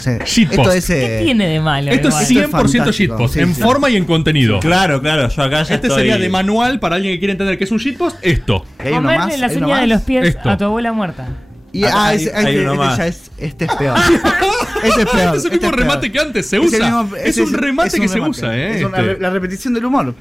sea, esto es. ¿Qué eh, tiene de malo? Esto es igual? 100% fantástico, shitpost, sí, en sí. forma y en contenido. Claro, claro, yo acá ya Este estoy- sería de manual para alguien que quiere entender qué es un shitpost. Esto. Comerle las uñas de los pies Esto. a tu abuela muerta. Y, ah, hay- ese- hay este- uno este más. ya es, este es peor. este es peor. Es el este mismo es remate peor. que antes, se Es el usa. mismo- Es un remate un que se remate. usa, ¿eh? Es una Este. re- la repetición del humor.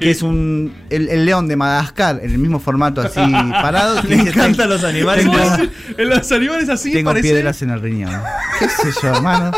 que es un. El, el león de Madagascar, en el mismo formato así parado. dice, encantan los animales. Tengo, En los animales así tengo parece. piedras en el riñón. ¿Qué sé yo, hermano?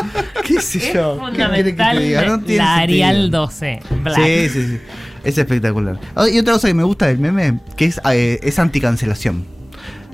¿Qué sé Es yo? ¿Qué querés que fundamental diga? No tiene la. Arial 12. Black. Sí, sí, sí. Es espectacular. Oh, Y otra cosa que me gusta del meme, que es, eh, es anticancelación.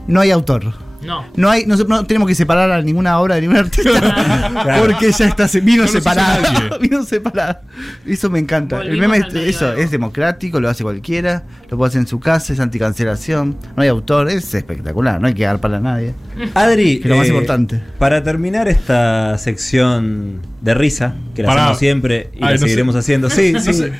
No hay autor. No. No hay, no, se- no tenemos que separar a ninguna obra de ningún artista porque ya está, se- vino separada. vino separada. Eso me encanta. Volvimos el meme es, eso, es democrático, lo hace cualquiera, lo puede hacer en su casa, es anticancelación, no hay autor, es espectacular, no hay que dar para nadie. Adri, Que lo más eh, importante. Para terminar esta sección de risa, que la Pará. hacemos siempre y Ay, la no seguiremos sé. haciendo. Sí, no, sí. Sé,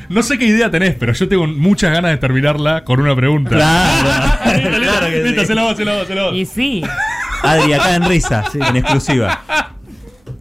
no sé qué idea tenés, pero yo tengo muchas ganas de terminarla con una pregunta. Claro, listo, claro que sí. se la va, se la va, se la va. Y sí. Adri, acá en risa, en exclusiva.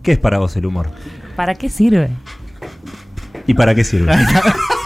¿Qué es para vos el humor? ¿Para qué sirve? ¿Y para qué sirve?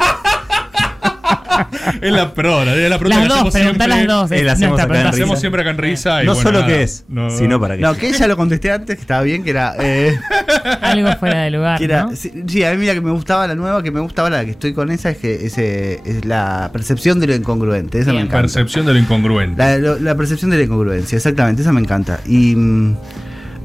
Es la, perdón, es la pregunta Las que dos, hacemos preguntá siempre. las dos. Eh, es la hacemos acá en Risa. hacemos siempre acá en risa. y no bueno, solo nada, qué es, no- sino para qué. No, que ya lo contesté antes, que estaba bien, que era. eh, Algo fuera de lugar. que era ¿no? sí, sí, a mí mira que me gustaba la nueva, que me gustaba la que estoy con esa, es que es, eh, es la percepción de lo incongruente. Esa me encanta. Percepción de lo incongruente. La, lo- la percepción de la incongruencia, exactamente, esa me encanta. Y. mm,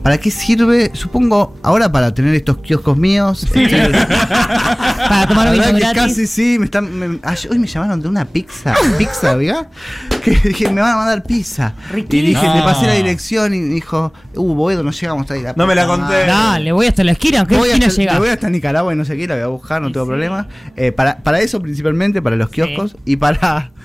¿Para qué sirve? Supongo, ahora para tener estos kioscos míos. Para tomar vino gratis. casi sí, me están. me- ay, hoy me llamaron de una pizza. Pizza, ¿verdad? Que dije, me van a mandar pizza. Y dije, No. le pasé la dirección y dijo, uh, Boedo, no llegamos hasta ahí. No me la conté. madre. No, le voy hasta la esquina. ¿Qué Voy esquina hasta, llega? me voy hasta Nicaragua y no sé qué, la voy a buscar, no Y tengo sí. problema. Eh, para, para eso principalmente, para los kioscos y para...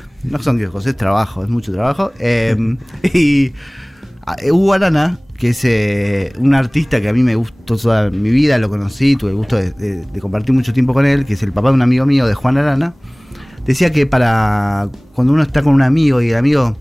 No son kioscos, es trabajo, es mucho trabajo. Eh, y ah, eh, Hugo Arana, que es eh, un artista que a mí me gustó toda mi vida, lo conocí, tuve el gusto de, de- de compartir mucho tiempo con él, que es el papá de un amigo mío, de Juan Arana, decía que para cuando uno está con un amigo y el amigo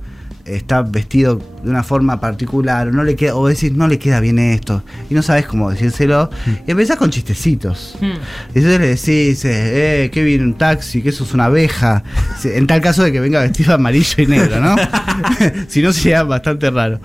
está vestido de una forma particular, o no le queda, o decís, no le queda bien esto, y no sabes cómo decírselo, y empezás con chistecitos. Hmm. Y entonces le decís, eh, qué viene un taxi, que eso es una abeja. En tal caso de que venga vestido amarillo y negro, ¿no? si no sería bastante raro.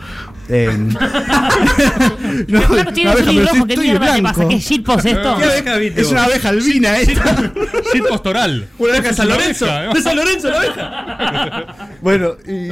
Eh, no, Claro, tiene abeja, pero rojo. ¿Qué mierda te pasa? ¿Qué shitpost esto? ¿Qué abeja viste Es vos? una abeja albina esta. Shitpost oral. Una abeja de San Es Lorenzo. ¿no? De San Lorenzo la abeja. Bueno, y,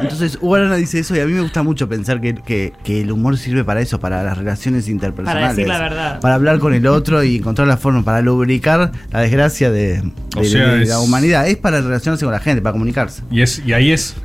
entonces Hugo Arana dice eso y a mí me gusta mucho pensar que, que- que el humor sirve para eso, para las relaciones interpersonales. Para decir la verdad. Para hablar con el otro y encontrar la forma, para lubricar la desgracia de, de- O sea, de es- la humanidad. Es para relacionarse con la gente, para comunicarse. Y, es, y ahí es.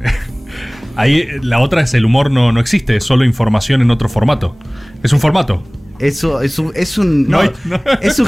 Ahí eh, la otra es el humor no, no existe, es solo información en otro formato. Es un formato. Eso es un, es un, No no, hay- no. es un,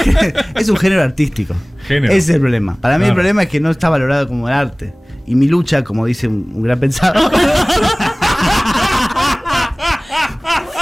es un género artístico. Género. Ese es el problema. Para mí el Claro. problema es que no está valorado como el arte. Y mi lucha, como dice un, un gran pensador,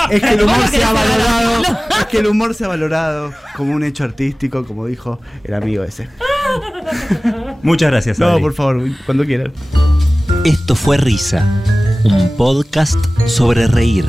es que el humor ¿Cómo sea querés valorado, es que el humor sea valorado como un hecho artístico, como dijo el amigo ese. Muchas gracias, No, Adri. por favor, cuando quieran. Esto fue Risa, un podcast sobre reír.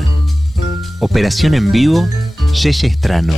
Operación en vivo, Yeye Estrano.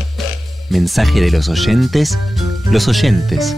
Mensaje de los oyentes, los oyentes.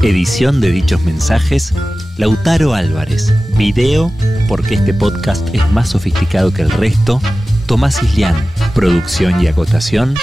Edición de dichos mensajes, Lautaro Álvarez. Video, porque este podcast es más sofisticado que el resto, Tomás Islián. Producción y acotación,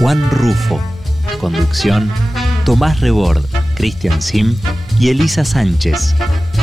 Juan Rufo. Conducción, Tomás Rebord, Cristian Sim y Elisa Sánchez.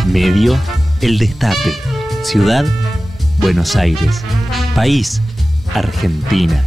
Medio, El Destape. Ciudad, Buenos Aires. País, Argentina.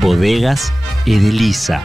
Bodegas, Edelisa.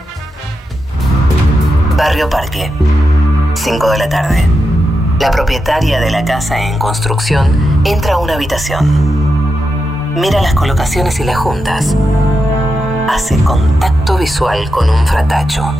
Barrio Parque. 5 de la tarde. La propietaria de la casa en construcción entra a una habitación. Mira las colocaciones y las juntas. Hace contacto visual con un fratacho.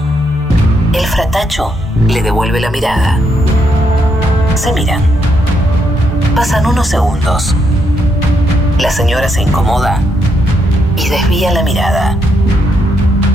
El fratacho le devuelve la mirada. Se miran. Pasan unos segundos. La señora se incomoda y desvía la mirada.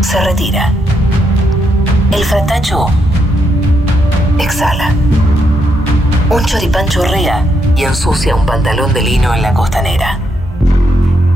Se retira. El fratacho exhala. Un choripán chorrea y ensucia un pantalón de lino en la costanera.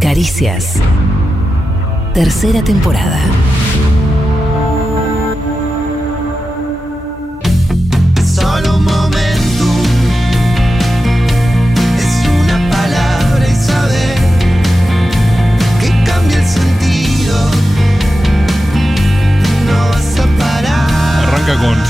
Caricias. Tercera temporada.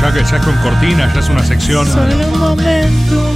Ya que ya es con cortina, ya es una sección. un momento.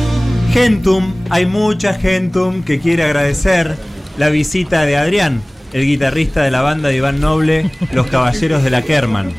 Gentum, hay mucha Gentum que quiere agradecer la visita de Adrián, el guitarrista de la banda de Iván Noble, Los Caballeros de la Kerman.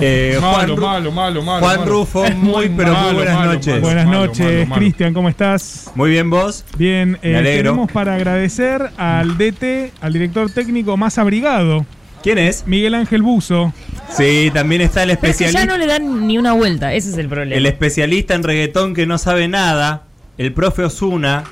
Eh, Malo, Ru- malo, malo, malo. Juan. Rufo, muy pero muy buenas malo, noches. malo, Buenas noches. Cristian, ¿cómo estás? Muy bien, vos. Bien, eh, Me alegro. tenemos para agradecer al DT, al director técnico más abrigado. ¿Quién es? Miguel Ángel Buzo. Sí, también está el Pero es que ya especialista, no le dan ni una vuelta, ese es el problema. el especialista en reggaetón que no sabe nada, el profe Osuna.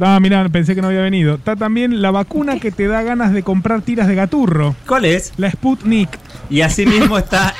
Ah, mirá, pensé que no había venido. Está también la vacuna que te da ganas de comprar tiras de gaturro. ¿Cuál es? La Sputnik. Y asimismo está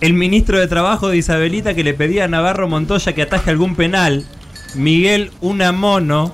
el ministro de Trabajo de Isabelita que le pedía a Navarro Montoya que ataje algún penal. Miguel Unamono.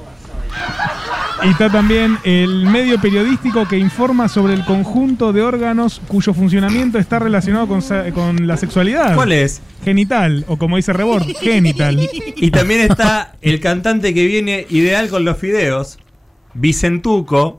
Y está también el medio periodístico que informa sobre el conjunto de órganos cuyo funcionamiento está relacionado con, la sexualidad. ¿Cuál es? Genital, o como dice Rebord, genital. Y también está el cantante que viene ideal con los fideos, Vicentuco.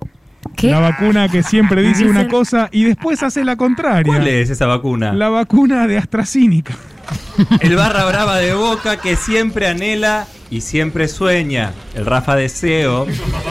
La vacuna que siempre dice una cosa y después hace la contraria. ¿Cuál es esa vacuna? La vacuna de AstraZeneca. El barra brava de boca que siempre anhela y siempre sueña. El Rafa Deseo.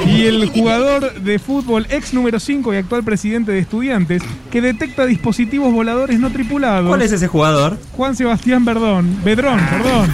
Y el jugador de fútbol ex número 5 y actual presidente de estudiantes que detecta dispositivos voladores no tripulados. ¿Cuál es ese jugador? Juan Sebastián Verdón. Bedrón, perdón.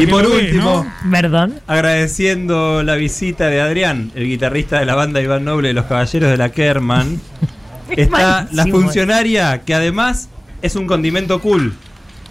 Y por ve, último, ¿no? ¿Verdad? agradeciendo la visita de Adrián, el guitarrista de la banda Iván Noble de los Caballeros de la Kerman, está la funcionaria que además es un condimento cool,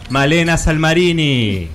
Malena Salmarini.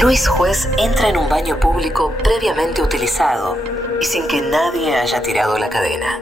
Luis Juez entra en un baño público previamente utilizado y sin que nadie haya tirado la cadena.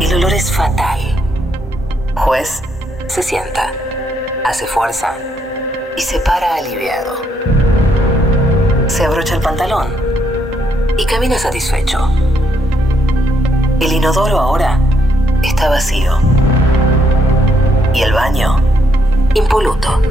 El olor es fatal. Juez se sienta, hace fuerza y se para aliviado. Se abrocha el pantalón y camina satisfecho. El inodoro ahora está vacío y el baño impoluto.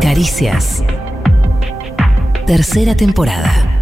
Caricias. Tercera temporada.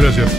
Gracias.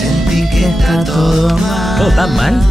sentí que está todo mal. ¿Todo tan mal?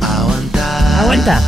Aguantar. Aguanta.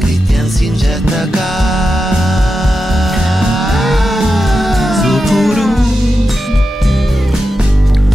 Cristian Sin ya está acá.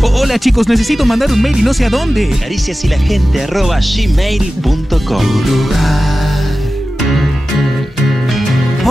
Oh, hola chicos, necesito mandar un mail y no sé a dónde. Caricias y la gente arroba gmail.com.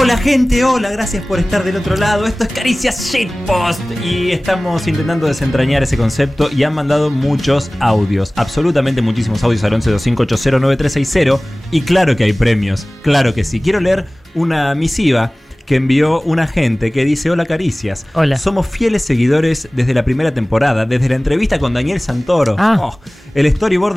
Hola gente, hola, gracias por estar del otro lado. Esto es Caricias Shitpost y estamos intentando desentrañar ese concepto y han mandado muchos audios, absolutamente muchísimos audios al 1125809360 y claro que hay premios, claro que sí. Quiero leer una misiva que envió una gente que dice, hola Caricias, Hola. somos fieles seguidores desde la primera temporada, desde la entrevista con Daniel Santoro, Ah. Oh, el storyboard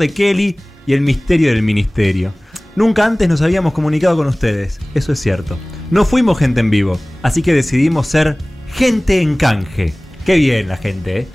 de Kelly y el misterio del ministerio. Nunca antes nos habíamos comunicado con ustedes, eso es cierto. No fuimos gente en vivo, así que decidimos ser gente en canje. Qué bien la gente, ¿eh?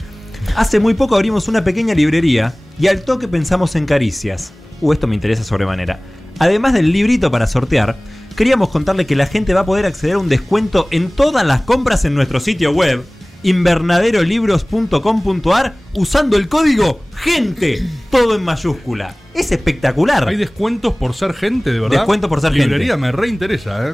Hace muy poco abrimos una pequeña librería y al toque pensamos en caricias. Uh, esto me interesa sobremanera. Además del librito para sortear, queríamos contarle que la gente va a poder acceder a un descuento en todas las compras en nuestro sitio web. invernaderolibros.com.ar usando el código GENTE, todo en mayúscula. Es espectacular. Hay descuentos por ser gente, de verdad. Descuento por ser Librería gente. me reinteresa, ¿eh?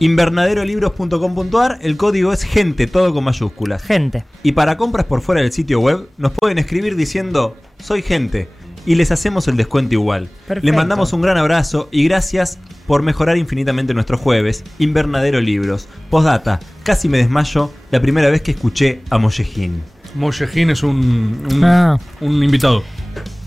Invernaderolibros.com.ar, el código es gente, todo con mayúsculas. Gente. Y para compras por fuera del sitio web, nos pueden escribir diciendo, soy gente, y les hacemos el descuento igual. Perfecto. Les mandamos un gran abrazo y gracias por mejorar infinitamente nuestro jueves, Invernadero Libros. Postdata, casi me desmayo la primera vez que escuché a Mollejín. Mollejín es un, un, Ah. un invitado.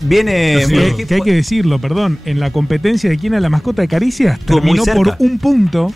Viene Sí, que hay que decirlo, perdón. En la competencia de quién era la mascota de Caricias, terminó por un punto.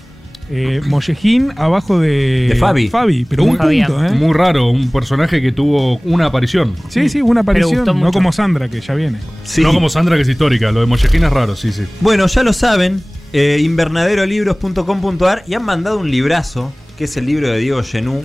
Eh, Mollejín abajo de, De Fabi. Fabi, pero un Muy- punto, ¿eh? Muy raro, un personaje que tuvo una aparición. Sí, sí, una aparición. No mucho. como Sandra, que ya viene. No como Sandra, que es histórica. Lo de Mollejín es raro, sí, sí. Bueno, ya lo saben, eh, invernaderolibros.com.ar y han mandado un librazo, que es el libro de Diego Genú,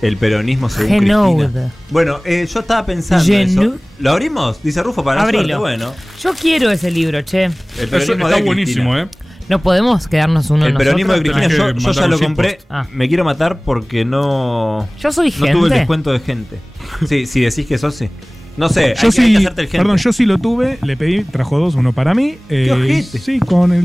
El peronismo según Genoud. Cristina. Bueno, eh, yo estaba pensando Genoud. eso. ¿Lo abrimos? Dice Rufo para Abrilo. suerte. Bueno, Yo quiero ese libro, che. el peronismo de Cristina. ¿eh? No podemos quedarnos uno El peronismo de? Cristina, yo, yo ya lo compré. Ah. Me quiero matar porque no. Yo soy No tuve el gente. descuento de gente. Sí, si decís que sos, sí. No sé, yo hay, sí, hay que hacerte el gente. perdón, yo sí lo tuve, le pedí, trajo dos, uno para mí. eh, ojete. sí, con el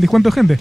descuento de gente.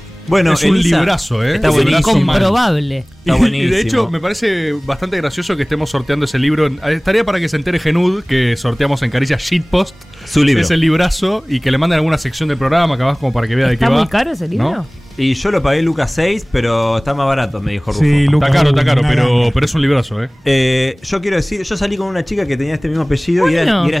Bueno, es un Elisa, librazo, ¿eh? está Es buenísimo. Comprobable. Está buenísimo. Y de hecho, me parece bastante gracioso que estemos sorteando ese libro. Estaría para que se entere Genud que sorteamos en Caricia Shitpost. Su libro. Es el librazo y que le manden alguna sección del programa, que como para que vea de qué ¿Está va. muy caro ese libro? ¿No? Y yo lo pagué Lucas 6, pero está más barato, me dijo Rufo. Sí, Está caro, está caro, pero, pero es un librazo, ¿eh? Eh, yo quiero decir, yo salí con una chica que tenía este mismo apellido y era, Bueno. y era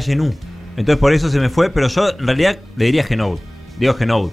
Genú. Entonces por eso se me fue, pero yo en realidad le diría Genoud. Digo Genoud.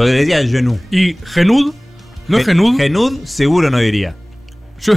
Porque le diría Genú. ¿Y Genud? ¿No es Genud? Genud seguro no diría. Yo,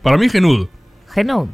para mí Genud. Genoud.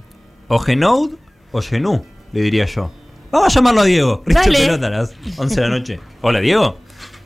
O Genoud o Genú, le diría yo. Vamos a llamarlo a Diego. Richo. Pelota a las 11 de la noche. Hola, Diego.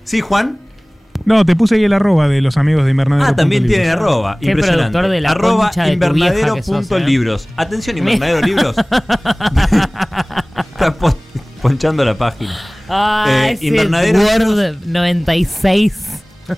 Sí, Juan. No, te puse ahí el arroba de los amigos de Invernadero. Ah, también tienen arroba. Qué Impresionante. productor de la arroba invernadero.libros. Atención, invernadero libros. Ponchando la página. Ah, Eh, Invernadero Word 96.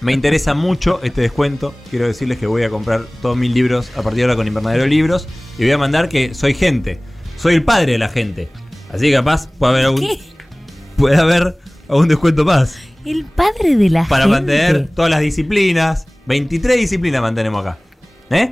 Me interesa mucho este descuento. Quiero decirles que voy a comprar todos mis libros a partir de ahora con Invernadero Libros. Y voy a mandar que soy gente. Soy el padre de la gente. Así que capaz puede haber algún, puede haber algún descuento más. El padre de la Para gente. mantener todas las disciplinas. 23 disciplinas mantenemos acá. ¿Eh?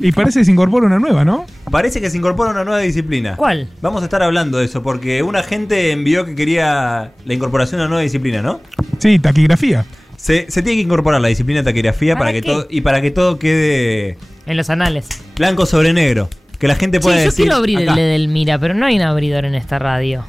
Y parece que se incorpora una nueva, ¿no? Parece que se incorpora una nueva disciplina. ¿Cuál? Vamos a estar hablando de eso porque una gente envió que quería la incorporación de una nueva disciplina, ¿no? Sí, taquigrafía. Se, se tiene que incorporar la disciplina de taquigrafía para, ¿Para que qué? todo y para que todo quede En los anales. blanco sobre negro. Que la gente Sí, pueda yo decir. quiero abrir acá. el de Delmira, pero no hay un abridor en esta radio.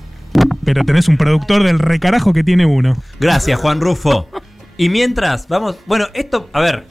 Pero tenés un productor del recarajo que tiene uno. Gracias, Juan Rufo. Y mientras, vamos. Bueno, esto, a ver,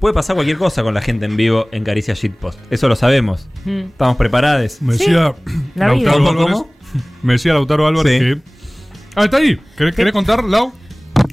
puede pasar cualquier cosa con la gente en vivo en Caricia Shitpost. Eso lo sabemos. Mm. Estamos preparados. Me decía la vida. Lautaro ¿Cómo, Álvarez. cómo? Me decía Lautaro Álvarez Sí. que. Ah, está ahí. ¿Querés, querés contar, Lau?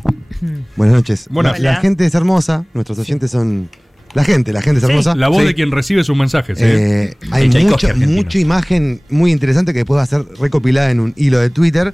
Buenas noches. Buenas. La, la gente es hermosa, nuestros oyentes son. La gente, la gente es hermosa. La voz Sí. de quien recibe sus mensajes. ¿eh? Eh, hay El Tchaikovsky mucha, argentino. mucha imagen muy interesante que puede ser recopilada en un hilo de Twitter.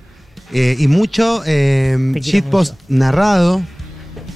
eh, y mucho eh, Te quiero shitpost narrado,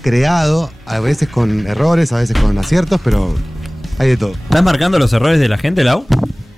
creado, a veces con errores, a veces con aciertos, pero hay de todo. ¿Estás marcando los errores de la gente, Lau?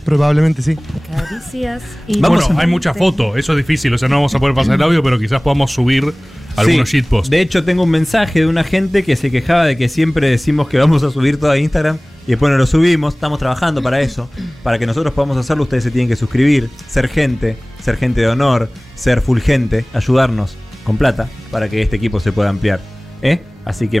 Probablemente sí. Caricias y. Hay mucha foto. Eso es difícil. O sea, no vamos a poder pasar el audio, pero quizás podamos subir algunos Sí. shitposts. De hecho, tengo un mensaje de una gente que se quejaba de que siempre decimos que vamos a subir todo a Instagram y después no lo subimos. Estamos trabajando para eso. Para que nosotros podamos hacerlo, ustedes se tienen que suscribir, ser gente, ser gente de honor, ser full gente, ayudarnos con plata para que este equipo se pueda ampliar. ¿Eh? Así que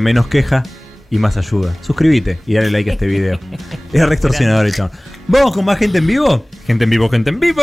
menos queja y más ayuda. Suscríbete y dale like a este video. es re extorsionador el chabón. ¿Vamos con más gente en vivo? Gente en vivo, gente en vivo.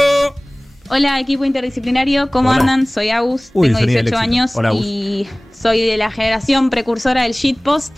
Hola equipo interdisciplinario, ¿cómo Hola. andan? Soy Agus, Uy, tengo sonido del 18 éxito. años Hola, Agus. y soy de la generación precursora del shitpost,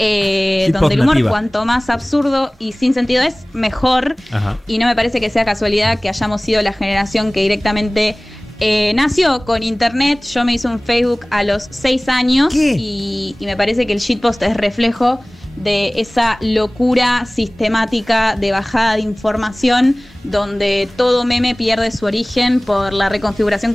eh, Shitpost donde el humor nativa. cuanto más absurdo y sin sentido es, mejor. Ajá. Y no me parece que sea casualidad que hayamos sido la generación que directamente eh, nació con internet. Yo me hice un Facebook a los 6 años y, y me parece que el shitpost es reflejo de esa locura sistemática de bajada de información donde todo meme pierde su origen por la reconfiguración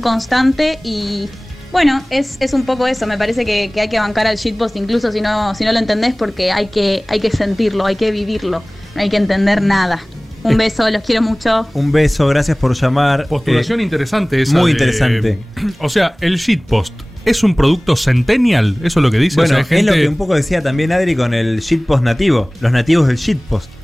constante y bueno, es, es un poco eso, me parece que, que hay que bancar al shitpost incluso si no, si no lo entendés porque hay que, hay que sentirlo, hay que vivirlo, no hay que entender nada. Un beso, los quiero mucho. Un beso, gracias por llamar. Postulación Eh, interesante esa. Muy de- interesante. O sea, el shitpost es un producto centennial, eso es lo que dice. Bueno, o sea, hay es lo gente- que un poco decía también Adri con el shitpost nativo, los nativos del shitpost.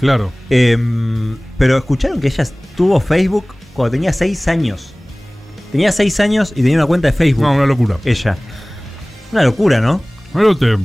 Claro. Em, pero escucharon que ella tuvo Facebook cuando tenía 6 años. Tenía 6 años y tenía una cuenta de Facebook. No, una locura. Ella. Una locura, ¿no? Pero te,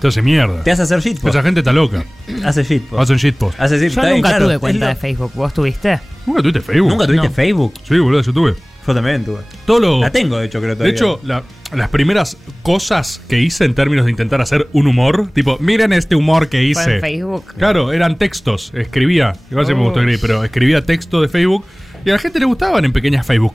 te hace mierda. Te hace hacer shitpost. Esa gente está loca. Hace shitpost. Hacen shitpost. Hace shit- Yo está nunca claro, tuve cuenta lo- de Facebook. ¿Vos tuviste? ¿Nunca tuviste Facebook? ¿Nunca tuviste No. Facebook? Sí, boludo, yo tuve. Yo también tuve. Todo lo- La tengo, de hecho, creo De todavía. hecho, la- las primeras cosas que hice en términos de intentar hacer un humor, tipo, miren este humor que ¿Fue hice. en Facebook? Claro, eran textos, escribía. Igual siempre me gustó escribir, pero escribía texto de Facebook y a la gente le gustaban en pequeñas Facebook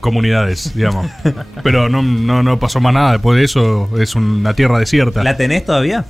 comunidades, digamos. pero no, no, no pasó más nada. Después de eso, es una tierra desierta. ¿La tenés todavía?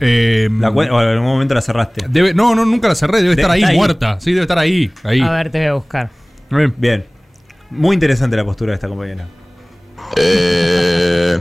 Eh, La cuen- o en algún momento la cerraste. debe- no, no, nunca la cerré. Debe De- estar ahí, muerta. Sí, debe estar ahí. ahí. A ver, te voy a buscar. Bien. Bien. Muy interesante la postura de esta compañera. Eh,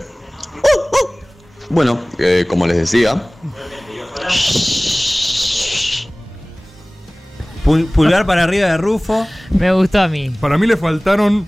bueno, eh, como les decía, Pul- pulgar para arriba de Rufo. Me gustó a mí. Para mí le faltaron.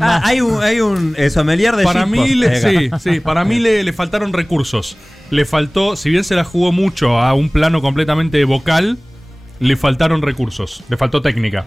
Ah, hay un, hay un eh, sommelier de Para mí, le, sí, para mí le, le faltaron recursos. Le faltó, si bien se la jugó mucho a un plano completamente vocal, le faltaron recursos. Le faltó técnica.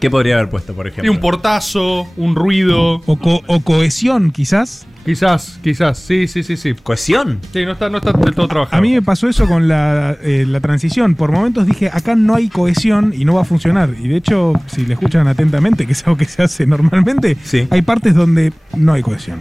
¿Qué podría haber puesto, por Y ejemplo? un portazo, un ruido. O, co- o cohesión, quizás. Quizás, quizás, sí, sí, sí, sí. ¿Cohesión? Sí, no está, no está del todo trabajado. A mí me pasó eso con la, eh, la transición. Por momentos dije, acá no hay cohesión y no va a funcionar. Y de hecho, si le escuchan atentamente, que es algo que se hace normalmente, hay partes donde no hay cohesión.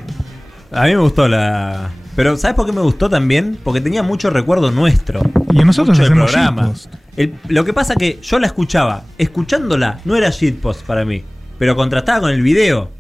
A mí me gustó la. Pero ¿sabes por qué me gustó también? Porque tenía mucho recuerdo nuestro. Y a nosotros Mucho hacemos programa. El- lo que pasa que yo la escuchaba. Escuchándola no era shitpost para mí. Pero contrastaba con el video.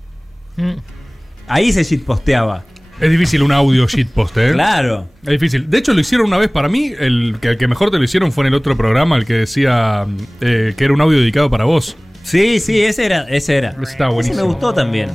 Ahí se shitposteaba. Es difícil un audio shitpost, ¿eh? Claro. Es difícil. De hecho, lo hicieron una vez para mí. El que, el que mejor te lo hicieron fue en el otro programa, el que decía eh, que era un audio dedicado para vos. Sí, sí, ese era. Ese era. Ese estaba buenísimo. me gustó también.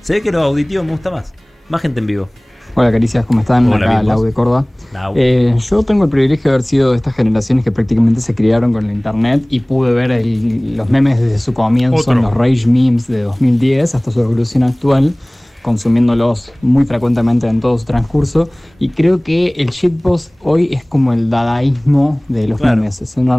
Se ve que lo auditivo me gusta más. Más gente en vivo. Hola Caricias, ¿cómo están? Hola, Acá Lau de Córdoba. Lau. Eh, yo tengo el privilegio de haber sido de estas generaciones que prácticamente se criaron con la internet y pude ver el- los memes desde su comienzo, Otro. en los Rage Memes de 2010 hasta su evolución actual, consumiéndolos muy frecuentemente en todo su transcurso. Y creo que el shitpost hoy es como el dadaísmo de los Claro. memes, es una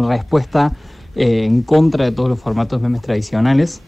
respuesta eh, en contra de todos los formatos memes tradicionales.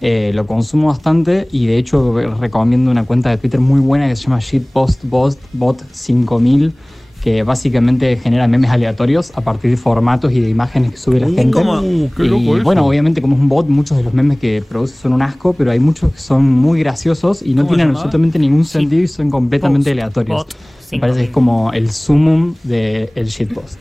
Eh, lo consumo bastante y de hecho recomiendo una cuenta de Twitter muy buena que se llama shitpostbot 5000 que básicamente genera memes aleatorios a partir de formatos y de imágenes que sube la Uh, gente. ¿cómo? Uh, qué y loco bueno, obviamente como es un bot, muchos de los memes que produce son un asco, pero hay muchos que son muy graciosos y no ¿Cómo se tienen absolutamente ningún sentido y son completamente Post, aleatorios. bot, Me parece que es como el sumum del shitpost.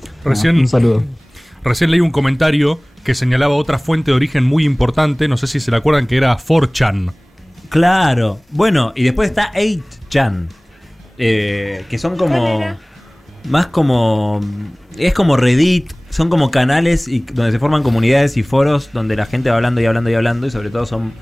Recién- un saludo. Recién leí un comentario que señalaba otra fuente de origen muy importante. No sé si se la acuerdan que era 4chan. Claro. Bueno, y después está 8chan. eh, que son como. Más como. Es como Reddit. Son como canales y, donde se forman comunidades y foros donde la gente va hablando y hablando y hablando. Y sobre todo son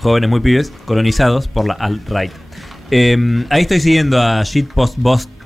jóvenes muy pibes colonizados por la alt-right. Eh, ahí estoy siguiendo a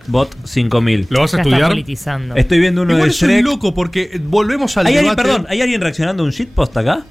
Shitpostbot 5000. ¿Lo vas a Ya está estudiar? politizando. Estoy viendo uno Igual de soy Shrek. loco porque volvemos al ¿Hay alguien, perdón, ¿hay alguien reaccionando a un shitpost acá?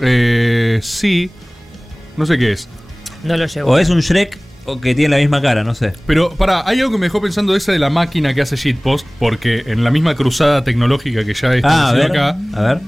Eh, sí. No sé qué es. No lo llevo. O es un Shrek o que tiene la misma cara, no sé. Pero para, hay algo que me dejó pensando de esa de la máquina que hace shitpost, porque en la misma cruzada tecnológica que ya he Ah, a establecido ver, acá, a ver.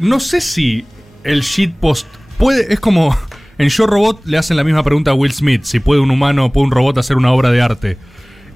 no sé si el shitpost puede, es como en Yo Robot le hacen la misma pregunta a Will Smith, si puede un humano, puede un robot hacer una obra de arte.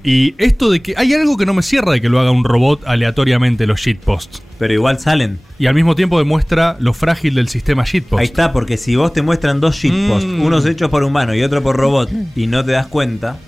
Y esto de que hay algo que no me cierra de que lo haga un robot aleatoriamente los shitposts. Pero igual salen. Y al mismo tiempo demuestra lo frágil del sistema shitpost. Ahí está, porque si vos te muestran dos shitposts, Mm. unos hechos por humano y otro por robot, y no te das cuenta.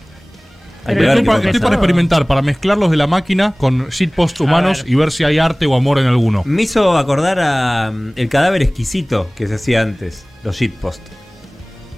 hay que Pero estoy, para, estoy para experimentar, para mezclarlos de la máquina con shitposts humanos y ver si hay arte o amor en alguno. Me hizo acordar a mm, el cadáver exquisito que se hacía antes, los shitposts.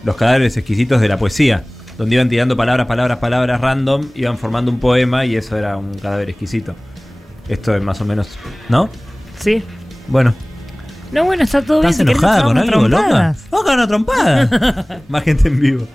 Los cadáveres exquisitos de la poesía, donde iban tirando palabras, palabras, palabras random, iban formando un poema y eso era un cadáver exquisito. Esto es más o menos, ¿no? Sí. Bueno, No, bueno, está todo bien. ¿estás si querés enojada con algo, loca? trompadas. Vamos a una trompada. Más gente en vivo.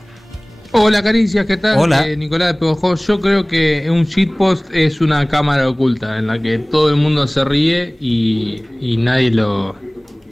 Hola Caricias, ¿qué tal? Hola. Eh, Nicolás de Pebojó. Yo creo que un shitpost es una cámara oculta en la que todo el mundo se ríe y, y nadie lo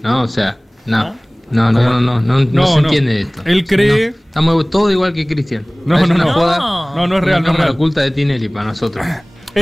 No, o sea, no. No, no, no, no, no, no, No, se no. entiende esto. Él cree- No, estamos todo igual que Cristian. No, no, no. No, no es real, no es real. oculta de Tinelli para nosotros.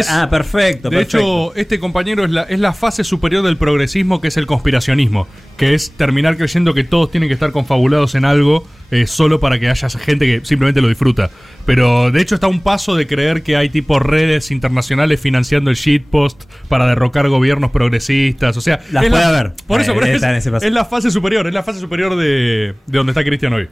Ah, perfecto. De perfecto. hecho, este compañero es la, es la fase superior del progresismo, que es el conspiracionismo, que es terminar creyendo que todos tienen que estar confabulados en algo eh, solo para que haya gente que simplemente lo disfruta. Pero de hecho está un paso de creer que hay tipo redes internacionales financiando el shitpost para derrocar gobiernos progresistas. O sea, Las puede la- haber. Por eso, Eh, por eso está en ese es, paso. es la fase superior, es la fase superior de, de donde está Cristian hoy.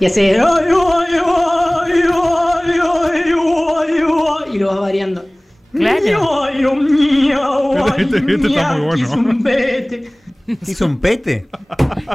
Y hace. Y lo vas variando. Claro. Oh, ay, Este- este está muy bueno. hizo un vete. ¿Hizo un pete?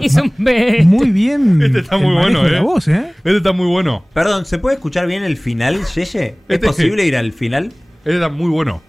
Hizo un vete. Muy bien. Este está muy bueno, eh. voz, Este está muy bueno. Perdón, ¿se puede escuchar bien el final, Yeye? ¿Es Este- posible ir al final? Este está muy bueno.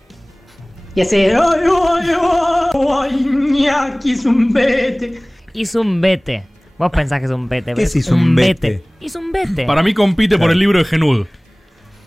Y hace. Ay, ay, ay, ay, ñaki, hizo un vete. Hizo un vete. Vos pensás que es un vete. ¿Qué es hizo un vete? Hizo un vete. Para mí compite por el libro de Genud.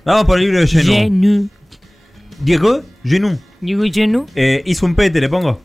Vamos por el libro de Genú. Genú. Diego, Genú. Diego Genú. Eh, hizo un pete, le pongo.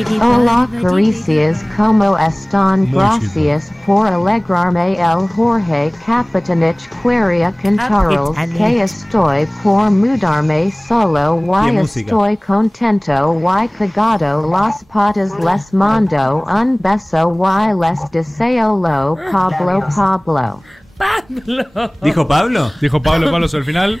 Hola, Caricias, como están? Muy Gracias por alegrarme el Jorge Capitanich Queria Cantaros que estoy por mudarme solo Qué y estoy contento y cagado las patas les mando un beso y les deseo lo Pablo Pablo. Pablo. ¿Dijo Pablo? Dijo Pablo Pablo al final.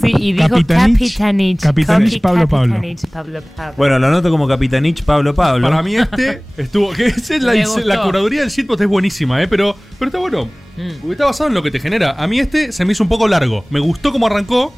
Sí, y dijo Capitanich. Capitanich. Capitanich, Pablo, Pablo. Capitanich, Pablo Pablo. Bueno, lo anoto como Capitanich Pablo Pablo. Para mí este estuvo. Que esa es la, curaduría del shitpost es buenísima, ¿eh? Pero, pero está bueno. Mm. Está basado en lo que te genera. A mí este se me hizo un poco largo. Me gustó cómo arrancó,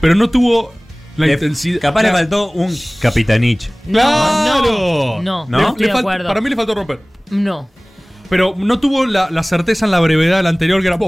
pero no tuvo la intensidad. Capaz le faltó un Capitanich. ¡Claro! No, no, ¿No? no estoy Le de fal- acuerdo. Para mí le faltó romper. No. Pero no tuvo la, la certeza en la brevedad del anterior que era. No,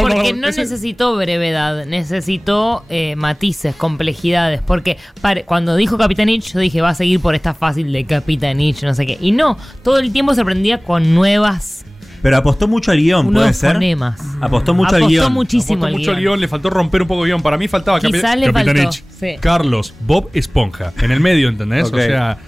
porque no Ese- necesitó brevedad, necesitó eh, matices, complejidades. Porque pare- cuando dijo Capitanich, yo dije, va a seguir por esta fácil de Capitanich, no sé qué. Y no, todo el tiempo se aprendía con nuevas. Pero apostó mucho al guion, Nuevos ¿puede ser? fonemas. Apostó mucho al Apostó guion. muchísimo Apostó al mucho al guion. guion, le faltó romper un poco el guion. Para mí faltaba Capi- Quizá le Capitanich. faltó, sí. Carlos, Bob Esponja. En el medio, ¿entendés? Ok. O sea.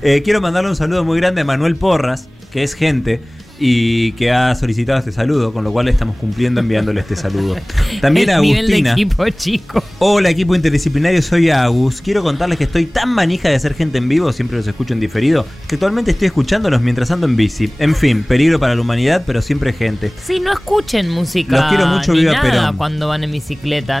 Eh, quiero mandarle un saludo muy grande a Manuel Porras, que es gente y que ha solicitado este saludo, con lo cual estamos cumpliendo enviándole este saludo. También a El nivel de Agustina. equipo chico. Hola equipo interdisciplinario, soy Agus. Quiero contarles que estoy tan manija de hacer gente en vivo, siempre los escucho en diferido, que actualmente estoy escuchándolos mientras ando en bici. En fin, peligro para la humanidad, pero siempre gente. Sí, no escuchen música. Los quiero mucho, ni viva nada Perón. cuando van en bicicleta.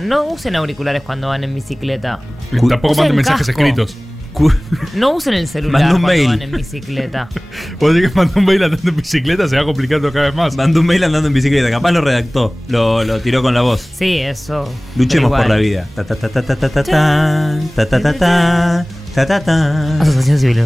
No usen auriculares cuando van en bicicleta. Tampoco Usen manden mensajes casco. escritos. No usen el celular un cuando mail. van en bicicleta. Vos decís que mandó un mail andando en bicicleta, se va complicando cada vez más. Mandó un mail andando en bicicleta, capaz lo redactó, lo, lo tiró con la voz. Sí, eso. Luchemos por la vida. Ta ta ta ta ta ta ta ta ta ta ta, ta ta ta. Asociación Civil.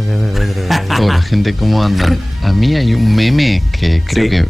Hola gente, ¿cómo andan? A mí hay un meme que creo Sí. que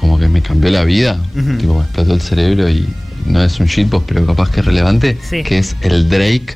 como que me cambió la vida, Ujú. tipo me explotó el cerebro y no es un shitpost, pero capaz que es relevante, Sí. que es el Drake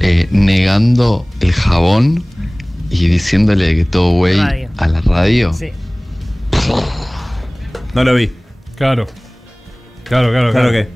eh, negando el jabón y diciéndole que todo güey a la radio. Sí. No lo vi. Claro. Claro, claro, Claro claro. que.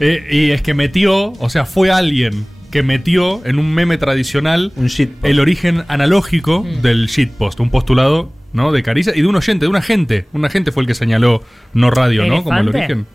Eh, y es que metió, o sea, fue alguien que metió en un meme tradicional Un el origen analógico Mm. del shitpost, un postulado, ¿no? De Caricia y de un oyente, de un agente. Un agente fue el que señaló no radio, ¿no? Como el origen.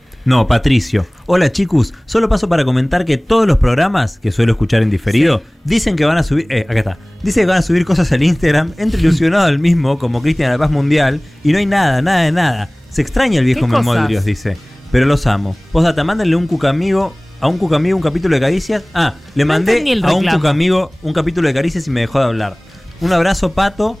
No, Patricio. Hola chicos, solo paso para comentar que todos los programas que suelo escuchar en diferido dicen que van a subir, eh, acá está, dicen que van a subir cosas al Instagram, entre ilusionado al mismo como Cristian de la Paz Mundial y no hay nada, nada de nada. Se extraña el viejo. Memodrios, dice, pero los amo. Postdata, mándenle un cucamigo a un cucamigo un capítulo de caricias. Ah, le No mandé a un cucamigo un capítulo de caricias y me dejó de hablar. Un abrazo, Pato,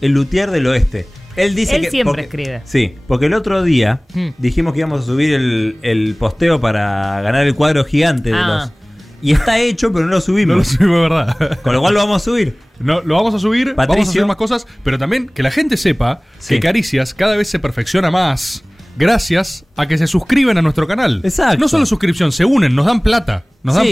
el luthier del oeste. Él dice Él que. siempre porque- escribe. Sí, porque el otro día Mm. dijimos que íbamos a subir el, el posteo para ganar el cuadro gigante de Ah. los. Y está hecho, pero no lo subimos. No lo subimos, verdad. Con lo cual lo vamos a subir. No, lo vamos a subir, vamos a Patricio. hacer más cosas, pero también que la gente sepa Sí. que Caricias cada vez se perfecciona más gracias a que se suscriben a nuestro canal. Exacto. No solo suscripción, se unen, nos dan plata. Nos dan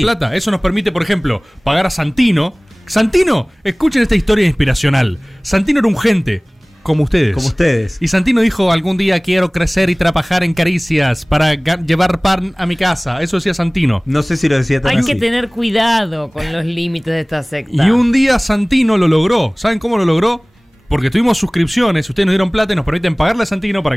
plata. Eso nos permite, por ejemplo, pagar a Santino. Santino, escuchen esta historia inspiracional. Santino era un gente como ustedes. Como ustedes. Y Santino dijo, algún día quiero crecer y trabajar en caricias para llevar pan a mi casa. Eso decía Santino. No sé si lo decía Hay que tener cuidado con los límites de esta secta. Y un día Santino lo logró. ¿Saben cómo lo logró? Porque tuvimos suscripciones, ustedes nos dieron plata y nos permiten pagarle a Santino para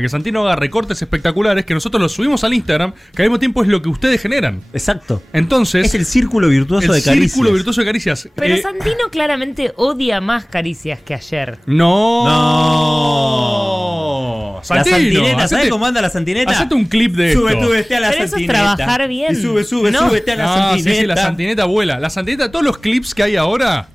que Santino haga recortes espectaculares que nosotros los subimos al Instagram, que al mismo tiempo es lo que ustedes generan. Exacto. Entonces. Es el círculo virtuoso el de caricias. círculo virtuoso de caricias. Pero Eh, Santino claramente odia más caricias que ayer. No. No. La santineta, ¿sabes cómo anda la santineta? Hacete un clip de Sube, esto. súbete a la Pero eso es santineta. trabajar bien. Y sube, sube, No. súbete a la Ah, santineta. sí, sí, la santineta vuela. La santineta, todos los clips que hay ahora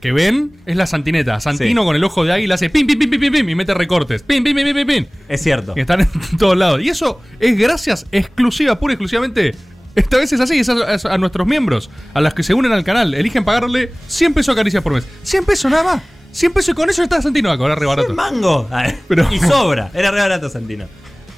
que ven, es la santineta. Santino Sí. con el ojo de águila hace pim, pim, pim, pim, pim, pim, y mete recortes. Pim, pim, pim, pim, pim, pim. Es cierto. Y están en todos lados. Y eso es gracias exclusiva, pura y exclusivamente. Esta vez es así, es a, es a nuestros miembros, a los que se unen al canal, eligen pagarle 100 pesos a caricias por mes. 100 pesos nada más. 100 pesos y con eso está Santino a cobrar re barato. Mango. Ah, Pero- Y sobra. Era re barato Santino.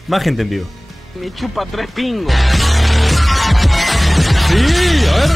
Más gente en vivo. Me chupa tres pingos. Sí, a ver.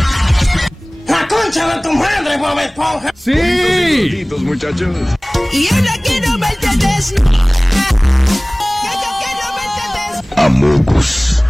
¡La concha de tu madre, Bob Esponja! Sí. muchachos. Y yo la quiero verte desnuda. Que yo quiero verte desnuda. Amogus.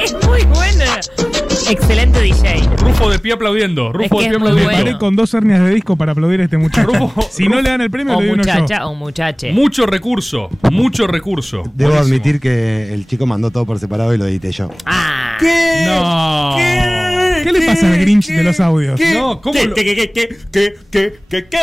Es muy buena. Excelente DJ. Rufo de pie aplaudiendo. Rufo Es que de pie es muy aplaudiendo. bueno. Paré con dos hernias de disco para aplaudir a este muchacho. si no le dan el premio, O le doy uno yo. muchacha o muchache. Mucho recurso, mucho recurso. Debo Buenísimo. admitir que el chico mandó todo por separado y lo edité yo. ¿Qué? No. ¿Qué le pasa al Grinch de los audios? No, ¿cómo ¿Qué, lo- qué, qué, qué, qué, qué, qué, qué, qué?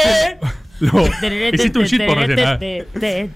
Lo- Hiciste un shit por recién.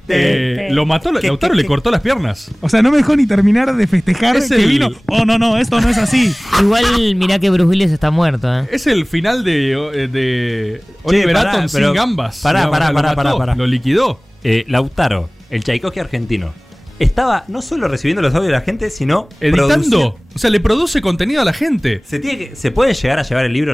Eh, lo mató, Lautaro le cortó las piernas. O sea, no me dejó ni terminar de festejar Es que el- vino. Oh, no, no, esto no es así. Igual mirá que Bruce Willis está muerto, ¿eh? Es el final de, eh, de Oliver pará, Atom sin pero- gambas. Pará, pará, lo pará, mató, pará, pará. Lo liquidó. Eh, Lautaro, el Tchaikovsky argentino, estaba no solo recibiendo los audios de la gente, sino Editando. produciendo- O sea, le produce contenido a la gente. ¿Se, tiene que- ¿Se puede llegar a llevar el libro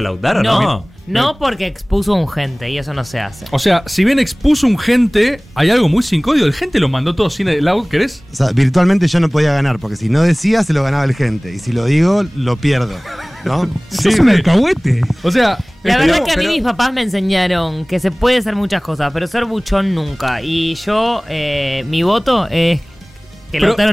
Lautaro? No. No, no porque expuso a un gente y eso no se hace. O sea, si bien expuso un gente, hay algo muy sin código. El gente lo mandó todo sin el out, ¿querés? O sea, virtualmente yo no podía ganar, porque si no decía, se lo ganaba el gente. Y si lo digo, lo pierdo. ¿No? Sos un alcahuete. O sea, La pero- verdad que a mí pero- mis papás me enseñaron que se puede hacer muchas cosas, pero ser buchón nunca. Y yo, eh, mi voto es que Pero- Lautaro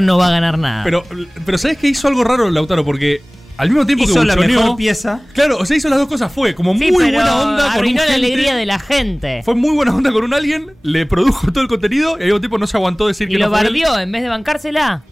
no va a ganar nada. Pero, pero ¿sabes que hizo algo raro Lautaro? Porque al mismo tiempo Hizo que la mejor pieza. Claro, o sea, hizo las dos cosas. Fue como sí, muy pero buena onda con un la gente. alegría de la gente. Fue muy buena onda con un alguien, le produjo todo el contenido y al mismo tiempo no se aguantó decir Y que lo no bardió en vez de bancársela.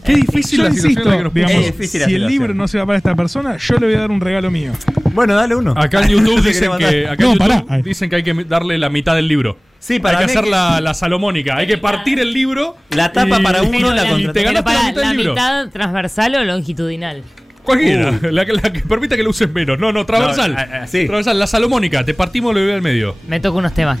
Qué difícil Yo la situación insisto, que nos digamos. Es difícil la si el libro no se va para esta persona, yo le voy a dar un regalo mío. Bueno, dale uno. Acá en YouTube te dicen que, acá en YouTube dicen que hay que darle la mitad del libro. Sí, para hay que hacer que- la, la salomónica. Hay que partir el libro. La tapa y- para uno, Pero la contra- te pero ganaste la mitad la del libro. mitad transversal o longitudinal. Cualquiera. Uh. La, que- la que permita que lo uses menos. No, no, transversal. No, sí. Transversal. La salomónica. Te partimos lo al medio. Me toca unos temas,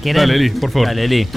¿quieren? Dale, Eli, por favor. Dale, Eli.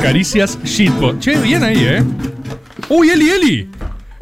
Caricias shitpost. Che, bien ahí, ¿eh? ¡Uy, Eli, Eli!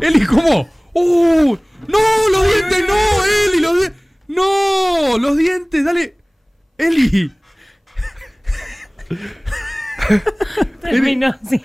Eli, ¿cómo? ¡Uh! ¡No! ¡Los dientes! ¡No! ¡Eli! ¡Los dientes! ¡No! ¡Los dientes! ¡Dale! ¡Eli! Terminó así.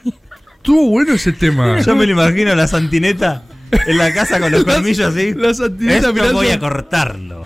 Estuvo bueno ese tema. Yo me lo imagino la santineta en la casa con los colmillos así. Santineta Esto mirando- voy a cortarlo.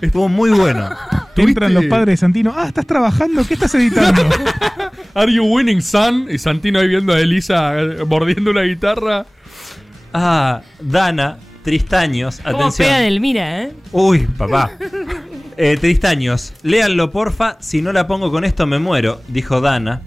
Estuvo muy bueno. Entran los padres de Santino. Ah, estás trabajando. ¿Qué estás editando? Are you winning, son? Y Santino ahí viendo a Elisa eh, mordiendo una guitarra. Ah, Dana, Tristaños, ¿Cómo atención. pega del mira, eh? Uy, papá. Eh, Tristaños, léanlo porfa, si no la pongo con esto me muero, dijo Dana.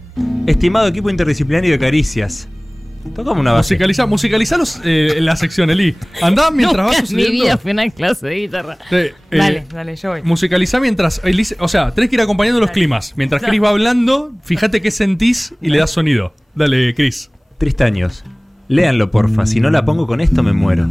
Estimado equipo interdisciplinario de caricias. Tocamos una base. Musicaliza, musicalizalos eh, en la sección, Eli. Andá mientras vas en mi sucediendo. vida fue una clase de guitarra. Sí, eh, dale, dale, yo voy. Musicalizá mientras. Elisa- o sea, tenés que ir acompañando los climas. Mientras No. Chris va hablando, fíjate qué sentís y le das sonido. Dale, Chris. Tristaños, léanlo porfa, si no la pongo con esto me muero.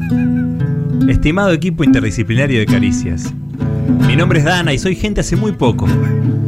Estimado equipo interdisciplinario de caricias. Mi nombre es Dana y soy gente hace muy poco.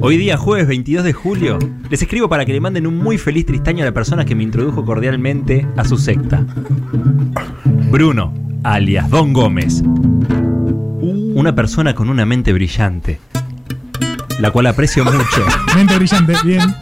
Hoy día, jueves 22 de julio, les escribo para que le manden un muy feliz tristaño a la persona que me introdujo cordialmente a su secta. Bruno, alias Don Gómez. Una persona con una mente brillante, la cual aprecio mucho. Mente brillante, bien.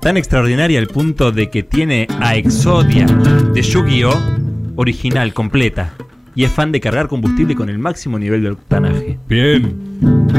Tan extraordinaria al punto de que tiene a Exodia de Yu-Gi-Oh! original, completa. Y es fan de cargar combustible con el máximo nivel de octanaje. Bien.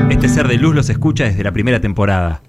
Este ser de luz los escucha desde la primera temporada.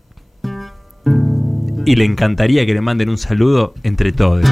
y le encantaría que le manden un saludo entre todos.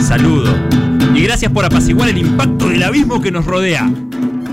Saludo. Y gracias por apaciguar el impacto del abismo que nos rodea.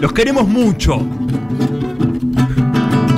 Los queremos mucho.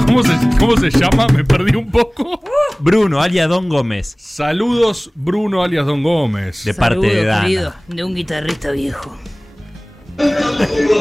¿Cómo se, cómo se llama? Me perdí un poco. Bruno, alias Don Gómez. Saludos, Bruno alias Don Gómez. De parte de Dana. de un guitarrista viejo.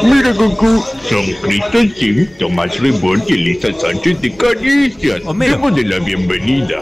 Mira, Goku, son Cristian Sim, Tomás Rebord y Elisa Sánchez de Caricias. Démosle la bienvenida.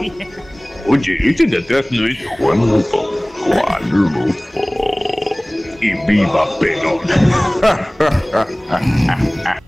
Oye, ese de atrás no es Juan Rufo. Juan Rufo. Y viva Pelón.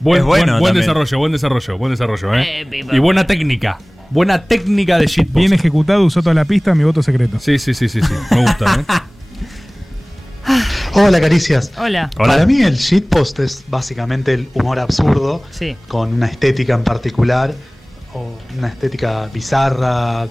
Buen, Es bueno buen- desarrollo, buen desarrollo, buen desarrollo, ¿eh? Eh, y buena técnica. Buena técnica de shitpost. Bien ejecutado, usó toda la pista, mi voto secreto. Sí, sí, sí, sí, sí. Me gusta, ¿eh? Hola, caricias. Hola. Para mí el shitpost es básicamente el humor absurdo Sí. con una estética en particular o una estética bizarra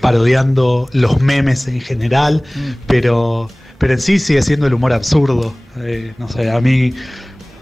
parodiando los memes en general, pero pero en sí sigue siendo el humor absurdo. Eh, no sé, a mí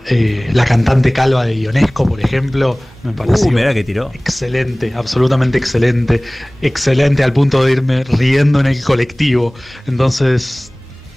eh, la cantante calva de Ionesco, por ejemplo, me pareció Uh, que tiró. excelente, absolutamente excelente, excelente al punto de irme riendo en el colectivo. Entonces,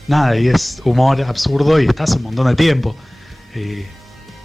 nada, y es humor absurdo y está hace un montón de tiempo.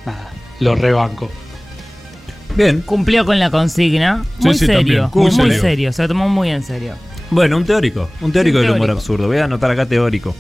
Nada, lo rebanco. Bien. Cumplió con la consigna. Muy sí, serio. muy muy serio. serio. Se lo tomó muy en serio. Bueno, un teórico. Un teórico Un del humor absurdo. Voy a anotar acá teórico.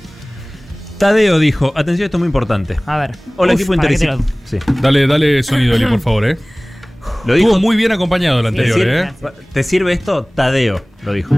Tadeo dijo, atención, esto es muy importante. A ver. Hola, Uf, equipo para que te interdisciplinario. lo- Sí. Dale, dale sonido, Eli, por favor, ¿eh? Lo Estuvo muy bien acompañado el ¿Te anterior, ¿eh? ¿Te sirve esto? Tadeo, lo dijo.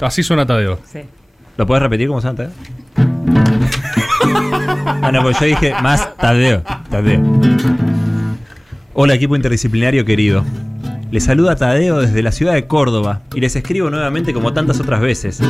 Así suena Tadeo. Sí. ¿Lo puedes repetir como suena Tadeo? ah, no, pues yo dije más Tadeo. Tadeo. Hola, equipo interdisciplinario querido. Les saluda Tadeo desde la ciudad de Córdoba y les escribo nuevamente como tantas otras veces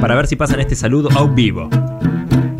para ver si pasan este saludo a vivo.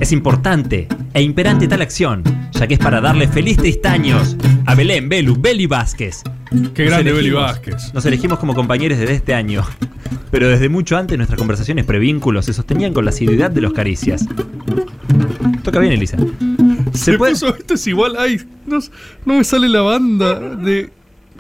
Es importante e imperante tal acción, ya que es para darle feliz tristaños a Belén, Belu, Beli Vázquez. Qué Nos grande Beli Vázquez. Nos elegimos como compañeros desde este año, pero desde mucho antes nuestras conversaciones prevínculos se sostenían con la asiduidad de los caricias. Toca bien, Elisa. Se puso esto es igual. Ay, no, no me sale la banda de.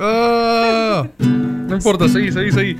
Ah, no importa, seguí, seguí, seguí.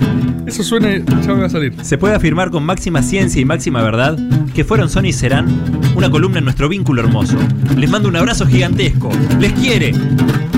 Eso suena, ya me va a salir. Se puede afirmar con máxima ciencia y máxima verdad que fueron, son y serán una columna en nuestro vínculo hermoso. Les mando un abrazo gigantesco. Les quiere.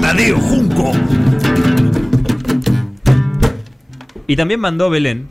Tadeo Junco. Y también mandó Belén,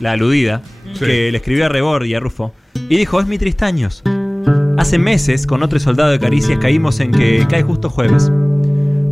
la aludida, Sí. que le escribió a Rebord y a Rufo. Y dijo, es mi tristaños. Hace meses, con otro soldado de caricias, caímos en que cae justo jueves.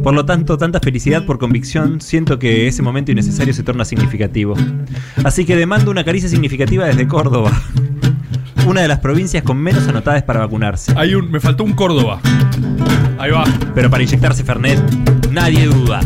Por lo tanto, tanta felicidad por convicción, siento que ese momento innecesario se torna significativo. Así que demando una caricia significativa desde Córdoba. Una de las provincias con menos anotadas para vacunarse. Hay un, me faltó un Córdoba. Ahí va. Pero para inyectarse Fernet, nadie duda.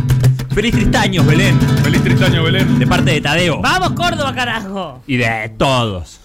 ¡Feliz Tristaños, Belén! ¡Feliz Tristaño, Belén! De parte de Tadeo. ¡Vamos, Córdoba, carajo! Y de todos.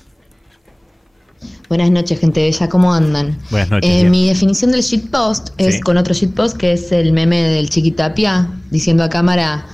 Buenas noches, gente bella, ¿cómo andan? Buenas noches. Eh, mi definición del shitpost es Sí. con otro shitpost que es el meme del Chiquitapia diciendo a cámara,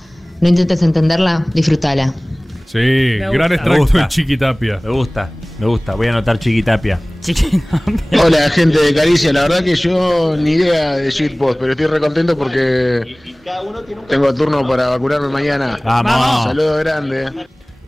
no intentes entenderla, disfrútala. Sí, Me gran gusta. Me extracto de Chiquitapia. Me gusta, me gusta. Voy a anotar Chiquitapia. Hola gente de Caricia, la verdad que yo ni idea de shitpost, pero estoy recontento porque tengo turno para vacunarme mañana. Vamos. Saludo grande.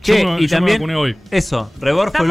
Che, Yo me- y yo me también vacuné hoy. eso, Rebor fue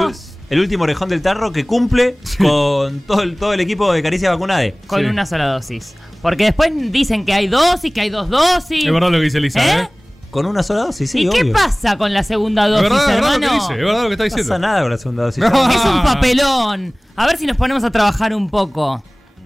el, último orejón del tarro que cumple con todo el, todo el equipo de Caricia Vacunade. Con una sola dosis. Porque después dicen que hay dosis, que hay dos dosis. Es verdad lo que dice Elisa, ¿eh? ¿Eh? Con una sola dosis, sí, ¿Y qué obvio. pasa con la segunda Es dosis, verdad, es verdad lo hermano? que dice, es verdad lo que está No pasa nada con la segunda dosis. Es un papelón. A ver si nos ponemos a trabajar un poco.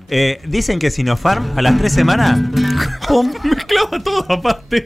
Eh, dicen que Sinopharm a las tres semanas ¡pum! Mezclaba todo aparte.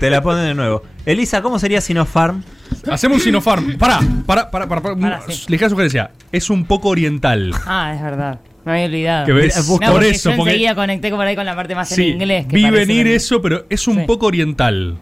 te la ponen de nuevo. Elisa, ¿cómo sería Sinopharm? Hacemos un Sinopharm. Pará, pará, pará, pará. pará. Pará, sí. Ligera sugerencia. Es un poco oriental. Ah, es verdad. Me había olvidado. Que ves, No, por porque eso, yo porque- enseguida conecté por ahí con la parte más Sí, en inglés. que vi parece venir que- eso, pero es un Sí. poco oriental.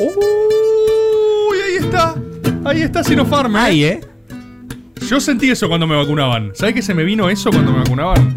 Uy, ahí está. Ahí está Sinopharm. ¿eh? Ahí, ¿eh? Yo sentí eso cuando me vacunaban. ¿Sabes que se me vino eso cuando me vacunaban?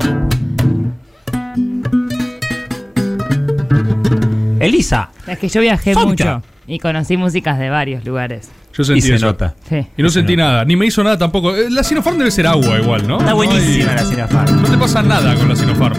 Elisa. Es que yo viajé Soncha. mucho y conocí músicas de varios lugares. Yo sentí Y se eso. nota. Sí. Y no sentí nada. Ni me hizo nada tampoco. Eh, La Sinopharm debe ser agua igual, ¿no? Está No buenísima hay- la Sinopharm. No te pasa nada con la Sinopharm.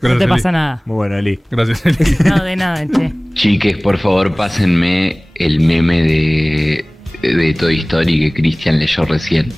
No te Gracias, pasa Eli. nada. Muy bueno, Eli. Gracias, Eli. No, de nada, che. Chiques, por favor, pásenme el meme de, de Toy Story que Cristian leyó recién.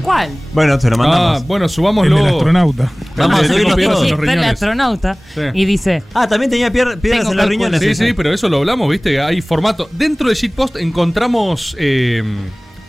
¿Cuál? Bueno, te lo Ah, bueno, subámoslo. El del astronauta. Vamos a subirlo tengo piedras todo. en los Está el riñones. astronauta Sí. y dice. Ah, también tenía pier- piedras Tengo en los riñones. Sí, ese. sí, pero eso lo hablamos, ¿viste? Hay formato. Dentro de Shitpost encontramos eh,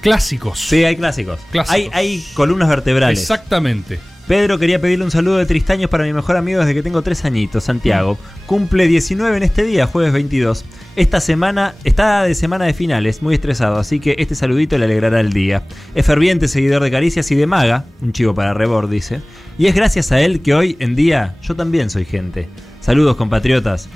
clásicos. Sí, hay clásicos. Clásicos. Hay, hay columnas vertebrales. Exactamente. Pedro quería pedirle un saludo de Tristaños para mi mejor amigo desde que tengo tres añitos, Santiago. Cumple 19 en este día, jueves 22. Esta semana está de semana de finales, muy estresado, así que este saludito le alegrará el día. Es ferviente seguidor de Caricias y de Maga, un chivo para Rebord, dice. Y es gracias a él que hoy en día yo también soy gente. Saludos, compatriotas.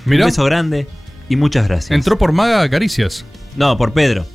Mirá. Un beso grande y muchas gracias. Entró por Maga Caricias. No, por Pedro.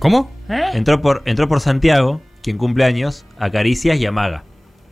¿Cómo? Entró por, entró por Santiago, quien cumple años, a Caricias y a Maga.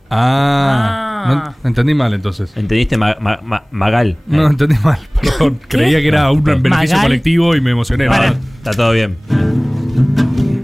Ah, no, entendí mal entonces. ¿Entendiste? Ma- ma- ma- Magal. No, entendí mal. Perdón. Creía que era un beneficio Magal. colectivo y me emocioné. Para. Está todo bien.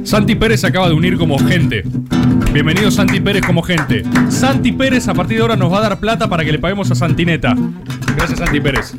Santi Pérez se acaba de unir como gente. Bienvenido Santi Pérez como gente. Santi Pérez a partir de ahora nos va a dar plata para que le paguemos a Santineta. Gracias Santi Pérez.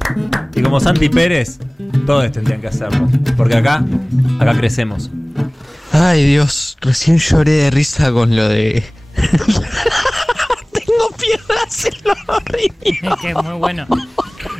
Y como Santi Pérez, todos tendrían que hacerlo. Porque acá, acá crecemos. Ay Dios, recién lloré de risa con lo de... En los riñones. que es muy bueno.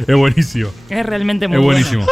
Es buenísimo. Es realmente muy Es bueno. buenísimo.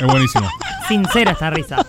Es buenísimo. Sincera esta risa.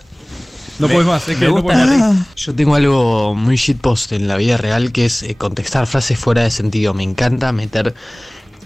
No puedes más, es que no puedes Ah, Yo tengo algo muy shitpost en la vida real que es eh, contestar frases fuera de sentido. Me encanta meter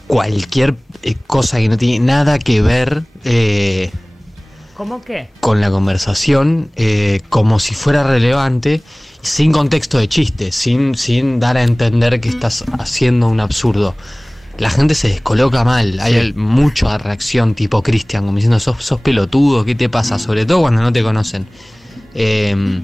cualquier eh, cosa que no tiene nada que ver eh, ¿Cómo qué? con la conversación eh, como si fuera relevante, sin contexto de chiste, sin, sin dar a entender que estás haciendo un absurdo. La gente se descoloca mal, hay mucha reacción tipo Cristian, como diciendo, sos, sos pelotudo, ¿qué te pasa? Sobre todo cuando no te conocen. Eh,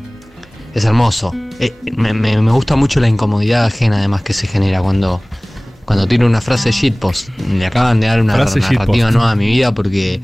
es hermoso. Eh, me, me- me gusta mucho la incomodidad ajena además que se genera cuando, cuando tiene una frase shitpost. Me acaban de dar una Frase narrativa shitpost. nueva a mi vida porque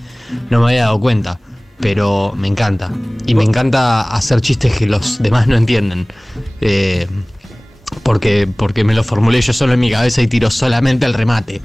no me había dado cuenta. Pero me encanta. Y me encanta hacer chistes que los demás no entienden. Eh, porque, porque me lo formulé yo solo en mi cabeza y tiro solamente el remate.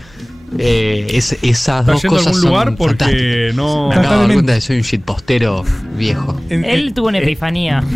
Eh, es- esas ¿Estás dos a cosas algún son lugar? Porque fantásticas. no- Me acabo de dar cuenta de que soy un shitpostero viejo. Él tuvo una epifanía.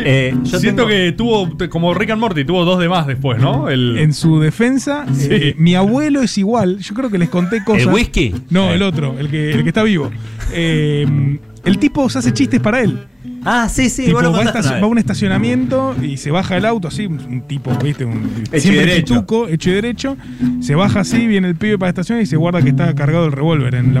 Eh, Siento que tuvo, como Rick and Morty, tuvo dos de más después, ¿no? El... En su defensa, Sí. eh, mi abuelo es igual. Yo creo que les conté cosas. ¿El whisky? No, Eh. el otro, el que, el que está vivo. Eh, el tipo se hace chistes para él. Ah, sí, sí, Tipo, vos lo va, a contaste va a un estacionamiento y se baja el auto así, un, tipo, ¿viste? Un, Hecho y derecho. hecho y derecho. Se baja así, viene el pibe para la estación y se guarda que está cargado el revólver en la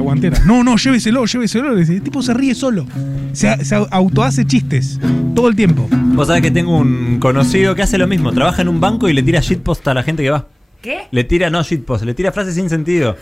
guantera. No, no, lléveselo, lléveselo. El tipo se ríe solo. Se, se autohace chistes todo el tiempo. Vos sabés que tengo un conocido que hace lo mismo. Trabaja en un banco y le tira shitpost a la gente que va. ¿Qué? Le tira, no shitpost, le tira frases sin sentido.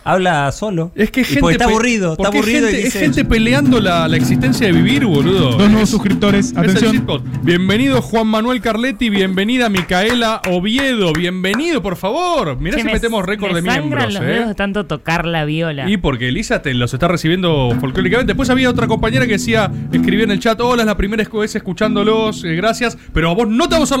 Habla solo. Es que gente porque está aburrido, está aburrido gente- y es gente peleando la, la existencia de vivir, boludo. Dos nuevos suscriptores, atención. Bienvenido Juan Manuel Carletti, bienvenida Micaela Oviedo, bienvenido, por favor. Mirá Che, si me- metemos récord me de miembros, los eh. dedos de tanto tocar la viola. Y porque Elisa te los está recibiendo folclóricamente. Después había otra compañera que decía, escribía en el chat, hola, es la primera vez escuchándolos, eh, gracias, pero a vos no te vamos a dar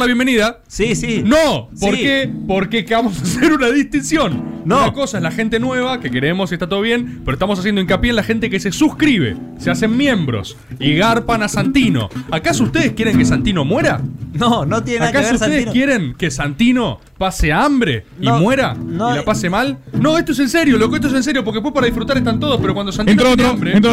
la bienvenida. Sí, sí. No, ¿por Sí. qué? Porque que vamos a hacer una distinción. No. Una cosa es la gente nueva, que queremos y está todo bien, pero estamos haciendo hincapié en la gente que se suscribe, se hacen miembros y garpan a Santino. ¿Acaso ustedes quieren que Santino muera? No, no tiene nada que ¿Acaso ustedes Santino. quieren que Santino pase hambre y No, muera no, y la pase mal? No, esto es en serio, loco, esto es en serio, porque después para disfrutar están todos, pero cuando Santino Entró tiene otro, hambre. entró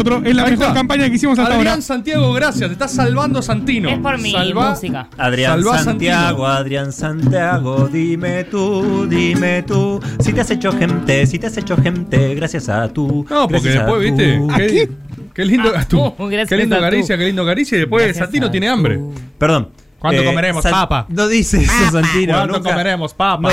otro. Es la mejor está. campaña que hicimos hasta Adrián ahora. Santiago, gracias, te estás salvando a Santino. Es por mi Salva- música. Adrián Salva a Santiago, Adrián Santiago, dime tú, dime tú. Si te has hecho gente, si te has hecho gente, gracias a tú. No, porque después, tú. viste, qué, qué lindo, Ah, tú, qué lindo a tú. Galicia, qué lindo Galicia, y después Gracias Santino tiene hambre. Perdón. ¿Cuándo Eh, comeremos San- papa? No dice eso, Santino. ¿Cuándo nunca. comeremos papa?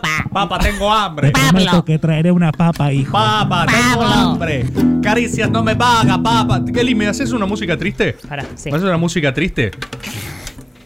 Papa, tengo hambre. Prometo que traeré una papa, hijo. Papa, tengo hambre. Caricias no me paga, papa. Kelly, ¿me haces una música triste? Para, sí. ¿Me haces una música triste?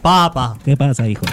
Papa, ¿Qué pasa, hijo?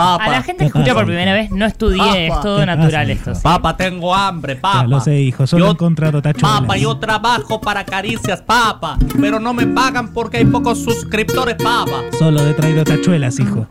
Papa. A la gente ¿Qué escucha por primera vez, no estudié, es todo ¿Qué natural esto. Papa, tengo hambre, papa. Ya lo sé, hijo. Solo Yo- he encontrado tachuelas. Papa, yo trabajo para Caricias, papa. Pero no me pagan porque hay pocos suscriptores, papa. Solo he traído tachuelas, hijo.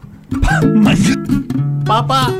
Papa,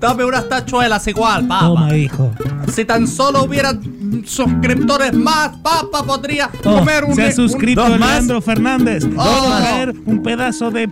dame unas tachuelas igual, papa. Toma, hijo. Si tan solo hubieran suscriptores más, papá, podría Oh, comer un... se ha suscrito un-. Leandro Fernández. Oh. Vamos a traer un pedazo de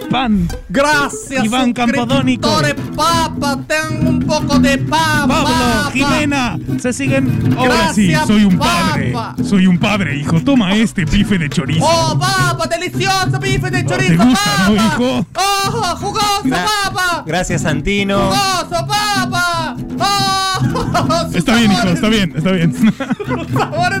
pan. Gracias, Iván Campodónico. suscriptores, papa, tengo un poco de papa. Pablo, papa. Jimena, se siguen. Ahora sí, Gracias, soy un padre. papa. Soy un padre, hijo. Toma este bife de chorizo. Oh, papa, delicioso bife de ¿Te chorizo, gusta, papa. no, hijo? Oh, jugoso, Gra- papa. Gracias, Santino. Jugoso, papa. Oh, Está bien, hijo, está bien, está bien. Sus sabores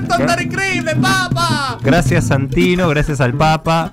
son tan increíbles, papa. Gracias, Santino. Gracias al Papa.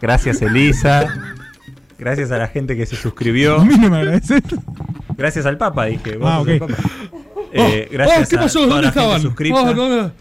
Gracias, Elisa. Gracias a la gente que se suscribió. A mí no me agradeces. Gracias al Papa, dije. Vos Ah, ok. el Papa. Eh, gracias oh, ¿Qué a pasó? toda ¿Dónde la gente estaban? suscripta. Oh, no, no.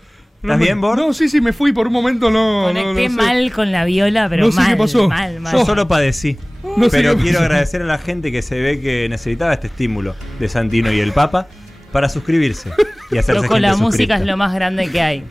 ¿Estás No, bien, Bor? No, sí, sí, me fui por un momento, no. no, Conecté no sé. mal con la viola, pero No sé mal, qué pasó. mal, mal. Yo solo padecí. No pero quiero pasó. agradecer a la gente que se ve que necesitaba este estímulo de Santino y el Papa para suscribirse y hacerse Loco, gente la música suscripta. es lo más grande que hay.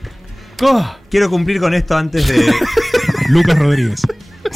Quiero cumplir con esto antes de. Lucas Rodríguez.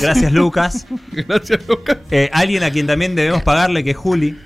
Gracias, Lucas. Gracias, Lucas. Eh, alguien a quien también debemos pagarle, que es Juli,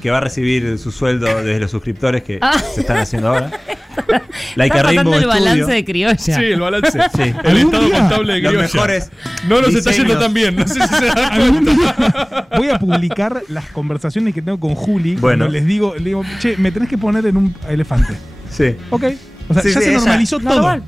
que va a recibir su sueldo desde los suscriptores que Ah. se están haciendo ahora. Like Está a Rainbow pasando el balance Studio. de criolla. Sí, el balance. Sí. El ¿Algún estado día? contable de Los criolla. mejores No nos está yendo tan bien. No sé si se cuenta. día voy a publicar las conversaciones que tengo con Juli. Bueno. Cuando les digo, le digo, che, me tenés que poner en un elefante. Sí. Ok. O sea, Sí, ya sí, se ella- normalizó todo. Normal.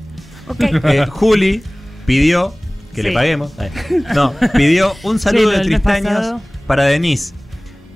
Ok. Eh, Juli pidió que Sí. le paguemos. Ay. No, pidió un saludo Sí, de Tristaños para Denise,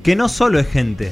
que no solo es gente,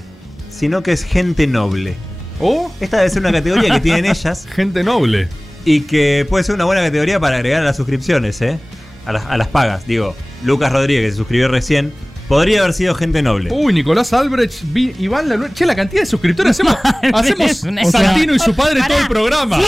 sino que es gente noble. Oh, Esta debe ser una categoría que tienen ellas gente noble. y que puede ser una buena categoría para agregar a las suscripciones, ¿eh? A las, a las pagas. Digo, Lucas Rodríguez, que se suscribió recién, podría haber sido gente noble. Uy, Nicolás Albrecht, vi- Iván Lanue- Che, la cantidad de suscriptores. Hacemos, hacemos una- Santino y su padre Pará. todo el programa.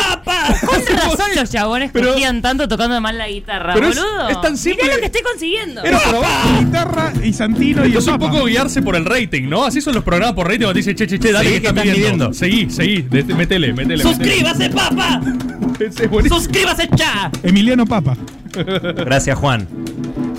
Con razón los chabones Pero- cogían tanto tocando mal la guitarra, Pero es- boludo. es tan simple- Mirá lo que estoy consiguiendo. Era probar. Guitarra y Santino y el es un Papa. poco guiarse por el rating, ¿no? Así son los programas por rating cuando te dicen, che, che, che, dale, Seguí que están midiendo. midiendo. Seguí, seguí, de- metele, metele. ¡Suscríbase, metele. Ese es buenísimo. ¡Suscríbase ya! Emiliano Papa. Gracias, Juan.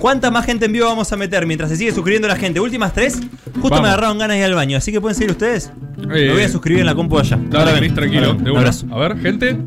¿Cuánta más gente en vivo vamos a meter mientras se sigue suscribiendo la gente? Últimas tres. Justo Vamos. me agarraron ganas de ir al baño, así que pueden seguir ustedes. Eh, me voy a suscribir en la compu allá. Dale, Ahora venís ven. tranquilo, de Un abrazo. A ver, gente.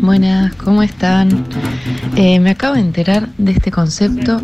Buenas, ¿cómo están? Eh, me acabo de enterar de este concepto.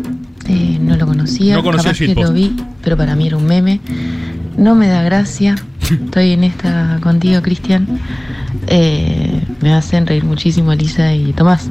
eh, no lo conocía. No conocía capaz que lo vi, pero para mí era un meme. No me da gracia. Estoy en esta contigo, Cristian. Eh, me hacen reír muchísimo Lisa y Tomás.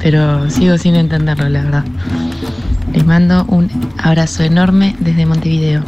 Pero sigo sin entenderlo, la verdad. Les mando un abrazo enorme desde Montevideo.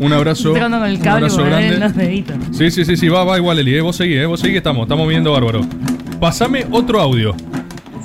Un abrazo. Estoy con el un cable abrazo para ver grande. los deditos. Sí, sí, sí, sí, va, va igual, Eli, eh. Vos seguís, eh. Vos seguís que estamos, estamos viendo bárbaro. Pasame otro audio.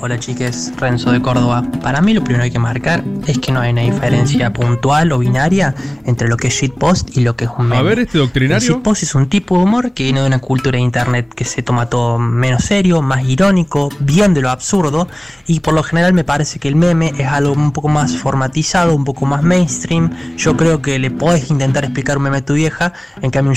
Hola chiques, Renzo de Córdoba. Para mí lo primero que hay que marcar es que no hay una diferencia puntual o binaria entre lo que es shitpost y lo que es un meme. A ver, este El doctrinario. shitpost es un tipo de humor que viene de una cultura de internet que se toma todo menos serio, más irónico, bien de lo absurdo y por lo general me parece que el meme es algo un poco más formatizado, un poco más mainstream. Yo creo que le podés intentar explicar un meme a tu vieja, en cambio un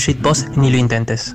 shitpost ni lo intentes.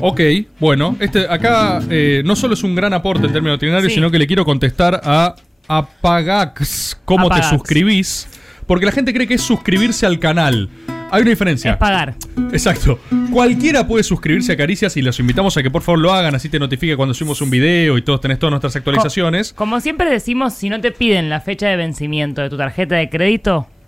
Ok, bueno, este acá eh, no solo es un gran aporte en términos doctrinarios, Sí. Sino que le quiero contestar a Apagax, cómo Apagax. te suscribís, porque la gente cree que es suscribirse al canal. Hay una diferencia. Es pagar. Exacto. Cualquiera puede suscribirse a Caricias y los invitamos a que por favor lo hagan, así te notifica cuando subimos un video y todos tenés todas nuestras actualizaciones. Como siempre decimos, si no te piden la fecha de vencimiento de tu tarjeta de crédito,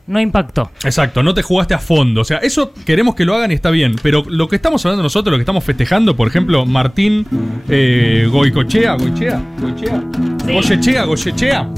no impactó. Exacto, no te jugaste a fondo. O sea, eso queremos que lo hagan y está bien. Pero lo que estamos hablando nosotros, lo que estamos festejando, por ejemplo, Martín eh, Goicochea, Goichea, Goichea, Goyechea, Goyechea.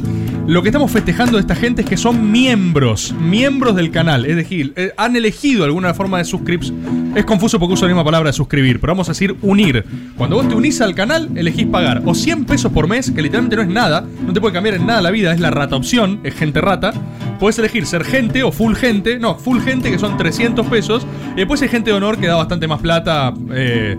Lo que estamos festejando de esta gente es que son miembros, miembros del canal. Es decir, eh, han elegido alguna forma de suscripción. Es confuso porque uso la misma palabra de suscribir, pero vamos a decir unir. Cuando vos te unís al canal, elegís pagar o 100 pesos por mes, que literalmente no es nada, no te puede cambiar en nada la vida, es la rata opción, es gente rata. Puedes elegir ser gente o full gente, no, full gente que son 300 pesos. Y después hay gente de honor que da bastante más plata. eh,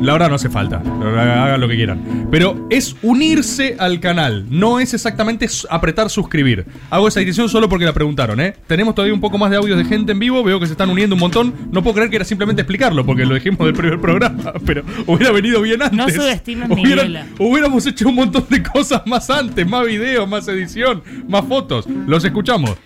la hora no hace falta, hagan lo que quieran. Pero es unirse al canal, no es exactamente apretar suscribir. Hago esa distinción solo porque la preguntaron, ¿eh? Tenemos todavía un poco más de audios de gente en vivo, veo que se están uniendo un montón. No puedo creer que era simplemente explicarlo, porque lo dijimos del primer programa, pero hubiera venido bien antes. No subestimes mi Hubieran-. Hubiéramos hecho un montón de cosas más antes, más videos, más edición, más fotos. Los escuchamos.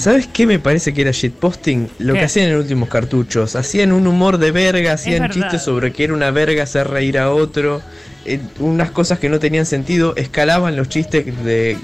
¿Sabes qué me parece que era shitposting? Lo ¿Qué? que hacían en los últimos cartuchos. Hacían un humor de verga, hacían chistes sobre que era una verga hacer reír a otro. eh, unas cosas que no tenían sentido. Escalaban los chistes de,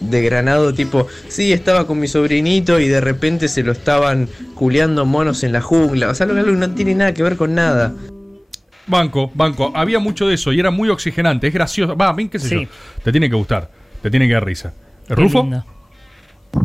de granado, tipo, sí, estaba con mi sobrinito y de repente se lo estaban culeando monos en la jungla. O sea, algo que no tiene nada que ver con nada. Banco, banco. Había mucho de eso y era muy oxigenante. Es gracioso. Va, bien, qué sé Sí. yo. Te tiene que gustar. Te tiene que dar risa. ¿Rufo?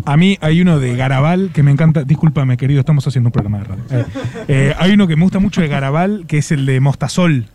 A mí hay uno de Garabal que me encanta. Discúlpame, querido, estamos haciendo un programa de radio. Eh, eh, hay uno que me gusta mucho de Garabal, que es el de Mostazol.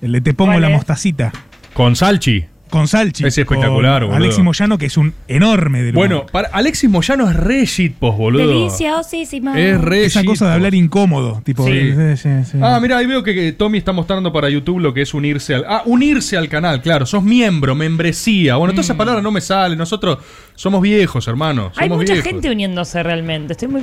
El de Te pongo ¿Cuál la es? mostacita. Con Salchi. Con Salchi. Es espectacular, con boludo. Alexis Moyano, que es un enorme del Bueno, humor. para Alexis Moyano es re shitpost, boludo. Deliciosísima. Es re Esa cosa de hablar incómodo. Tipo, Sí. sí, sí, sí. Ah, mira, ahí veo que, que Tommy está mostrando para YouTube lo que es unirse al. Ah, unirse al canal, claro. Sos miembro, membresía. Bueno, todas esas palabras no me salen. Nosotros somos viejos, hermano. Hay mucha viejos. gente uniéndose realmente. Estoy muy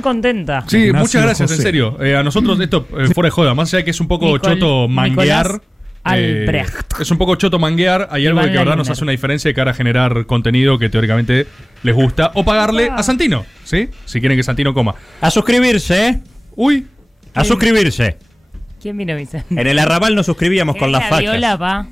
contenta. Sí, Ignacio muchas gracias, en serio. Eh, a nosotros esto, eh, fuera de joda, más allá de que es un poco Nicol- choto manguear. Nicolás eh, Albrecht. es un poco choto manguear. Hay algo Iván que verdad nos hace una diferencia de cara a generar contenido que teóricamente les gusta. O pagarle a Santino, ¿sí? Si quieren que Santino coma. A suscribirse, ¿eh? Uy. A suscribirse. ¿Quién vino, Vicente? En el arrabal nos suscribíamos con las la fachas. viola, pa?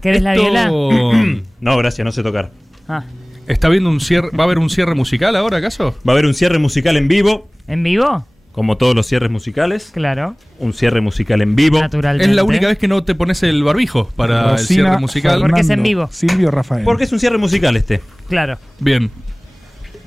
¿Querés la viola? no, gracias, no sé tocar. Ah. ¿Está viendo un cierre? ¿Va a haber un cierre musical ahora, acaso? Va a haber un cierre musical en vivo, ¿En vivo? Como todos los cierres musicales. Claro. Un cierre musical en vivo. Naturalmente. Es la única vez que no te pones el barbijo para el cierre musical. Fernando, Porque es en vivo. Silvio Rafael. Porque es un cierre musical este. Claro. Bien.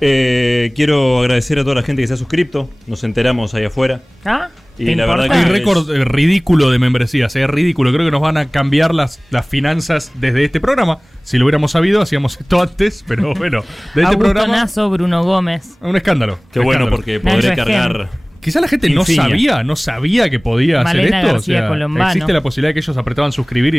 Eh, quiero agradecer a toda la gente que se ha suscrito. Nos enteramos ahí afuera. ¿Ah? Y ¿Te la importa? verdad Hay que récord eh, ridículo de membresías, es ridículo. Creo que nos van a cambiar las, las finanzas desde este programa. Si lo hubiéramos sabido, hacíamos esto antes, pero bueno, de este Augusto programa. Nazo, Bruno Gómez. Un escándalo. Qué un bueno escándalo. porque podré cargar. Quizá la gente no sabía, no sabía que podía Malena hacer esto. García Colombano. existe la posibilidad de que ellos apretaban suscribir y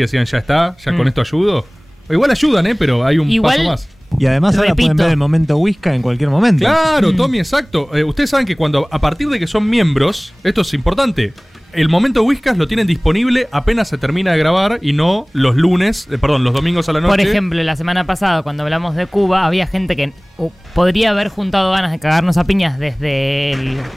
decían, ya está, ya Mm. con esto ayudo. O igual ayudan, ¿eh? Pero hay un Igual- paso más. Y además ahora Repito. pueden ver el momento Whisca en cualquier momento. Claro, Tommy, exacto. Eh, ustedes saben que cuando a partir de que son miembros, esto es importante. El momento Whiskas lo tienen disponible apenas se termina de grabar y no los lunes, eh, perdón, los domingos a la noche. Por ejemplo, la semana pasada, cuando hablamos de Cuba, había gente que uh, podría haber juntado ganas de cagarnos a piñas desde el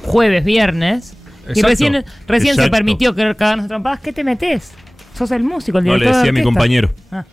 jueves, viernes. Y recién, recién se permitió querer cagarnos a trompadas. ¿Qué te metes? Sos el músico, el No, director. le decía a mi compañero. Ah.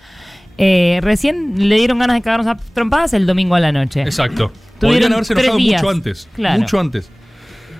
Eh, recién le dieron ganas de cagarnos a trompadas el domingo a la noche. Exacto. Podrían haberse enojado mucho antes. Claro. Mucho antes.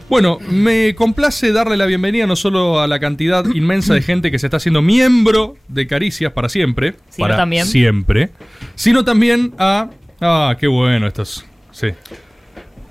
Bueno, me complace darle la bienvenida no solo a la cantidad inmensa de gente que se está haciendo miembro de Caricias para siempre, Sino para también. siempre, sino también a... Ah, qué bueno estos. Sí.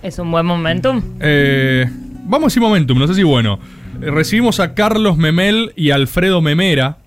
Es un buen momentum. Eh, vamos a decir momentum, no sé si bueno. Eh, recibimos a Carlos Memel y Alfredo Memera.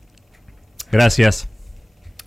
Gracias.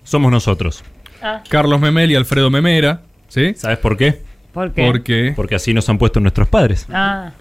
Somos nosotros. Ah. Carlos Memel y Alfredo Memera. ¿Sí? ¿Sabes por qué? ¿Por qué? Porque Porque así nos han puesto nuestros padres. Ah,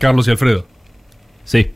Carlos y Alfredo. Sí.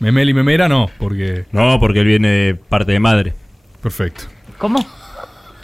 Memel y Memera no, porque... No, porque él viene de parte de madre. Perfecto. ¿cómo?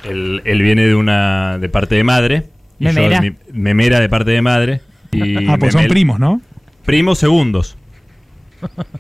Él, él viene de una de parte de madre. y yo de Memera. mi- memera de parte de madre. Y Ah, pues son primos, ¿no? Primos segundos.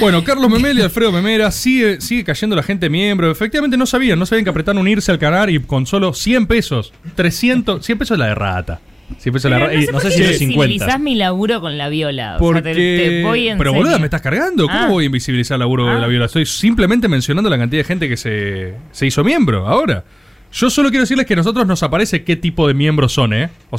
Bueno, Carlos Memel y Alfredo Memera sigue, sigue cayendo la gente miembro. Efectivamente no sabían, no sabían que apretaron unirse al canal y con solo 100 pesos, 300, 100 pesos la de rata. 100 pesos la de Pero rata. no sé no si de invisibilizás 50. mi laburo con la viola. O sea, te- Porque... te voy en Pero serio. boluda, ¿me estás cargando? ¿Cómo Ah. voy a invisibilizar el laburo de Ah. la viola? Estoy simplemente mencionando la cantidad de gente que se, se hizo miembro ahora. Yo solo quiero decirles que a nosotros nos aparece qué tipo de miembros son, ¿eh? O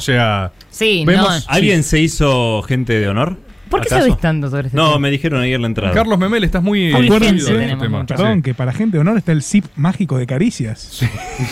sea... Sí, vemos, ¿Alguien se hizo gente de honor? ¿Por qué sabes tanto sobre este No, tema? me dijeron ayer la entrada. Carlos Memel, estás muy... Acuérdense, este tema. perdón, Sí. que para gente de honor está el zip mágico de caricias.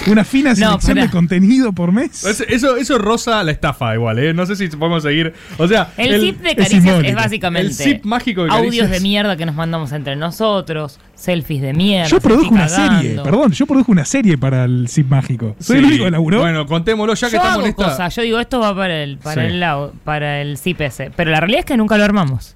Una fina selección de contenido por mes. Es- Eso, eso roza la estafa igual, ¿eh? No sé si podemos seguir. O sea, El, zip de caricias es, básicamente El zip mágico de audios caricias. de mierda que nos mandamos entre nosotros, selfies de mierda. Yo produjo una cagando. serie, perdón, yo produjo una serie para el zip mágico. Soy el Sí. único que laburó. Bueno, contémoslo ya que Yo estamos hago en esta. cosas, yo digo esto va para el para Sí. el lado, para el zip ese, pero la realidad es que nunca lo armamos.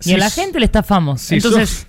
Y Si a la gente le estafamos. si Entonces, sos-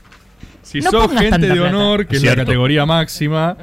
Si no sos gente tanta de plata. honor, que es Cierto. la categoría máxima,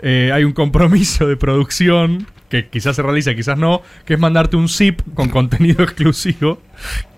eh, hay un compromiso de producción que quizás se realiza, quizás no, que es mandarte un zip con contenido exclusivo,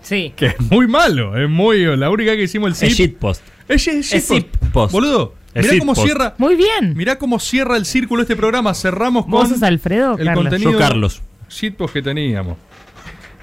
sí. que es muy malo, es muy. La única que hicimos el zip. Es shitpost. Es, es Es shitpost. Boludo, Es mirá cómo cierra. Muy bien. Mirá cómo cierra el círculo este programa. Cerramos ¿Vos con sos Alfredo o el Carlos? contenido Yo, Carlos. shitpost que teníamos.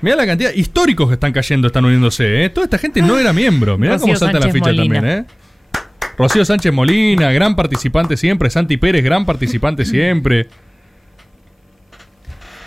Mirá la cantidad históricos que están cayendo, están uniéndose, ¿eh? Toda esta gente no era miembro. Mirá Rocío cómo salta la ficha Molina. también, ¿eh? Rocío Sánchez Molina, gran participante siempre. Santi Pérez, gran participante siempre.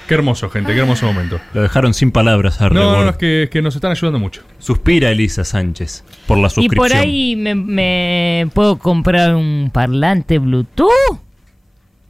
Qué hermoso, gente, qué hermoso momento. Lo dejaron sin palabras a No, no, es que, es que nos están ayudando mucho. Suspira Elisa Sánchez por la Y suscripción. por ahí me, me puedo comprar un parlante Bluetooth.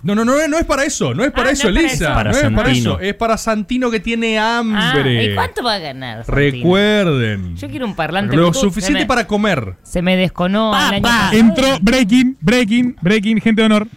No, no, no, no es para eso, no es para Ah, eso, no es para eso. Para no es para Santino. eso, es para Santino que tiene Ah, hambre. ¿y cuánto va a ganar? Santino? Recuerden. Yo quiero un parlante Lo Bluetooth. suficiente me- para comer. Se me desconó el año pasado. Entró breaking, breaking, breaking, gente de honor.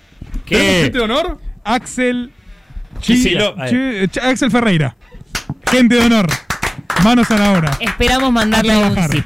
¿Qué? ¿Tenemos gente de honor? Axel. Chi- sí, lo- Chi- Ch- Axel Ferreira. Gente de honor. Manos a la obra. Esperamos mandarle A un zip.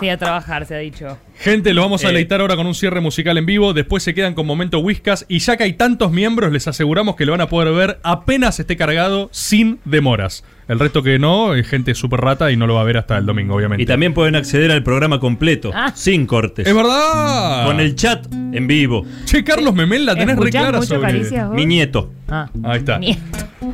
Sí, a trabajar, se ha dicho. Gente, lo vamos a Eh. deleitar ahora con un cierre musical en vivo. Después se quedan con Momento Whiskas. Y ya que hay tantos miembros, les aseguramos que lo van a poder ver apenas esté cargado sin demoras. El resto que no, es gente súper rata y no lo va a ver hasta el domingo, obviamente. Y también pueden acceder al programa completo, Ah. sin cortes. ¡Es verdad! Con el chat en vivo. Che, Carlos Memel, la tenés re ¿Escuchás clara mucho sobre. Caricias? Mi nieto. Ah, Ahí está. nieto.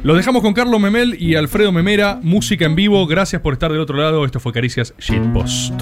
Lo dejamos con Carlos Memel y Alfredo Memera. Música en vivo. Gracias por estar del otro lado. Esto fue Caricias Shitpost.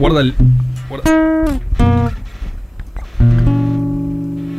Guarda el. guarda-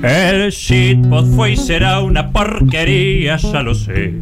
El shitpost fue y será una porquería, ya lo sé.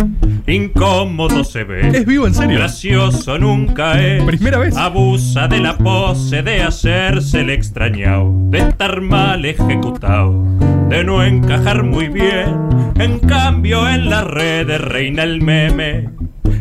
Incómodo se ve. Es vivo, en serio. Gracioso nunca es. Primera vez. Abusa de la pose de hacerse el extrañado, de estar mal ejecutado, de no encajar muy bien. En cambio, en las redes reina el meme.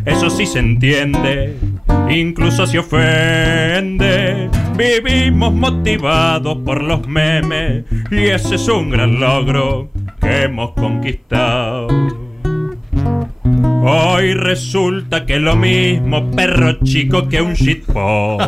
Eso sí se entiende, incluso se ofende. Vivimos motivados por los memes y ese es un gran logro que hemos conquistado. Hoy resulta que lo mismo perro chico que un shitpost.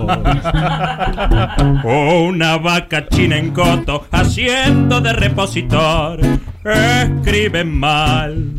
Una vaca china en coto haciendo de repositor. Escriben mal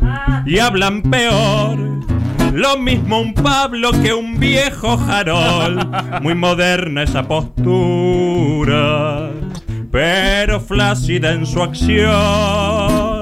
y hablan peor. Lo mismo un Pablo que un viejo jarol. Muy moderna esa postura, pero flácida en su acción.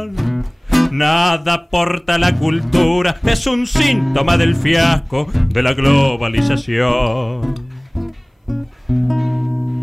Nada aporta la cultura, es un síntoma del fiasco de la globalización.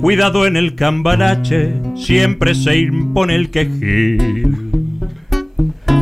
Cuidado en el cambalache, siempre se impone el quejil.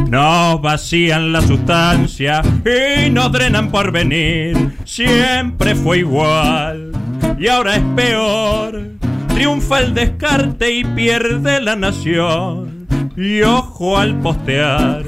No vacían la sustancia y no drenan por venir. Siempre fue igual y ahora es peor. Triunfa el descarte y pierde la nación. Y ojo al postear,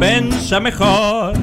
pensa mejor.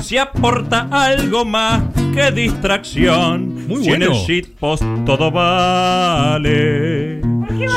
Si aporta algo más que distracción. Muy si en el bueno. shitpost todo vale.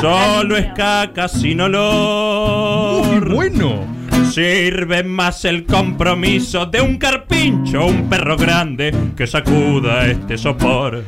Solo es caca sin olor. Muy bueno. Sirve más el compromiso de un carpincho o un perro grande que sacuda este sopor.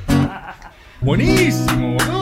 Buenísimo, boludo.